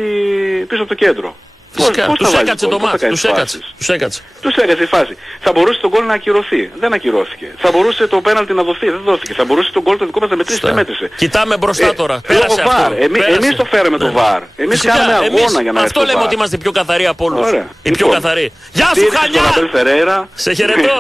πίσω από το κέντρο. Φυσικά. Πώς- πώς Τους θα βάλει έκατσε γκολ, το πώς θα μάτς. κάνεις Τους τις έκατσε. φάσεις. Τους έκατσε. Τους έκατσε η φάση. Θα μπορούσε το γκολ να ακυρωθεί. Δεν ακυρώθηκε. Θα μπορούσε το πέναλτι να δοθεί. Δεν δόθηκε. Θα μπορούσε το γκολ το δικό μας να μετρήσει. Δεν μέτρησε. Κοιτάμε μπροστά Ε, τώρα. λόγω Πέρασε αυτό. VAR. Εμεί- Πέρασε. εμείς το φέραμε το Ναι. VAR. Εμείς Φυσικά, κάναμε αγώνα εμείς για να έρθει Αυτό το λέμε VAR. ότι είμαστε πιο καθαροί από όλους. Ωραία. Οι πιο Λοιπόν, καθαροί. Γεια σου στήριξε τον Χανιά! Αμπέλ Φερέιρα. Σε χαιρετώ.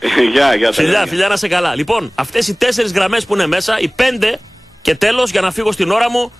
Γεια, γεια. τα Φιλιά, λέγαμε. φιλιά να σε καλά. Λοιπόν, αυτές οι τέσσερις γραμμές που είναι μέσα, οι πέντε και τέλος για να φύγω στην ώρα μου.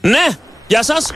Ναι, γεια σας.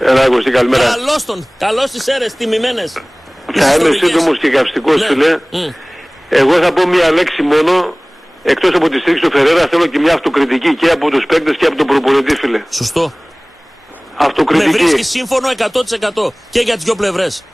Έλα, Κωστή, καλημέρα. Καλώς τον. Καλώς τις αίρες, τιμημένες. Θα είμαι σύντομος και καυστικός, Ναι. φίλε. Εγώ θα πω μία λέξη μόνο. Εκτός από τη στήριξη του Φερέρα θέλω και μια αυτοκριτική και από τους παίκτες και από τον προπονητή, φίλε. Σωστό. Με Αυτοκριτική. βρίσκει σύμφωνο 100% και για τις δυο πλευρές.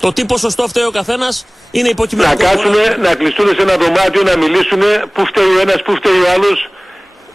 Το τι ποσοστό φταίει ο καθένας είναι Να υποκειμενικό. κάτσουνε, να κλειστούν σε ένα δωμάτιο, να μιλήσουν πού φταίει ο ένας, πού φταίει ο άλλος,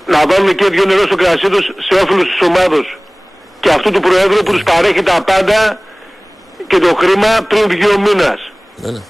να βάλουν και δύο νερό στο κρασί τους σε όφελος της ομάδος. Και αυτού του Προέδρου που τους παρέχει τα πάντα και το χρήμα πριν βγει ο μήνας. Ναι, ναι.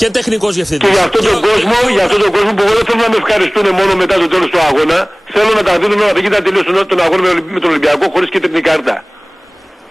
Και τεχνικός διευθυντής. Και για αυτόν τον κόσμο, για αυτόν τον κόσμο που εγώ δεν θέλω να με ευχαριστούν μόνο μετά το τέλος του αγώνα, θέλω να τα δίνουν όλα εκεί να τελειώσουν τον αγώνα με τον- με τον Ολυμπιακό χωρίς κίτρινη κάρτα.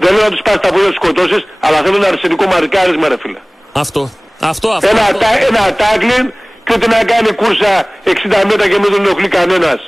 Δεν λέω να τους πας τα πόδια τους σκοτώσεις, αλλά θέλω ένα αρσενικό μαρικάρισμα ρε φίλε. Αυτό. Αυτό, αυτό. Ένα, αυτό. τα, ένα τάγκλιν και ούτε να κάνει κούρσα 60 μέτρα και μην τον ενοχλεί κανένας.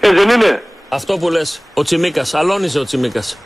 Έτσι δεν είναι; Αυτό που λες. Ο Τσιμίκας. Αλώνιζε ο Τσιμίκας.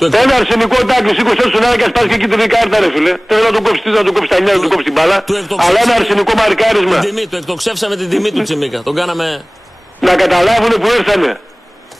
Ένα αρσενικό τάγκλιν, σήκωσε στον ένα και ας πας και κίτρινη κάρτα ρε φίλε. Θέλω να τον κόψεις τι, να τον κόψεις τα νιά, να τον κόψεις την μπάλα. Αλλά ένα αρσενικό μαρικάρισμα. Την τιμή του. Εκτοξεύσαμε την τιμή του Τσιμίκα. Τον κάναμε... Να καταλάβουν που ήρθανε.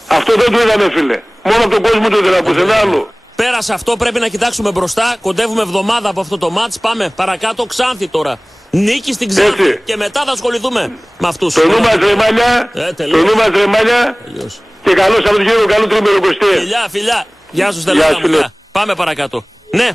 Αυτό δεν το είδαμε φίλε. Μόνο από τον κόσμο το είδαμε πουθενά άλλο. Πέρασε αυτό, πρέπει να κοιτάξουμε μπροστά. Κοντεύουμε εβδομάδα από αυτό το μάτς. Πάμε παρακάτω, Ξάνθη τώρα. Νίκη στην Ξάνθη. Και μετά θα ασχοληθούμε με αυτούς. Το νου μας ρε μάλια, Ε, το τελείως. νου μας ρε μάλια Τελείως. και καλό Σαββατοκύριακο, καλό τρίμερο Κωστή. Φιλιά, φιλιά. Γεια σου, Γεια Στελάνα σου, μου. φίλε. γεια. Πάμε παρακάτω. Ναι.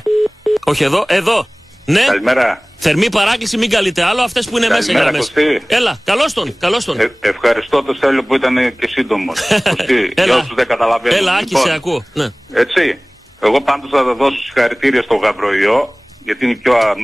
Όχι εδώ, εδώ. Ναι. Καλημέρα. Θερμή παράκληση, μην καλείτε άλλο. Αυτές που είναι μέσα οι Καλημέρα, γραμμές. Κωστή. Έλα, καλώς τον, καλώς τον. Ε, ευχαριστώ το Στέλιο που ήταν και σύντομος. Κωστή, για Έλα. όσους δεν καταλαβαίνουν. Έλα, Άκη, Λοιπόν, σε ακούω. Ναι. Έτσι. Εγώ πάντως θα δώσω συγχαρητήρια στο Γαβροϊό, γιατί είναι πιο α,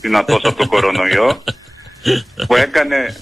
δυνατός από το κορονοϊό, που έκανε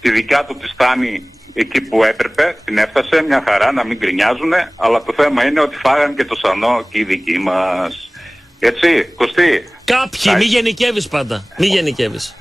τη δικιά του τη στάνη εκεί που έπρεπε, την έφτασε μια χαρά να μην γκρινιάζουν, αλλά το θέμα είναι ότι φάγανε και το σανό και οι δικοί μας. Έτσι, Κωστή; Κάποιοι, μη γενικεύεις πάντα. Μη γενικεύεις.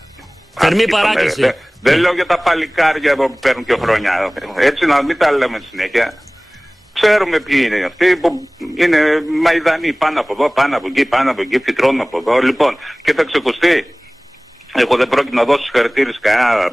Θερμή Είπαμε, παράκληση. ρε. Δεν λέω για τα παλικάρια εδώ που παίρνουν και χρόνια. Έτσι να μην τα λέμε συνέχεια. Ξέρουμε ποιοι είναι αυτοί που είναι μαϊδανοί πάνω από εδώ, πάνω από εκεί, πάνω από εκεί, φυτρώνουν από εδώ. Λοιπόν, κοίταξε Κωστή, εγώ δεν πρόκειται να δώσω συγχαρητήρια σε κανένα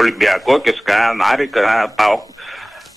Ολυμπιακό και σε κανέναν Άρη, κανένα ΠΑΟΚ.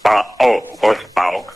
ΠΑΟΚ, όχι ΠΑΟΚ.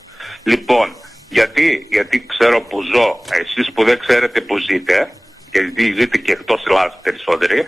Λοιπόν, γιατί, γιατί ξέρω που ζω, εσείς που δεν ξέρετε που ζείτε, γιατί ζείτε και εκτός Ελλάδας περισσότεροι,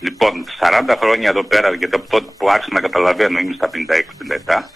Λοιπόν, 40 χρόνια εδώ πέρα, γιατί από τότε που άρχισα να καταλαβαίνω, είμαι στα 56-57,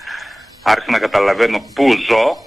άρχισα να καταλαβαίνω πού ζω.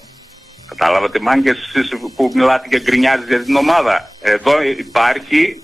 Καταλάβατε μάγκες εσείς που μιλάτε και γκρινιάζετε για την ομάδα. Εδώ υπάρχει,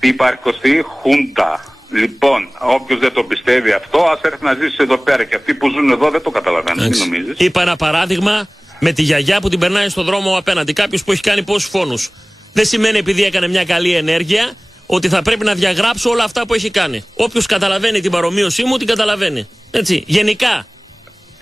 τι υπάρχει Κωστή, χούντα. Λοιπόν, όποιος δεν το πιστεύει αυτό, ας έρθει να ζήσει εδώ πέρα. Και αυτοί που ζουν εδώ δεν το καταλαβαίνουν, τι νομίζεις; Είπα ένα παράδειγμα με τη γιαγιά που την περνάει στον δρόμο απέναντι. Κάποιος που έχει κάνει πόσους φόνους. Δεν σημαίνει επειδή έκανε μια καλή ενέργεια ότι θα πρέπει να διαγράψω όλα αυτά που έχει κάνει. Όποιος καταλαβαίνει την παρομοίωσή μου, την καταλαβαίνει. Έτσι. Γενικά.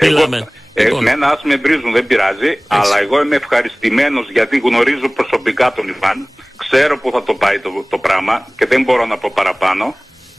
Μιλάμε. Ε, Λοιπόν. Εμένα ας με βρίζουν δεν πειράζει, αλλά εγώ είμαι ευχαριστημένος γιατί γνωρίζω προσωπικά τον Ιβάν. Ξέρω που θα το πάει το, το πράγμα και δεν μπορώ να πω παραπάνω.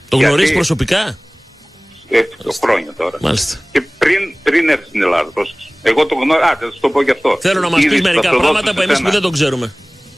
Το Γιατί- γνωρίζεις προσωπικά; Ε, το χρόνια τώρα. Μάλιστα. Και πριν, πριν έρθεις στην Ελλάδα, πρόσεξε. Εγώ το γνώριζα, ας, θα σου το πω και αυτό. Θέλω να μας Ήδη πεις θα μερικά το δώσω πράγματα σε που εμείς σένα. που δεν το ξέρουμε.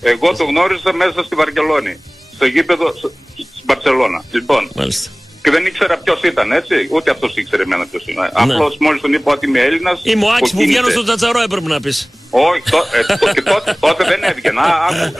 Εγώ το γνώριζα μέσα στη Βαρκελόνη. Στο γήπεδο σ- στην Μπαρσελόνα. Λοιπόν. Μάλιστα. Και δεν ήξερα ποιος ήταν, έτσι. Ούτε αυτός ήξερε εμένα ποιος είναι. Ναι. Απλώς μόλις τον είπα ότι είμαι Έλληνας. Είμαι ο Άκη που βγαίνω στο τσατσαρό, έπρεπε να πεις. Όχι, τό, ε, το- και τότε, τότε δεν έβγαινα. Άκου.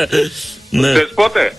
Ναι. Ξέρεις πότε;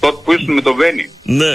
Τότε που ήσουν με το Βένι. Ναι.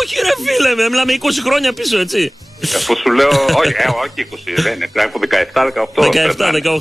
Όχι, ρε φίλε, με μιλάμε 20 χρόνια πίσω, έτσι. Αφού σου λέω, όχι, ε, όχι 20, δεν είναι, κάπου 17-18.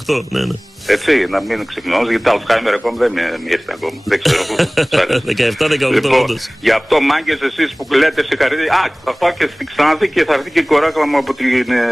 17-18, ναι, ναι. Έτσι, να μην ξεχνιόμαστε, γιατί το Alzheimer ακόμα δεν με με ήρθε ακόμα. Δεν ξέρω πού. σ' αρέσει. 17-18, Λοιπόν, όντως. γι' αυτό μάγκες εσείς που λέτε συγχαρητήρια. Α, θα πάω και στην Ξάνθη και θα έρθει και η κοράκλα μου από την ε,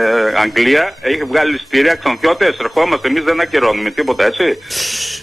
Αγγλία. Έχει βγάλει ληστήρια, ξανθιώτες, ερχόμαστε, εμείς δεν ακυρώνουμε τίποτα, έτσι.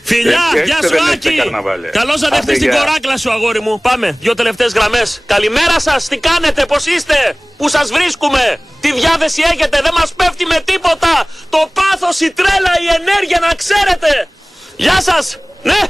Φιλιά, Έτσι, γεια έτσι σου δεν έχετε Άκη! καρναβάλι. Καλώς να Άντε, δεχτεί την γεια. κοράκλα σου, αγόρι μου. Πάμε, δύο τελευταίες γραμμές. Καλημέρα σας, τι κάνετε, πώς είστε, πού σας βρίσκουμε, τι διάθεση έχετε, δεν μας πέφτει με τίποτα. Το πάθος, η τρέλα, η ενέργεια, να ξέρετε. Γεια σας, ναι.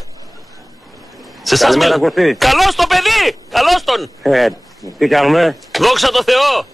Σε εσάς Καλημέρα, μιλάω. Κωστή. Καλώς το παιδί, καλώς τον. Ε, τι κάνουμε; Δόξα τω Θεώ.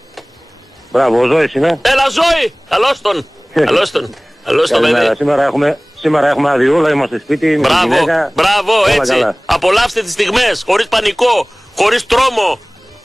Μπράβο, ο Ζώης είναι. Έλα ζωή, καλώς τον. Καλώς τον. Καλώς το Καλημέρα. παιδί. Σήμερα έχουμε, σήμερα έχουμε αδειούλα, είμαστε σπίτι με τη Μπράβο, γυναίκα. μπράβο, Όλα έτσι. καλά. Απολαύστε τις στιγμές, χωρίς πανικό, χωρίς τρόμο.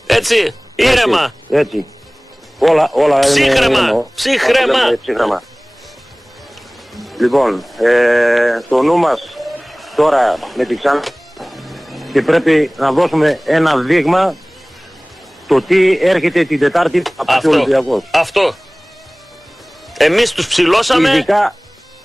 Έτσι, ήρεμα. Έτσι, έτσι. Όλα, όλα είναι... Ψύχρεμα, είναι- ψύχρεμα. όλα είναι ψύχρεμα. Λοιπόν, ε, το νου μας τώρα με τη Ξάνθη και πρέπει να δώσουμε ένα δείγμα το τι έρχεται την Τετάρτη από Αυτό. ο Ολυμπιακός. Αυτό. Εμείς τους ψηλώσαμε. Ειδικά,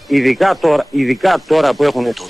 ειδικά, τώρα, ειδικά τώρα που έχουν το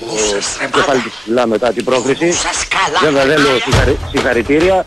κεφάλι της ψηλά μετά την πρόκριση. Βέβαια δεν λέω συγχαρη- συγχαρητήρια.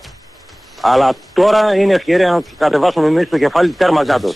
Αλλά τώρα είναι ευκαιρία να τους κατεβάσουμε εμείς το κεφάλι τέρμα κάτω.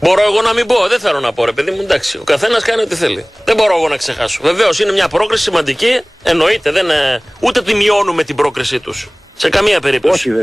Μπορώ εγώ να μην πω, δεν θέλω να πω ρε παιδί μου, εντάξει. Ο καθένας κάνει ό,τι θέλει. Δεν μπορώ εγώ να ξεχάσω. Βεβαίως είναι μια πρόκριση σημαντική, εννοείται. Δεν, ε, ούτε τη μειώνουμε την πρόκρισή τους. Σε καμία περίπτωση. Όχι, δε,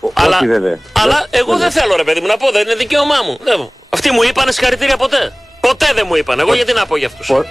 ο- Αλλά, όχι βέβαια. αλλά Δεν- εγώ δεν θέλω ρε παιδί μου να πω, δεν είναι δικαίωμά μου. Δεν, αυτοί μου είπανε συγχαρητήρια ποτέ. Ποτέ δεν μου είπαν. Εγώ γιατί να πω για αυτούς; Πο-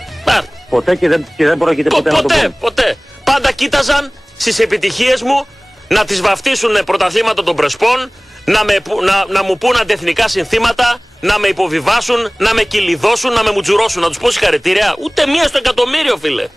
Ποτέ και δεν, και δεν πρόκειται ποτέ να το Ποτέ, πούμε. ποτέ. Πάντα κοίταζαν στις επιτυχίες μου να τις βαφτίσουν πρωταθλήματα των Πρεσπών, να, με, που- να, να μου πούν αντεθνικά συνθήματα, να με υποβιβάσουν, να με κυλιδώσουν, να με μουτζουρώσουν, να τους πω συγχαρητήρια. Ούτε μία στο εκατομμύριο, φίλε.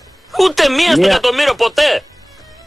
Ούτε μία στο Μία- εκατομμύριο, ποτέ.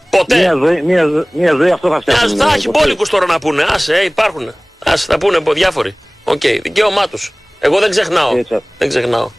Ποτέ. Μία ζωή, μία, ζω- μία ζωή αυτό θα Ας φτιάξουμε. θα έχει ποτέ. μπόλικους τώρα να πούνε. Άσε, ε, υπάρχουν. Άσε, θα πούνε πο- διάφοροι. Οκ, δικαίωμά τους. Εγώ δεν ξεχνάω. Δεν ξεχνάω.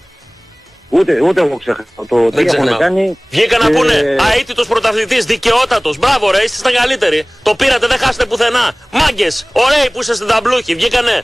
Ούτε, ούτε εγώ ξεχνάω το τι Δεν έχουν ξεχνάω. κάνει. Βγήκαν να και- πούνε αήττητος πρωταθλητής, δικαιότατος. Μπράβο, ρε, είστε στα καλύτεροι. Το πήρατε, δεν χάσατε πουθενά. Μάγκες, ωραίοι που είστε στην ταμπλούχη. Βγήκανε,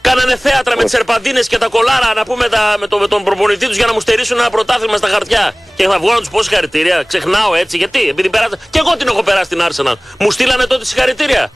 κάνανε θέατρα με τις σερπαντίνες και τα κολάρα να πούμε τα, με, το, με τον προπονητή τους για να μου στερήσουν ένα πρωτάθλημα στα χαρτιά. Και θα βγω να τους πω συγχαρητήρια. Ξεχνάω έτσι, γιατί, επειδή περάσα. Και εγώ την έχω περάσει στην Arsenal. Μου στείλανε τότε συγχαρητήρια.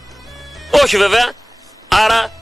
Όχι βέβαια. Άρα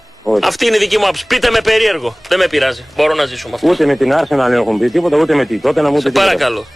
αυτή είναι η δική μου άποψη. Πείτε με περίεργο. Δεν με πειράζει. Μπορώ να ζήσω με αυτό. Ούτε με την Arsenal δεν έχουν πει τίποτα, ούτε με τη τότε να μου ούτε Σε τίποτα. παρακαλώ.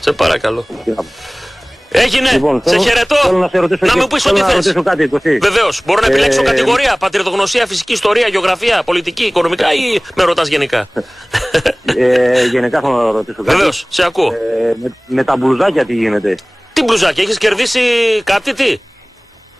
Σε παρακαλώ. Έγινε. Λοιπόν, σε θέλω- χαιρετώ. θέλω να σε ρωτήσω να και- μου πεις θέλω ό,τι να θες. ρωτήσω κάτι, Κωστή. Βεβαίως. Μπορώ να επιλέξω Ε, κατηγορία, πατριωτογνωσία, φυσική ιστορία, γεωγραφία, πολιτική, οικονομικά ή με ρωτάς γενικά; Ε, γενικά θέλω να ρωτήσω κάτι. Βεβαίως, σε ακούω. Ε, με, με τα μπλουζάκια τι γίνεται; Τι μπλουζάκι, έχεις κερδίσει κάτι, τι;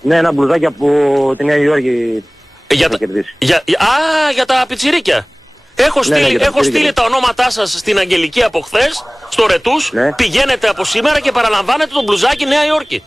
Ναι, ένα μπλουζάκι από τη Νέα Υόρκη για θα κερδίσει. Για, για- α, για τα πιτσιρίκια. Έχω Ναι, ναι, στείλει, για τα έχω πιτσιρίκια. στείλει τα ονόματά σας στην Αγγελική από χθες, στο Ρετούς. Ναι. Πηγαίνετε από σήμερα και παραλαμβάνετε τον μπλουζάκι Νέα Υόρκη.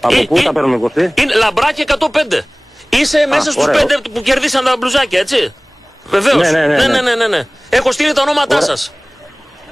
Από Ε, πού ε, τα παίρνουμε Κωστή. Είναι λαμπράκι 105. Είσαι μέσα στους ωραίο. 5 που κερδίσαν τα μπλουζάκια, έτσι; Βεβαίως. Ναι, ναι, ναι, ναι, ναι. ναι, ναι, ναι. Έχω στείλει τα ονόματά Ωραία. σας.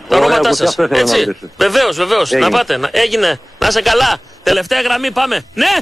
Τα Ωραία, ονόματά εγώ και σας. αυτό ήθελα να Έτσι. ρωτήσω. Βεβαίως, βεβαίως. Να Έγινε. πάτε. Να... Έγινε. Να σε καλά. Τελευταία γραμμή, πάμε. Ναι!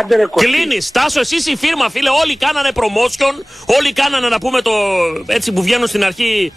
Άντε ρε Κωστή. Κλείνεις. Τάσο, εσύ η φίρμα, φίλε. Όλοι κάνανε promotion. Όλοι κάνανε να πούμε το. έτσι που βγαίνουν στην αρχή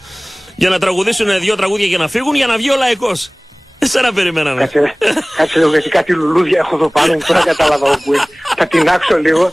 για να τραγουδήσουν δύο τραγούδια και να φύγουν για να βγει ο λαϊκός. Εσένα περιμέναμε. Κάτσε, κάτσε λίγο γιατί κάτι λουλούδια έχω εδώ πάνω μου. Τώρα κατάλαβα όπου είναι. Θα την άξω λίγο.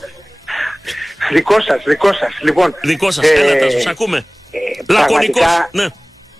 Δικό σας, δικό σας. Λοιπόν, Δικό σας. ε, Έλα, Τάσο, σ' ακούμε. Λακωνικός. πραγματικά- Ναι.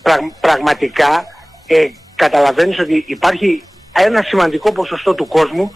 πραγ- πραγματικά ε, καταλαβαίνεις ότι υπάρχει ένα σημαντικό ποσοστό του κόσμου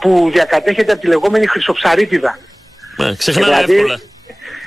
που διακατέχεται από τη λεγόμενη χρυσοψαρίτιδα. ναι. Ξεχνάμε Δηλαδή, εύκολα.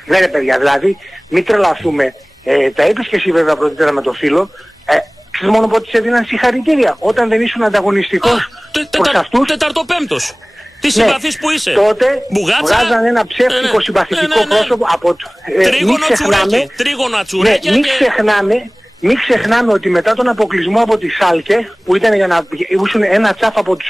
Ναι ρε παιδιά, δηλαδή μην τρελαθούμε. Ε, τα είπες και εσύ βέβαια πρωτήτερα με το φίλο. Ε, ξέρεις μόνο πότε σε έδιναν συγχαρητήρια. Όταν δεν ήσουν ανταγωνιστικός προς αυτούς. Τεταρτοπέμπτος. Τι Ναι, συμπαθής που είσαι. Τότε Μπουγάτσα. βγάζαν ένα ψεύτικο Ναι, ναι. συμπαθητικό Ναι, ναι, ναι. πρόσωπο από το... ε, Τρίγωνο μην ξεχνάμε- τσουρέκι. Τρίγωνα ναι, τσουρέκια μην και- ξεχνάμε, μην ξεχνάμε ότι μετά τον αποκλεισμό από τη Σάλκε, που ήταν για να ήσουν ένα τσάφ από τους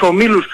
ομίλους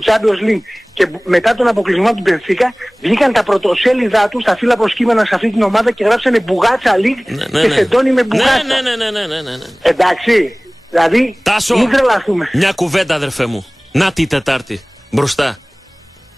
του Champions League και μετά τον αποκλεισμό από την Πενφύκα, βγήκαν τα πρωτοσέλιδά τους, τα φύλλα προσκύμενα σε αυτή την ομάδα και γράψανε Μπουγάτσα League ναι, και ναι. σεντόνι με Μπουγάτσα. Ναι, ναι, ναι, ναι, ναι, ναι, ναι. Εντάξει, δηλαδή Τάσο, μην τρελαθούμε. μια κουβέντα αδερφέ μου. Να τη Τετάρτη. Μπροστά.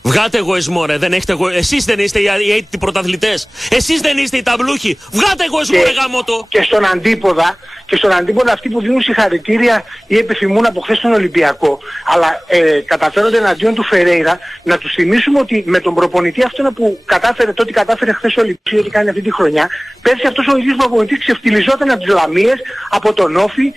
Βγάτε εγωισμό ρε, δεν έχετε εγω... Εσείς δεν είστε οι οι αίτη πρωταθλητές. Εσείς δεν είστε οι ταμπλούχοι. Βγάτε εγωισμό ρε γαμότο. και στον αντίποδα, και στον αντίποδα αυτοί που δίνουν συγχαρητήρια ή επιθυμούν από χθες τον Ολυμπιακό, αλλά ε, καταφέρονται εναντίον του Φερέιρα, να τους θυμίσουμε ότι με τον προπονητή αυτόν που κατάφερε τότε κατάφερε χθες ο Ολυμπιακός ότι κάνει αυτή τη χρονιά, πέρσι αυτός ο ίδιος προπονητής ξεφτυλιζόταν από τις Λαμίες, από τον Όφη,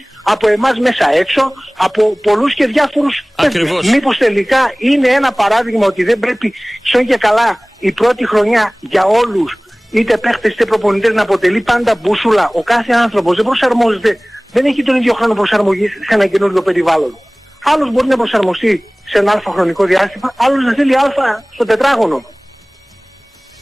από εμάς μέσα έξω, από πολλούς και διάφορους Ακριβώς. Μήπως τελικά είναι ένα παράδειγμα ότι δεν πρέπει σαν και καλά η πρώτη χρονιά για όλους είτε παίχτες είτε προπονητές να αποτελεί πάντα μπούσουλα. Ο κάθε άνθρωπος δεν προσαρμόζεται, δεν έχει τον ίδιο χρόνο προσαρμογής σε ένα καινούργιο περιβάλλον. Άλλος μπορεί να προσαρμοστεί σε ένα αλφα χρονικό διάστημα, άλλος να θέλει αλφα στο τετράγωνο.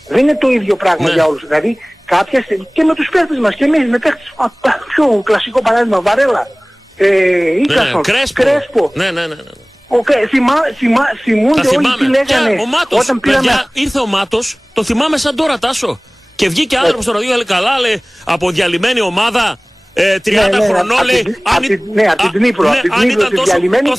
Δεν είναι το ίδιο πράγμα Ναι. για όλους. Δηλαδή κάποια στιγμή και με τους παίχτες μας και εμείς με παίχτες, α, α, πιο κλασικό παράδειγμα, Βαρέλα, ε, Ναι, Ίκασον, Κρέσπο. Κρέσπο. Ναι, ναι, ναι. ναι. Ο, Κρέ- θυμά, θυμά, Τα θυμούνται όλοι θυμάμαι. τι λέγανε Ποια, ο Μάτος, όταν πήραμε... παιδιά, ήρθε ο Μάτος, το θυμάμαι σαν τώρα Τάσο. Και βγήκε Ναι. άνθρωπος στο ραδιό, λέει καλά, λέει, από διαλυμένη ομάδα, ε, 30 Ναι, ναι, χρονών, απ' λέει. την- αν απ' εί- την- ναι, απ' την Α, Δνήπρο, ναι, απ' την αν Δνήπρο, ήταν τη τόσο- διαλυμένη. Το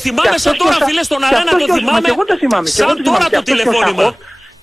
θυμάμαι Και σαν αυτός τώρα, και ο Σα- φίλε, στον και αρένα αυτός το και ο- μα θυμάμαι. και εγώ το θυμάμαι, και εγώ Σαν το θυμάμαι, τώρα και το αυτός και ο τηλεφώνημα. Σαχόφ,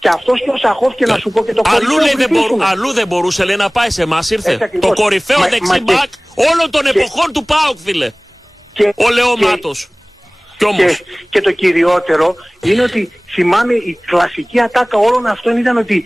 Και αυτός και ο Σαχόφ και να σου πω και το Αλλού, κορυφαίο λέει, δεν μπορού- πληθύσιμο. αλλού δεν μπορούσε λέει, να πάει σε εμάς, ήρθε. Έτσι ακριβώς. Το κορυφαίο Μα- μα δεξί και- μπακ όλων των εποχών του ΠΑΟΚ, φίλε. Και- Ο Λεό και- Μάτος. Κι όμως. Και, και το κυριότερο είναι ότι θυμάμαι η κλασική ατάκα όλων αυτών ήταν ότι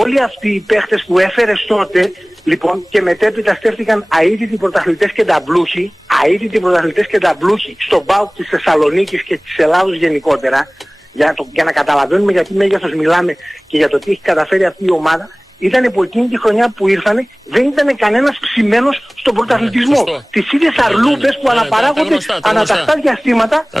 όλοι αυτοί οι παίχτες που έφερες τότε λοιπόν και μετέπειτα στέφτηκαν αίτητοι πρωταθλητές και ταμπλούχοι αίτητοι πρωταθλητές και ταμπλούχοι στον ΠΑΟΚ της Θεσσαλονίκης και της Ελλάδος γενικότερα για, να το- για να καταλαβαίνουμε για τι μέγεθος μιλάμε και για το τι έχει καταφέρει αυτή η ομάδα ήταν από εκείνη τη χρονιά που ήρθανε δεν ήταν κανένας ψημένος στον πρωταθλητισμό. σωστό. Τις ίδιες Ναι, ναι, ναι. αρλούμπες που Ναι, τα- τα αναπαράγονται γνωστά, τα ανατακτά γνωστά. διαστήματα, Τα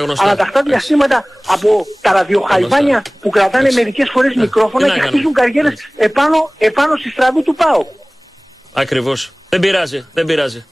γνωστά. ανατακτά διαστήματα από τα ραδιοχαϊβάνια που κρατάνε μερικές φορές μικρόφωνα Τι να και κάνουμε. χτίζουν καριέρες επάνω, επάνω στη στραβή του ΠΑΟ. Ακριβώς. Δεν πειράζει, δεν πειράζει.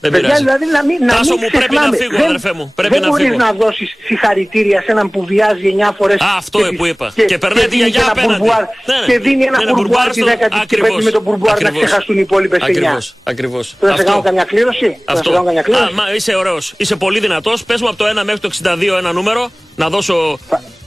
Δεν Παιδιά, πειράζει. δηλαδή να μην, να Τάσο μην μου πρέπει να ξεχνάμε. φύγω, δεν, αδερφέ μου. Πρέπει δεν να μπορείς φύγω. να δώσεις συγχαρητήρια σε έναν που βιάζει 9 φορές Α, αυτό και, που της- είπα. Και περνάει τη δίνει γιαγιά και ένα απέναντι. μπουρμπουάρ, Ναι, ναι. και δίνει ένα Ένα πουρμπουάρ πουρμπουάρ τη στο- δέκατη και ακριβώς. παίζει με τον πουρμπουάρ να Ακριβώς. ξεχαστούν οι υπόλοιπες 9. Ακριβώς, ακριβώς. Θέλω να σε Αυτό. κάνω καμιά κλήρωση; Θέλω να σε Αυτό. κάνω καμιά κλήρωση; Α, μα είσαι ωραίος. Είσαι πολύ δυνατός. Πες μου από το 1 μέχρι το 62 ένα νούμερο. Να δώσω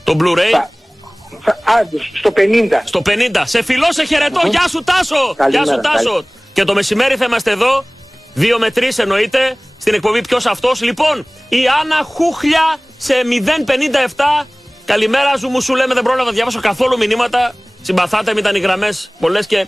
το Blu-ray. Θα- Α, στο 50. Στο 50. Σε φιλώ, σε χαιρετώ. Γεια σου Τάσο. Καλημέρα, Γεια σου Τάσο. καλη- Και το μεσημέρι θα είμαστε εδώ. 2 με 3 εννοείται. Στην εκπομπή ποιος αυτός; Λοιπόν, η Άννα Χούχλια σε 057. Καλημέρα, ζου μου σου λέμε. Δεν πρόλαβα να διαβάσω καθόλου μηνύματα. Συμπαθάτε, μην ήταν οι γραμμές πολλές και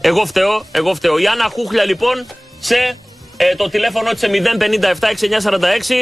εγώ φταίω. Εγώ φταίω. Η Άννα Χούχλια λοιπόν σε ε, το τηλέφωνο της σε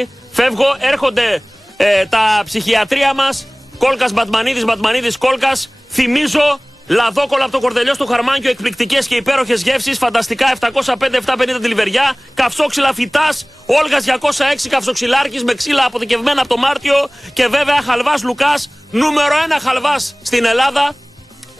057-6946. Φεύγω, έρχονται ε, τα ψυχιατρία μας. Κόλκας Μπατμανίδης, Μπατμανίδης Κόλκας. Θυμίζω λαδόκολα από το κορδελιό στο χαρμάνκιο, εκπληκτικές και υπέροχες γεύσεις. Φανταστικά 705-750 τη λιβεριά. Καυσόξυλα φυτάς. Όλγας 206 καυσοξυλάρκη με ξύλα αποθηκευμένα από το Μάρτιο. Και βέβαια χαλβάς Λουκάς, νούμερο 1 χαλβάς στην Ελλάδα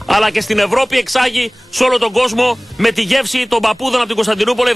αλλά και στην Ευρώπη εξάγει σε όλο τον κόσμο με τη γεύση των παππούδων από την Κωνσταντινούπολη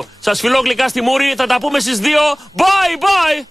76-43-62. Σας φιλώ γλυκά στη Μούρη, θα τα πούμε στις 2. Bye bye!